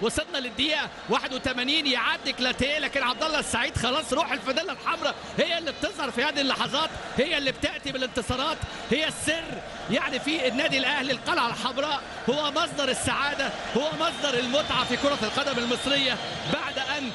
وصلنا للدقيقة 81 يعدي كلاتيه لكن عبد الله السعيد خلاص روح الفانيلا الحمراء هي اللي بتظهر. في هذه اللحظات هي اللي بتأتي بالانتصارات هي السر. يعني في النادي الأهلي القلعة الحمراء هو مصدر السعادة هو مصدر المتعة في كرة القدم المصرية بعد أن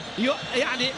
يعني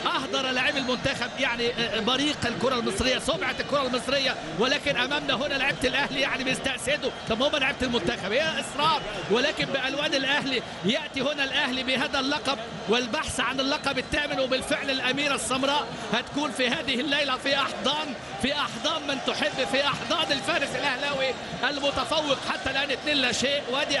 اهدر لاعبي المنتخب يعني بريق الكرة المصرية سمعة الكرة المصرية ولكن أمامنا هنا لعيبة الأهلي يعني بيستأسدوا. طب هم لعيبة المنتخب. هي إصرار. ولكن بألوان الأهلي يأتي هنا الأهلي بهذا اللقب والبحث عن اللقب الثامن وبالفعل الأميرة السمراء هتكون في هذه الليلة في أحضان في أحضان من تحب في أحضان الفارس الأهلاوي المتفوق. حتى الآن اتنين لا شيء. وأدي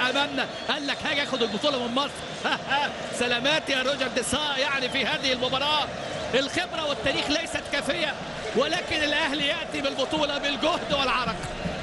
أمامنا. قال لك هاجي أخد البطولة من مصر. سلامات يا روجر ديسا يعني في هذه المباراة الخبرة والتاريخ ليست كافية ولكن الأهلي يأتي بالبطولة بالجهد والعرق.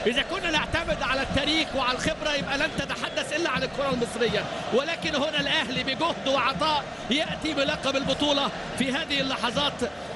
إذا كنا نعتمد على التاريخ وعلى الخبرة يبقى لن تتحدث إلا عن الكرة المصرية. ولكن هنا الأهلي بجهد وعطاء يأتي بلقب البطولة في هذه اللحظات.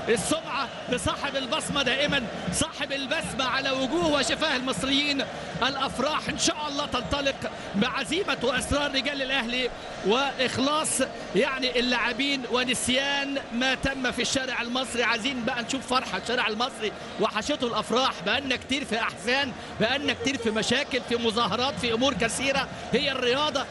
السمعة لصاحب البصمة دائما صاحب البسمة على وجوه وشفاه المصريين. الأفراح إن شاء الله تنطلق بعزيمة وإصرار رجال الأهلي وإخلاص يعني اللاعبين ونسيان ما تم في الشارع المصري. عايزين بقى نشوف فرحة الشارع المصري وحشته الأفراح بقالنا كتير في أحزان بقالنا كتير في مشاكل في مظاهرات في أمور كثيرة. هي الرياضة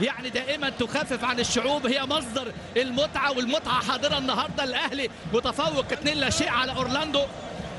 يعني دائما تخفف عن الشعوب. هي مصدر المتعة والمتعة حاضرة النهاردة. الأهلي متفوق 2 لا شيء على أورلاندو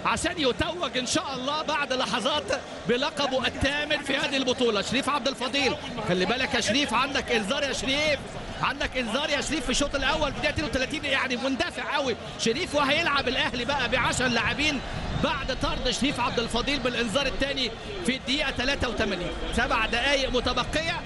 عشان يتوج إن شاء الله بعد لحظات بلقبه الثامن في هذه البطولة. شريف عبد الفضيل خلي بالك يا شريف عندك إنذار يا شريف. عندك إنذار يا شريف في الشوط الأول بداية 32 يعني مندفع قوي شريف وهيلعب الأهلي بقى ب 10 لاعبين. بعد طرد شريف عبد الفضيل بالإنذار الثاني في الدقيقة 83 سبع دقائق متبقية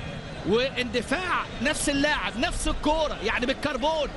واندفاع نفس اللاعب نفس الكورة يعني بالكربون.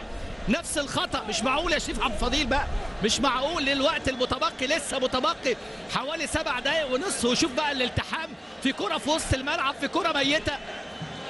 نفس الخطأ. مش معقول يا شريف عبد الفضيل بقى؟ مش معقول للوقت المتبقي لسه متبقي حوالي سبع دقائق ونص. وشوف بقى الالتحام في كرة في وسط الملعب في كرة ميتة.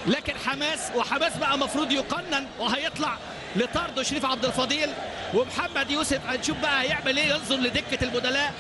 لكن حماس وحماس بقى مفروض يقنن وهيطلع لطرد شريف عبد الفضيل ومحمد يوسف. هنشوف بقى هيعمل إيه ينظر لدكة البدلاء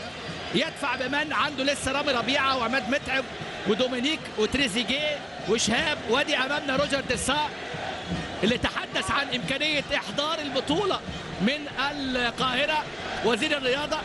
يدفع بمن عنده لسه رامي ربيعة وعماد متعب ودومينيك وتريزيجيه وشهاب. وأدي أمامنا روجر ديسا اللي تحدث عن إمكانية إحضار البطولة من القاهرة. وزير الرياضة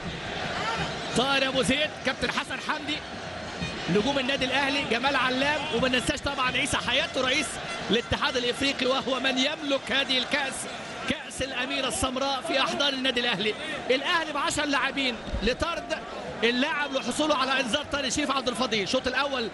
طاهر أبو زيد. كابتن حسن حمدي نجوم النادي الأهلي جمال علام وما ننساش طبعا عيسى حياته رئيس الاتحاد الإفريقي وهو من يملك هذه الكأس كأس الأميرة السمراء في أحضان النادي الأهلي الأهلي ب 10 لاعبين لطرد اللاعب لحصوله على إنذار طارق شريف عبد الفضيل الشوط الأول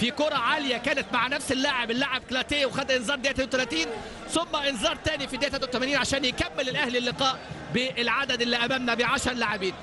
في كرة عالية كانت مع نفس اللاعب اللاعب كلاتيه وخد إنذار دقيقة 32 ثم إنذار ثاني في دقيقة 83 عشان يكمل الأهلي اللقاء بالعدد اللي أمامنا ب 10 لاعبين.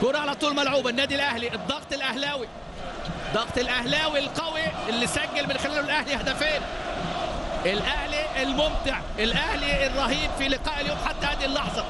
كرة على طول ملعوبة. النادي الأهلي الضغط الأهلاوي. ضغط الأهلاوي القوي اللي سجل من خلاله الأهلي هدفين. الأهلي الممتع الأهلي الرهيب في لقاء اليوم حتى هذه اللحظة.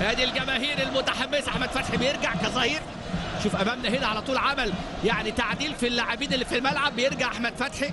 هذه الجماهير المتحمسة. أحمد فتحي بيرجع كظهير. شوف أمامنا هنا على طول عمل يعني تعديل في اللاعبين اللي في الملعب. بيرجع أحمد فتحي.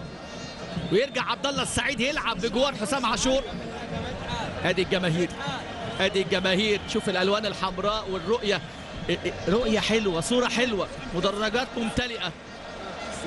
ويرجع عبد الله السعيد يلعب بجوار حسام عاشور. ادي الجماهير ادي الجماهير. شوف الألوان الحمراء والرؤية. رؤية حلوة صورة حلوة مدرجات ممتلئة.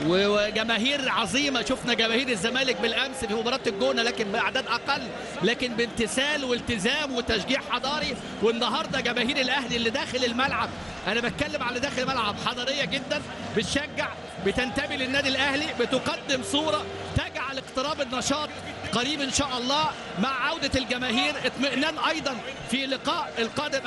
وجماهير عظيمة شفنا جماهير الزمالك بالأمس في مباراة الجونة لكن بأعداد أقل لكن بامتثال والتزام وتشجيع حضاري. والنهاردة جماهير الأهلي اللي داخل الملعب أنا بتكلم على داخل الملعب حضارية جدا بتشجع بتنتمي للنادي الأهلي بتقدم صورة تجعل اقتراب النشاط قريب إن شاء الله مع عودة الجماهير. اطمئنان أيضا في لقاء القادم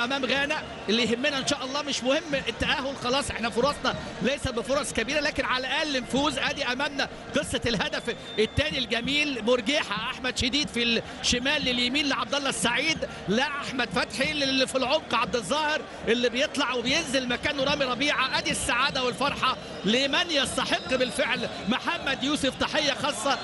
أمام غانا اللي يهمنا إن شاء الله. مش مهم التأهل خلاص إحنا فرصنا ليس بفرص كبيرة لكن على الأقل نفوز. أدي أمامنا قصة الهدف الثاني الجميل مرجيحة أحمد شديد في الشمال لليمين لعبد الله السعيد لا أحمد فتحي اللي في العمق عبد الظاهر اللي بيطلع وبينزل مكانه رامي ربيعة. أدي السعادة والفرحة لمن يستحق بالفعل. محمد يوسف تحية خاصة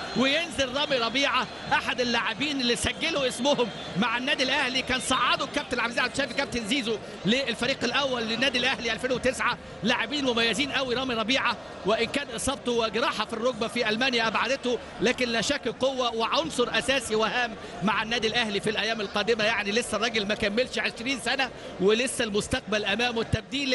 وينزل رامي ربيعة. احد اللاعبين اللي سجلوا اسمهم مع النادي الاهلي كان صعدوا الكابتن عبد العزيز عبد كابتن زيزو للفريق الأول للنادي الاهلي 2009 لاعبين مميزين قوي رامي ربيعة وإن كان إصابته وجراحة في الركبة في ألمانيا أبعدته لكن لا شك قوة وعنصر أساسي وهام مع النادي الأهلي في الأيام القادمة. يعني لسه الراجل ما كملش 20 سنة ولسه المستقبل أمامه. التبديل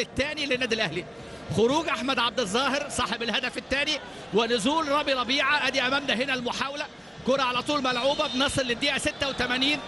الثاني للنادي الأهلي. خروج أحمد عبد الظاهر صاحب الهدف الثاني ونزول رامي ربيعة. أدي أمامنا هنا المحاولة. كرة على طول ملعوبة بنصل للدقيقة 86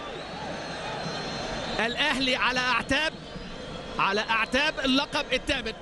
الأهلي على أعتاب على أعتاب اللقب الثامن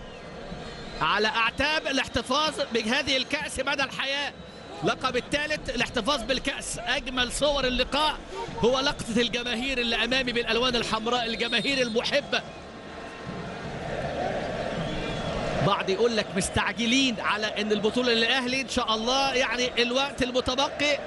على أعتاب الاحتفاظ بهذه الكأس مدى الحياة. لقب الثالث الاحتفاظ بالكأس. أجمل صور اللقاء هو لقطة الجماهير اللي أمامي بالألوان الحمراء الجماهير المحبة. بعض يقول لك مستعجلين على إن البطولة للأهلي إن شاء الله يعني الوقت المتبقي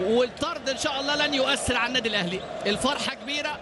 والطرد إن شاء الله لن يؤثر على النادي الأهلي. الفرحة كبيرة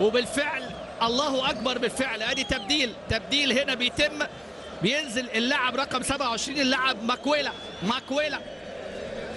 وبالفعل الله أكبر بالفعل. أدي تبديل تبديل هنا بيتم. بينزل اللاعب رقم 27 اللاعب ماكويلا. ماكويلا.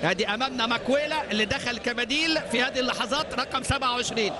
أدي أمامنا ماكويلا اللي دخل كبديل في هذه اللحظات رقم 27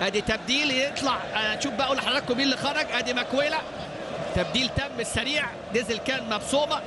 أدي تبديل يطلع. شوف بقى أقول لحضراتكم مين اللي خرج. أدي ماكويلا. تبديل تم السريع. نزل كان مبسومه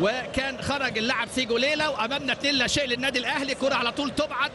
وكان خرج اللاعب سيجو ليلا وأمامنا 2 لا شيء للنادي الأهلي. كرة على طول تبعد.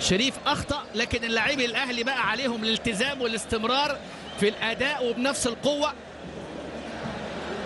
شريف أخطأ لكن اللاعبي الأهلي بقى عليهم الالتزام والاستمرار في الأداء وبنفس القوة.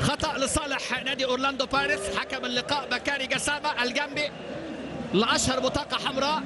خطأ لصالح نادي أورلاندو باريس. حكم اللقاء بكاري جسامه الجنبي لأشهر بطاقة حمراء.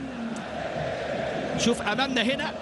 شوف أمامنا هنا.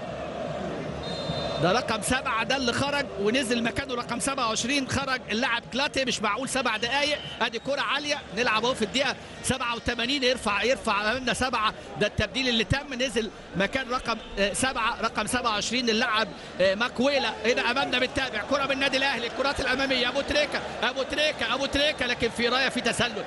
ده رقم سبعة ده اللي خرج ونزل مكانه رقم 27 خرج اللاعب كلاتي مش معقول سبع دقايق. ادي كرة عالية نلعب اهو في الدقيقة 87 يرفع يرفع امامنا سبعة. ده التبديل اللي تم. نزل مكان رقم سبعة رقم 27 اللاعب ماكويلا. هنا امامنا بنتابع. كرة من النادي الاهلي الكرات الامامية. ابو تريكة ابو تريكة ابو تريكة. لكن في راية في تسلل.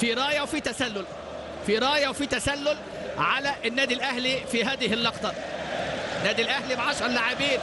في راية وفي تسلل. في راية وفي تسلل على النادي الاهلي في هذه اللقطة. نادي الأهلي ب 10 لاعبين.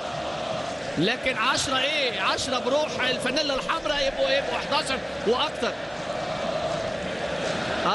لكن 10 إيه؟ 10 بروح الفانيلا الحمراء يبقوا يبقوا 11 وأكثر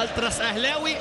ألتراس أهلاوي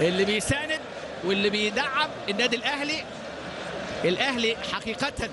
اللي بيساند واللي بيدعم النادي الأهلي. الأهلي حقيقه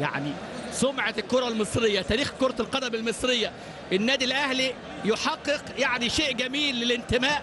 يعني سمعة الكرة المصرية تاريخ كرة القدم المصرية. النادي الأهلي يحقق يعني شيء جميل للانتماء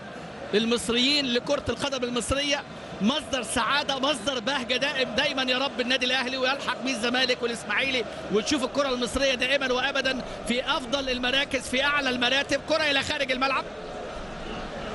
للمصريين لكرة القدم المصرية. مصدر سعادة مصدر بهجة دائم دايما يا رب النادي الأهلي ويلحق بيه الزمالك والإسماعيلي وتشوف الكرة المصرية دائما وابدا في أفضل المراكز في أعلى المراتب. كرة إلى خارج الملعب.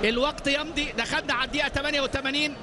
الوقت يمضي. دخلنا على الدقيقة 88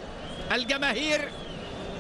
الجماهير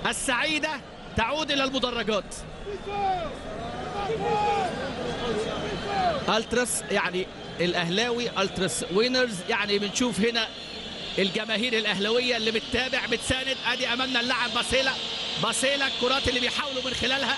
السعيدة تعود إلى المدرجات. التراس يعني الأهلاوي التراس وينرز يعني بنشوف هنا الجماهير الاهلاويه اللي بتتابع بتساند. أدي أمامنا اللاعب باسيلا. باسيلا الكرات اللي بيحاولوا من خلالها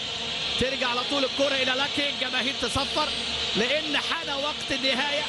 ترجع على طول الكرة إلى لاكي الجماهير تصفر لأن حان وقت النهاية.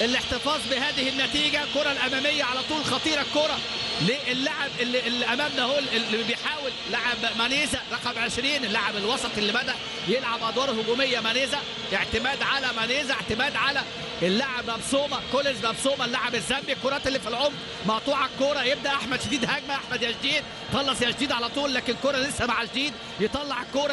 الاحتفاظ بهذه النتيجة كرة الأمامية على طول خطيرة الكرة للاعب اللي, اللي أمامنا هو اللي بيحاول لاعب مانيزا رقم 20 اللاعب الوسط اللي بدأ يلعب ادوار هجومية مانيزا. اعتماد على مانيزا اعتماد على اللاعب مبسومه كولينز مبسومه اللاعب الزامبي الكرات اللي في العمق مقطوعه الكورة يبدأ أحمد شديد هجمة أحمد يا شديد خلص يا شديد على طول لكن الكوره لسه مع شديد يطلع الكورة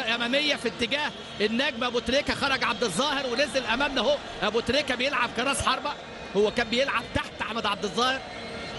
أمامية في اتجاه النجم أبو تريكة خرج عبد الظاهر ونزل أمامنا أهو أبو تريكة بيلعب كراس حربة هو كان بيلعب تحت أحمد عبد الظاهر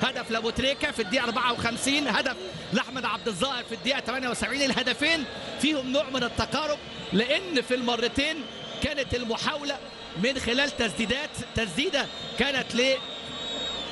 هدف لأبو تريكة في الدقيقة 54 هدف لأحمد عبد الظاهر في الدقيقة 78 الهدفين فيهم نوع من التقارب لأن في المرتين كانت المحاولة من خلال تسديدات تسديدة كانت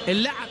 للاعب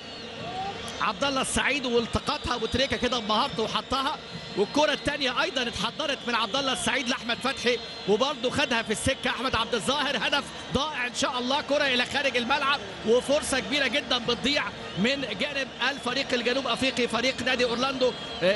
عبد الله السعيد والتقطها أبو تريكة كده بمهارته وحطها. والكرة الثانية أيضا اتحضرت من عبد الله السعيد لأحمد فتحي وبرضه خدها في السكة أحمد عبد الظاهر. هدف ضائع إن شاء الله كرة إلى خارج الملعب وفرصة كبيرة جدا بتضيع من جانب الفريق الجنوب أفريقي فريق نادي أورلاندو.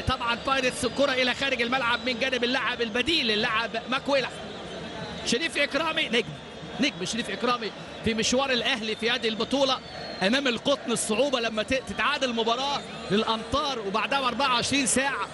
طبعا بايرتس كرة إلى خارج الملعب من جانب اللاعب البديل اللاعب ماكويلا. شريف إكرامي نجم. نجم شريف إكرامي في مشوار الأهلي في هذه البطولة أمام القطن الصعوبة لما تتعادل المباراة للأمطار وبعدها 24 ساعة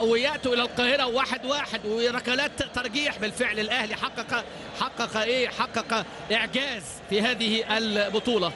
ويأتوا إلى القاهرة واحد واحد وركلات ترجيح بالفعل الأهلي حقق حقق إيه؟ حقق إعجاز في هذه البطولة.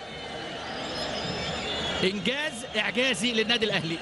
إنجاز إعجازي للنادي الأهلي.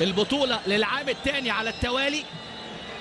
البطولة للعام الثاني على التوالي.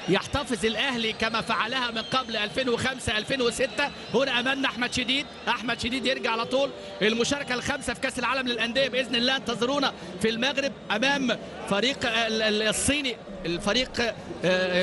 يحتفظ الأهلي كما فعلها من قبل 2005 2006 هنا امامنا أحمد شديد. أحمد شديد يرجع على طول. المشاركة الخامسة في كأس العالم للأندية بإذن الله. انتظرونا في المغرب أمام فريق الصيني الفريق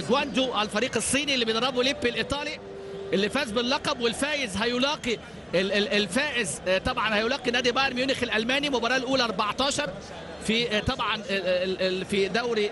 جوانجو الفريق الصيني اللي بيدربه ليبي الإيطالي اللي فاز باللقب. والفايز هيلاقي الفائز طبعا هيلاقي نادي بايرن ميونخ الألماني. المباراه الأولى 14 في طبعا في دوري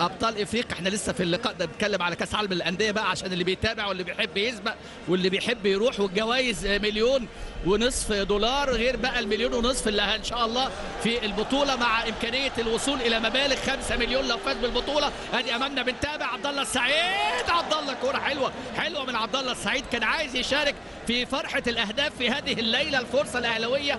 أبطال إفريقيا. إحنا لسه في اللقاء ده بنتكلم على كأس عالم الأندية بقى عشان اللي بيتابع واللي بيحب يسبق واللي بيحب يروح. والجوائز مليون ونصف دولار غير بقى المليون ونصف اللي إن شاء الله في البطولة مع إمكانية الوصول إلى مبالغ 5 مليون لو فاز بالبطولة. أدي أمامنا بنتابع عبد الله السعيد. عبد الله كوره حلوة حلوة من عبد الله السعيد. كان عايز يشارك في فرحة الأهداف في هذه الليلة الفرصة الأهلاوية.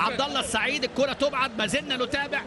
عبد الله السعيد الكرة تبعد ما زلنا نتابع.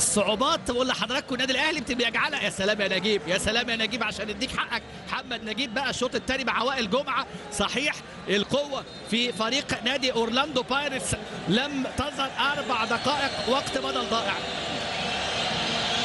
الصعوبات. بقول لحضراتكم النادي الأهلي بيجعلها. يا سلام يا نجيب يا سلام يا نجيب عشان اديك حقك. محمد نجيب بقى الشوط الثاني مع وائل جمعة. صحيح القوة في فريق نادي أورلاندو بايرتس لم تظهر أربع دقائق وقت بدل ضائع.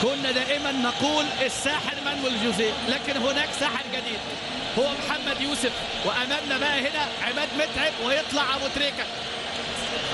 كنا دائما نقول الساحر مانويل جوزيه لكن هناك ساحر جديد. هو محمد يوسف وأمامنا بقى هنا عماد متعب ويطلع أبو تريكة.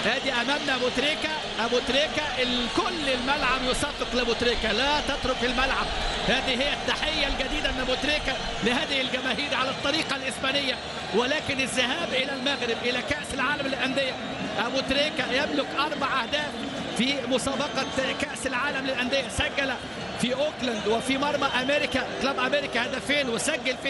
ادي امامنا أبو تريكة. أبو تريكة الكل الملعب يصفق لأبو تريكة. لا تترك الملعب. هذه هي التحية الجديدة من أبو تريكة لهذه الجماهير على الطريقة الإسبانية. ولكن الذهاب إلى المغرب إلى كأس العالم للأندية. أبو تريكة يملك أربع أهداف في مسابقة كأس العالم للأندية. سجل في أوكلاند وفي مرمى أمريكا. كلاب أمريكا هدفين وسجل في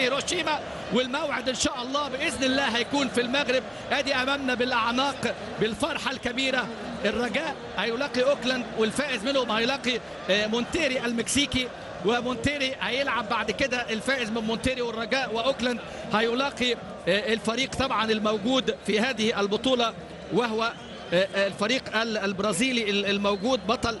هيروشيما. والموعد إن شاء الله بإذن الله هيكون في المغرب. أدي أمامنا بالاعناق بالفرحة الكبيرة. الرجاء هيلاقي أوكلاند والفائز منهم هيلاقي مونتيري المكسيكي. ومونتيري هيلعب بعد كده الفائز من مونتيري والرجاء وأوكلاند. هيلاقي الفريق طبعا الموجود في هذه البطولة وهو الفريق البرازيلي الموجود بطل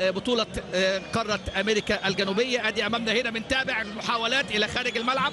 بطولة قارة أمريكا الجنوبية. أدي أمامنا هنا بنتابع المحاولات إلى خارج الملعب.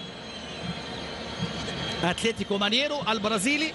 أتلتيكو مينيرو البرازيلي.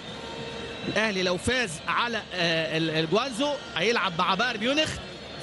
الأهلي لو فاز على الجوانزو هيلعب مع بايرن ميونخ.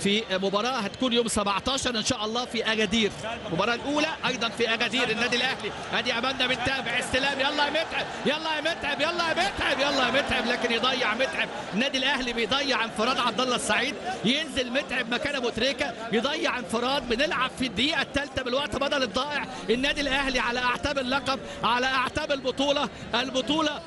في مباراة هتكون يوم 17 إن شاء الله في أجادير. المباراة الأولى أيضا في أجادير النادي الأهلي. ادي امامنا بنتابع استلام. يلا يا متعب يلا يا متعب يلا يا متعب يلا يا متعب. لكن يضيع متعب. النادي الأهلي بيضيع انفراد عبد الله السعيد. ينزل متعب مكان أبو تريكة. يضيع انفراد. بنلعب في الدقيقة الثالثة بالوقت بدل الضائع. النادي الأهلي على أعتاب اللقب على أعتاب البطولة. البطولة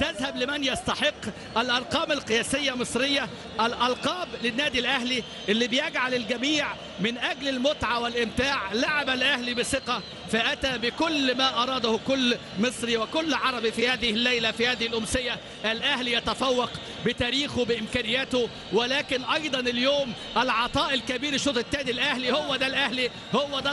تذهب لمن يستحق. الأرقام القياسية مصرية. الألقاب للنادي الأهلي اللي بي يجعل الجميع من أجل المتعة والإمتاع لعب الأهلي بثقة فأتى بكل ما أراده كل مصري وكل عربي في هذه الليلة في هذه الأمسية. الأهلي يتفوق بتاريخه بإمكانياته ولكن أيضا اليوم العطاء الكبير الشوط الثاني الأهلي هو ده الأهلي هو ده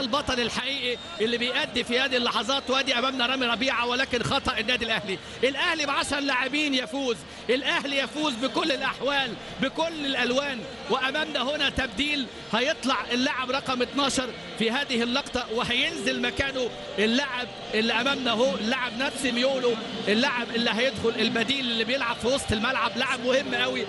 البطل الحقيقي اللي بيأدي في هذه اللحظات وأدي أمامنا رامي ربيعة ولكن خطأ النادي الأهلي. الأهلي بعشر لاعبين يفوز الأهلي يفوز بكل الأحوال بكل الألوان وأمامنا هنا تبديل هيطلع اللاعب رقم 12 في هذه اللقطة وهينزل مكانه اللاعب اللي أمامنا هو اللاعب نفسي ميولو اللاعب اللي هيدخل البديل اللي بيلعب في وسط الملعب لاعب مهم قوي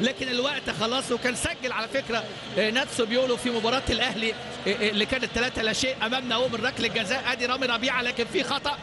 لكن الوقت خلاص وكان سجل على فكرة نفسه بيولو في مباراة الأهلي اللي كانت 3 لا شيء أمامنا هو من ركلة جزاء أدي رامي ربيعة لكن في خطأ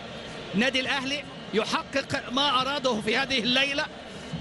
نادي الأهلي يحقق ما أراده في هذه الليلة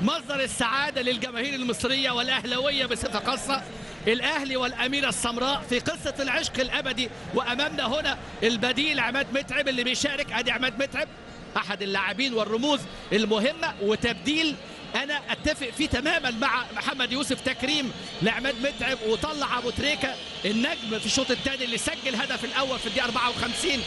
مصدر السعادة للجماهير المصرية والأهلوية بصفة خاصة. الأهلي والأميرة السمراء في قصة العشق الأبدي. وأمامنا هنا البديل عماد متعب اللي بيشارك. أدي عماد متعب. أحد اللاعبين والرموز المهمة. وتبديل أنا أتفق فيه تماما مع محمد يوسف تكريم لعماد متعب وطلع أبو تريكة النجم في الشوط الثاني اللي سجل هدف الأول في الدقيقة 54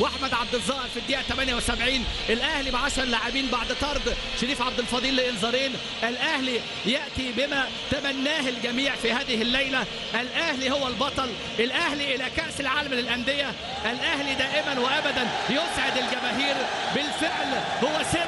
وأحمد عبد الظاهر في الدقيقة 78 الأهلي ب 10 لاعبين بعد طرد شريف عبد الفضيل لإنذارين. الأهلي يأتي بما تمناه الجميع في هذه الليلة. الأهلي هو البطل. الأهلي إلى كأس العالم للأندية. الأهلي دائما وابدا يسعد الجماهير. بالفعل هو سر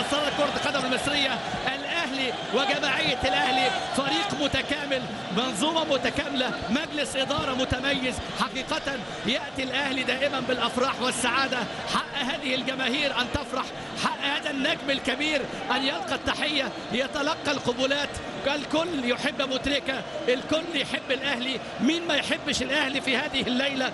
اسرار كرة القدم المصرية. الأهلي وجماعيه الأهلي فريق متكامل منظومة متكاملة مجلس إدارة متميز. حقيقة يأتي الأهلي دائما بالأفراح والسعادة. حق هذه الجماهير أن تفرح. حق هذا النجم الكبير أن يلقى التحية يتلقى القبولات. الكل يحب ابو تريكه الكل يحب الأهلي. مين ما يحبش الأهلي في هذه الليلة؟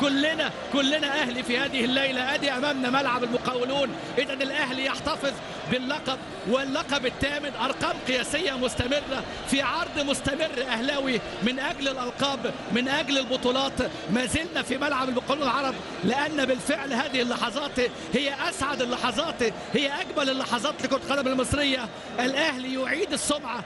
كلنا كلنا أهلي في هذه الليلة. أدي أمامنا ملعب المقاولون. اذا الأهلي يحتفظ باللقب واللقب الثامن. أرقام قياسية مستمرة. في عرض مستمر أهلاوي من أجل الألقاب من أجل البطولات. ما زلنا في ملعب المقاولون العرب لأن بالفعل هذه اللحظات هي أسعد اللحظات هي أجمل اللحظات لكرة القدم المصرية. الأهلي يعيد السمعة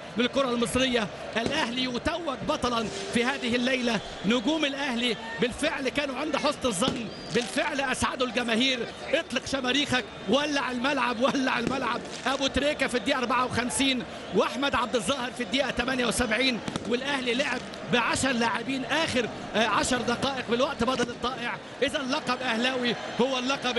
بالكره المصرية. الأهلي يتوج بطلا في هذه الليلة. نجوم الأهلي بالفعل كانوا عند حسن الظن. بالفعل أسعدوا الجماهير. اطلق شماريخك. ولع الملعب ولع الملعب. أبو تريكة في الدقيقة 54 وأحمد عبد الظاهر في الدقيقة 78 والأهلي لعب ب 10 لاعبين آخر 10 دقائق بالوقت بدل الضائع. إذا لقب أهلاوي هو اللقب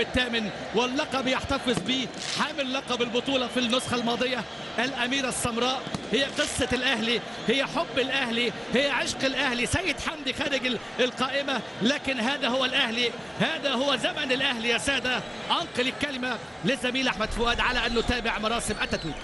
الثامن واللقب يحتفظ به حامل لقب البطولة في النسخة الماضية الأميرة السمراء. هي قصة الأهلي هي حب الأهلي هي عشق الأهلي. سيد حمدي خارج القائمة لكن هذا هو الأهلي هذا هو زمن الأهلي يا سادة. أنقل الكلمة للزميل أحمد فؤاد على أن نتابع مراسم التتويج.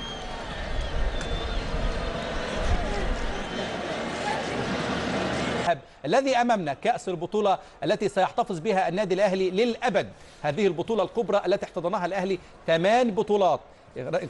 الذي أمامنا كأس البطولة التي سيحتفظ بها النادي الأهلي للأبد. هذه البطولة الكبرى التي احتضنها الأهلي ثمان بطولات.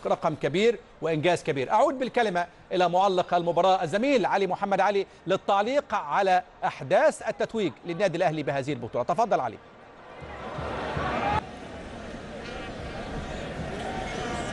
رقم كبير وإنجاز كبير. أعود بالكلمة إلى معلق المباراة الزميل علي محمد علي للتعليق على أحداث التتويج للنادي الأهلي بهذه البطولة. تفضل علي.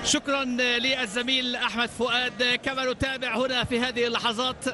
شكرا للزميل أحمد فؤاد. كما نتابع هنا في هذه اللحظات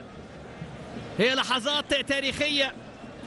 هي لحظات تاريخية.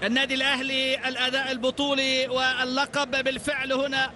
النادي الأهلي الأداء البطولي واللقب بالفعل هنا.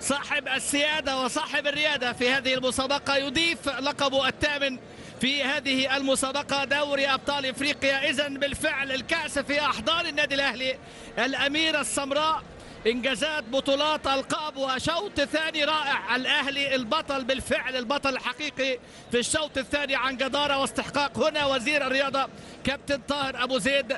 صاحب السيادة وصاحب الريادة في هذه المسابقة يضيف لقبه الثامن في هذه المسابقة دوري أبطال إفريقيا. إذا بالفعل الكأس في أحضان النادي الأهلي. الأميرة السمراء انجازات بطولات القاب وشوط ثاني رائع. الأهلي البطل بالفعل البطل الحقيقي في الشوط الثاني عن جدارة واستحقاق هنا وزير الرياضة كابتن طاهر أبو زيد.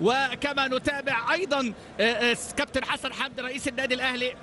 وكما نتابع أيضا كابتن حسن حمدي رئيس النادي الأهلي.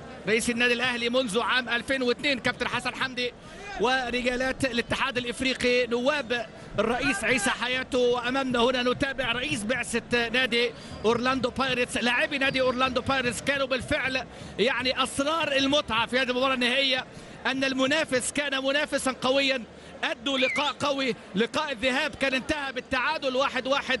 رئيس النادي الأهلي منذ عام 2002 كابتن حسن حمدي. ورجالات الاتحاد الإفريقي نواب الرئيس عيسى حياته وأمامنا هنا نتابع رئيس بعثة نادي أورلاندو بايرتس. لاعبي نادي أورلاندو بايرتس كانوا بالفعل يعني أسرار المتعة في هذه المباراة النهائية أن المنافس كان منافسا قويا أدوا لقاء قوي لقاء الذهاب كان انتهى بالتعادل واحد واحد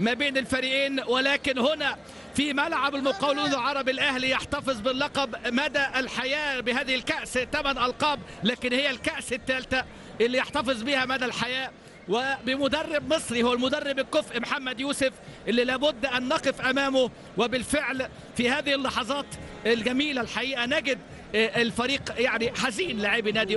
ما بين الفريقين ولكن هنا في ملعب المقاولون العرب الأهلي يحتفظ باللقب. مدى الحياة بهذه الكأس؟ ثمان ألقاب لكن هي الكأس الثالثة اللي يحتفظ بها مدى الحياة. وبمدرب مصري هو المدرب الكفء محمد يوسف اللي لابد أن نقف أمامه. وبالفعل في هذه اللحظات الجميلة الحقيقة نجد الفريق يعني حزين لاعبي نادي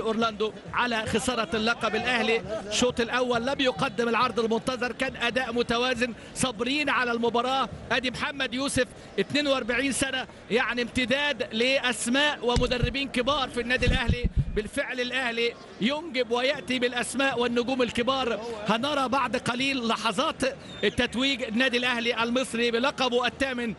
أورلاندو على خسارة اللقب الأهلي. الشوط الأول لم يقدم العرض المنتظر كان أداء متوازن صابرين على المباراة. أدي محمد يوسف 42 سنة يعني امتداد لأسماء ومدربين كبار في النادي الأهلي. بالفعل الأهلي ينجب ويأتي بالأسماء والنجوم الكبار. هنرى بعد قليل لحظات التتويج النادي الأهلي المصري بلقبه الثامن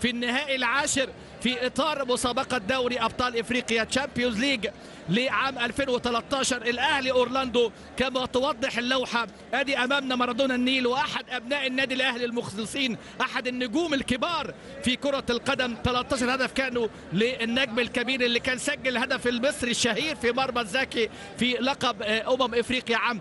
في النهائي العاشر. في إطار مسابقة دوري أبطال إفريقيا Champions League لعام 2013 الأهلي أورلاندو كما توضح اللوحة أدي أمامنا مارادونا النيل وأحد أبناء النادي الأهلي المخلصين أحد النجوم الكبار في كرة القدم. 13 هدف كانوا للنجم الكبير اللي كان سجل الهدف المصري الشهير في مرمى الزاكي في لقب أمم إفريقيا عام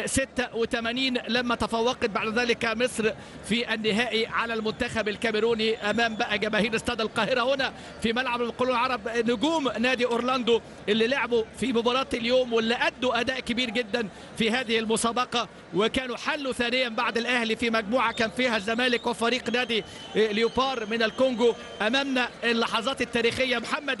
86 لما تفوقت بعد ذلك مصر في النهائي على المنتخب الكاميروني أمام بقى جماهير استاد القاهرة. هنا في ملعب المقاولون العرب نجوم نادي أورلاندو اللي لعبوا في مباراة اليوم واللي أدوا أداء كبير جدا في هذه المسابقة وكانوا حلوا ثانيا بعد الأهلي في مجموعة كان فيها الزمالك وفريق نادي ليوبار من الكونغو أمامنا اللحظات التاريخية. محمد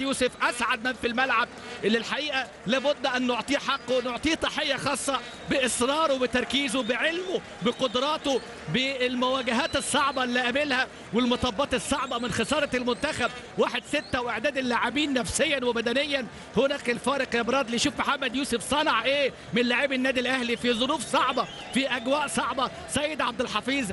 يوسف أسعد من في الملعب اللي الحقيقة لابد أن نعطيه حقه نعطيه تحية خاصة بإصراره بتركيزه بعلمه بقدراته بالمواجهات الصعبة اللي قابلها والمطبات الصعبة من خسارة المنتخب. واحد ستة وإعداد اللاعبين نفسيا وبدنيا. هناك الفارق يا برادلي. شوف محمد يوسف صنع إيه من لاعبي النادي الأهلي في ظروف صعبة في أجواء صعبة. سيد عبد الحفيظ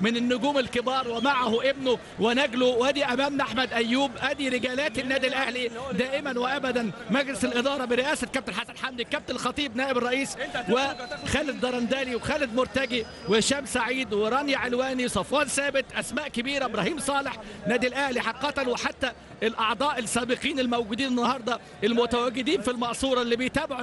من النجوم الكبار ومعه ابنه ونجله وأدي أمامنا أحمد أيوب أدي رجالات النادي الأهلي دائما وابدا. مجلس الإدارة برئاسة كابتن حسن حمدي الكابتن الخطيب نائب الرئيس وخالد درندالي وخالد مرتجي وهشام سعيد ورانيا علواني صفوان ثابت أسماء كبيرة إبراهيم صالح. نادي الأهلي حقيقه وحتى الأعضاء السابقين الموجودين النهارده المتواجدين في المقصوره اللي بيتابعوا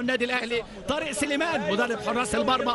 النادي الأهلي. طارق سليمان مدرب حراس المرمى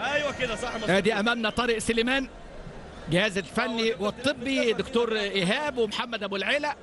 أيوه كده صح ادي أمامنا طارق سليمان. الجهاز الفني والطبي دكتور إيهاب ومحمد أبو على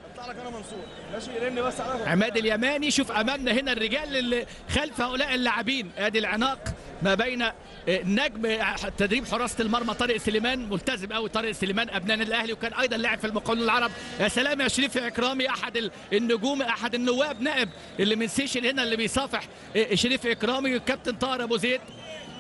عماد اليماني شوف أمامنا هنا الرجال اللي خلف هؤلاء اللاعبين. أدي العناق ما بين نجم تدريب حراسة المرمى طارق سليمان ملتزم قوي طارق سليمان أبناء الأهلي وكان أيضا لاعب في المقاولون العرب. يا سلام يا شريف إكرامي أحد النجوم أحد النواب نائب اللي من سيشن هنا اللي بيصافح شريف إكرامي والكابتن طاهر أبو زيد.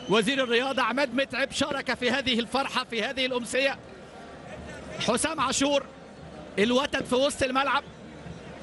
وزير الرياضة عماد متعب شارك في هذه الفرحة في هذه الأمسية. حسام عاشور الوتد في وسط الملعب.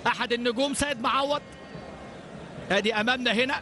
أحد النجوم سيد معوض. أدي أمامنا هنا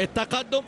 التقدم.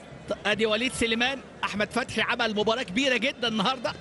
أدي وليد سليمان. أحمد فتحي عمل مباراة كبيرة جدا النهارده.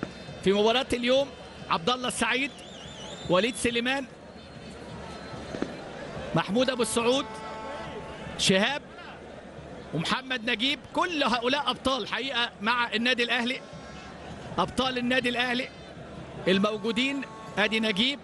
في مباراة اليوم عبد الله السعيد وليد سليمان محمود أبو السعود شهاب ومحمد نجيب كل هؤلاء أبطال حقيقة مع النادي الأهلي. أبطال النادي الأهلي الموجودين أدي نجيب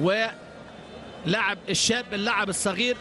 ولعب الشاب اللاعب الصغير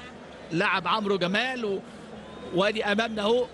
لاعب عمرو جمال و... وأدي أمامنا أهو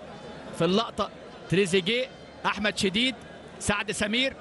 في اللقطة تريزيجيه أحمد شديد سعد سمير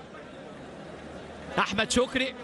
أحمد شكري.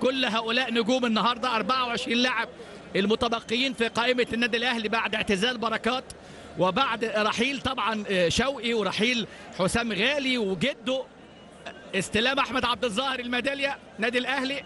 كل هؤلاء نجوم النهارده 24 لاعب. المتبقيين في قائمة النادي الأهلي بعد اعتزال بركات وبعد رحيل طبعا شوقي ورحيل حسام غالي وجدو استلام أحمد عبد الظاهر الميدالية نادي الأهلي.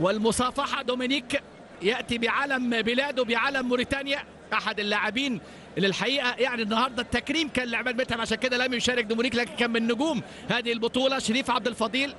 والمصافحة دومينيك يأتي بعلم بلاده بعلم موريتانيا. أحد اللاعبين اللي الحقيقة يعني النهارده التكريم كان لعماد متعب عشان كده لم يشارك دومينيك لكن كان من نجوم هذه البطولة شريف عبد الفضيل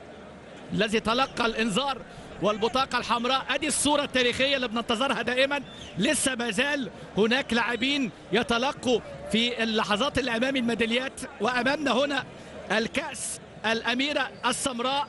الذي تلقى الإنذار والبطاقة الحمراء. أدي الصورة التاريخية اللي بننتظرها دائما. لسه ما زال هناك لاعبين يتلقوا في اللحظات اللي أمام الميداليات. وأمامنا هنا الكأس الأميرة السمراء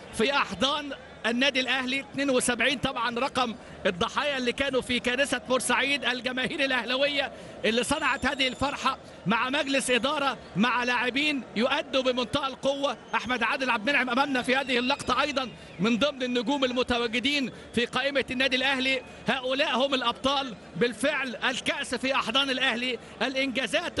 في أحضان النادي الأهلي. 72 طبعا رقم الضحايا اللي كانوا في كارثه بورسعيد الجماهير الأهلاوية. اللي صنعت هذه الفرحة مع مجلس إدارة مع لاعبين يؤدوا بمنتهى القوة. أحمد عادل عبد المنعم أمامنا في هذه اللقطة أيضا من ضمن النجوم المتواجدين في قائمة النادي الأهلي. هؤلاء هم الأبطال بالفعل الكأس في أحضان الأهلي. الإنجازات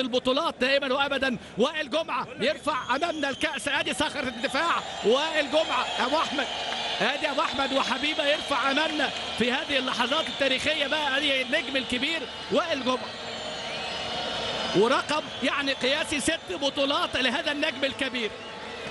البطولات دائما وابدا. وائل جمعة يرفع أمامنا الكأس. ادي صخره الدفاع. وائل جمعة أبو أحمد. ادي أبو أحمد وحبيبة يرفع أمامنا في هذه اللحظات التاريخية بقى. ادي النجم الكبير وائل جمعة. ورقم يعني قياسي ست بطولات لهذا النجم الكبير.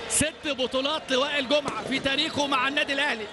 ست بطولات لوائل جمعه في تاريخه مع النادي الأهلي.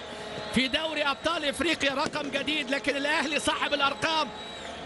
في دوري أبطال إفريقيا رقم جديد لكن الأهلي صاحب الأرقام.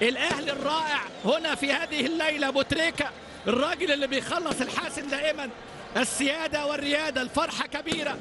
الأهلي الرائع هنا في هذه الليلة أبو تريكة الراجل اللي بيخلص الحاسم دائما. السيادة والريادة الفرحة كبيرة.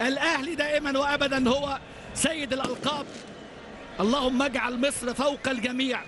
الأهلي دائما وابدا هو سيد الألقاب. اللهم اجعل مصر فوق الجميع.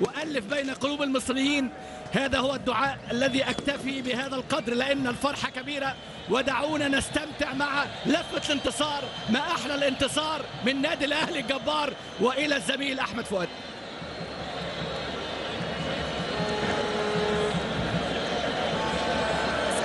وألف بين قلوب المصريين هذا هو الدعاء الذي أكتفي بهذا القدر لأن الفرحة كبيرة ودعونا نستمتع مع لفة الانتصار ما أحلى الانتصار من نادي الأهلي الجبار وإلى الزميل أحمد فؤاد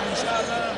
ان شاء الله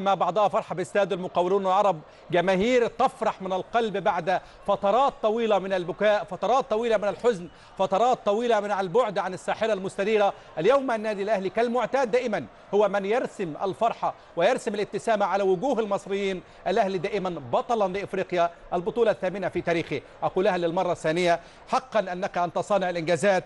ما بعضها فرحة باستاد المقاولون العرب جماهير تفرح من القلب بعد فترات طويلة من البكاء فترات طويلة من الحزن فترات طويلة من البعد عن الساحرة المستديرة اليوم النادي الأهلي كالمعتاد دائما هو من يرسم الفرحة ويرسم الابتسامة على وجوه المصريين. الأهلي دائما بطلا لإفريقيا البطولة الثامنة في تاريخه. أقولها للمرة الثانية حقا أنك أنت صانع الإنجازات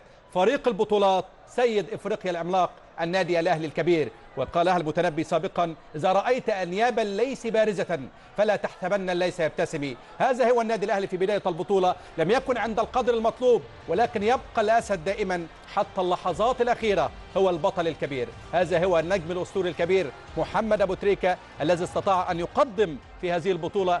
فريق البطولات سيد إفريقيا العملاق النادي الأهلي الكبير. وقالها المتنبي سابقا إذا رأيت أنيابا ليس بارزة فلا تحسبن ليس يبتسم هذا هو النادي الأهلي في بداية البطولة. لم يكن عند القدر المطلوب ولكن يبقى الأسد دائما حتى اللحظات الأخيرة هو البطل الكبير. هذا هو النجم الأسطوري الكبير محمد أبو تريكة الذي استطاع أن يقدم في هذه البطولة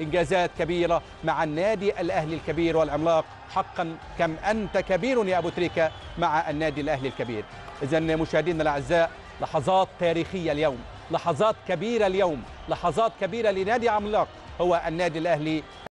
إنجازات كبيرة مع النادي الأهلي الكبير والعملاق. حقا كم أنت كبير يا أبو تريكة مع النادي الأهلي الكبير. إذا مشاهدينا الأعزاء لحظات تاريخية اليوم لحظات كبيرة اليوم لحظات كبيرة لنادي عملاق هو النادي الأهلي.